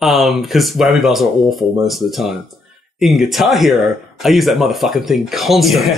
Um, because whammy bars are awful most of the time. In Guitar Hero, I use that motherfucking thing constantly.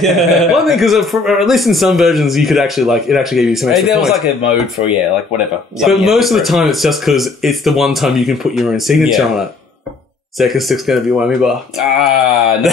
One thing, because at least in some versions, you could actually like it actually gave you some extra there was points. like a mode for yeah, like whatever. but most of the time, it's just because it's the one time you can put your own signature Yeah. on it. Second stick's to be whammy bar. Ah, no.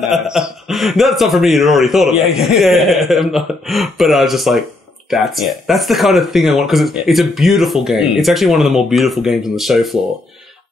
nice. That's not for me. You'd already thought of Yeah, it. yeah. yeah, yeah, I'm not- But I was just like, that's Yeah. that's the kind of thing I want because it's, it's a beautiful game. It's actually one of the more beautiful games on the show floor.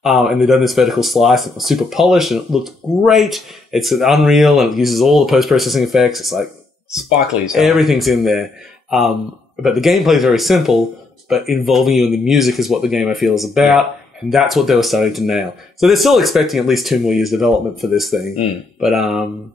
Um, and they've done this vertical slice it was super polished and it looked great. It's an Unreal and it uses all the post processing effects. It's like Sparkly as hell. everything's in there. Um, but the gameplay is very simple, but involving you in the music is what the game I feel is about. And that's what they were starting to nail. So they're still expecting at least two more years development for this thing. But um,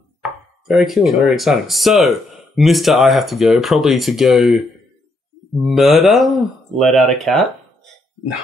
very cool, very exciting. So, Mister, I have to go probably to go murder, let out a cat. No.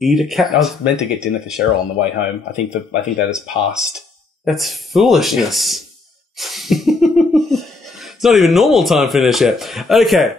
eat a cat. I was meant to get dinner for Cheryl on the way home. I think that I think that has passed. That's foolishness. it's not even normal time finish yet. Okay,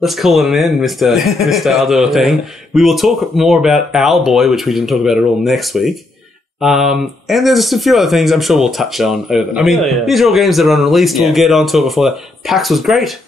let's call it an end, Mister Mister. I'll do a thing. We will talk more about Owlboy, which we didn't talk about at all next week. Um, and there's just a few other things I'm sure we'll touch on. I mean, Yeah, yeah. these are all games that are unreleased. Yeah. We'll get onto it before that. PAX was great.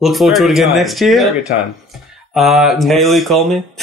Look forward to it again next year. Very good time. Uh, Haley, call me.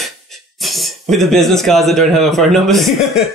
With the business cards that don't have our phone numbers. did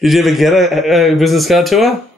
you ever get a, a business card to her?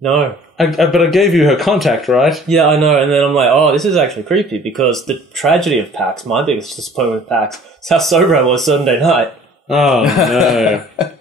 no. I, I, but I gave you her contact, right? Yeah, I know. And then I'm like, oh, this is actually creepy because the tragedy of PAX, my biggest disappointment with PAX, is how sober I was Sunday night. Oh no.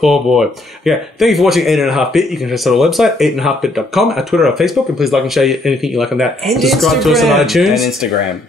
Poor boy. Yeah, thank you for watching 8.5 bit. You can check us out our website, 8.5bit.com, our Twitter, our Facebook, and please like and share anything you like on that. And Subscribe to us on Instagram. And iTunes. Instagram.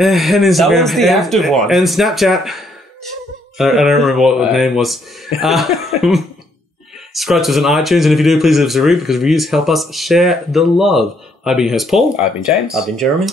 Eh, and Instagram. That one's the and, active one. And Snapchat. I don't, I don't remember what the name was. Uh, subscribe to us on iTunes, and if you do, please leave us a review because reviews help us share the love. I've been your host, Paul. I've been James. I've been Jeremy.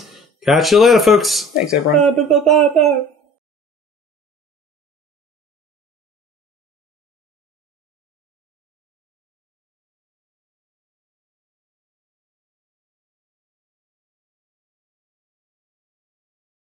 Catch you later, folks. Thanks, everyone. Bye, bye, bye, bye, bye.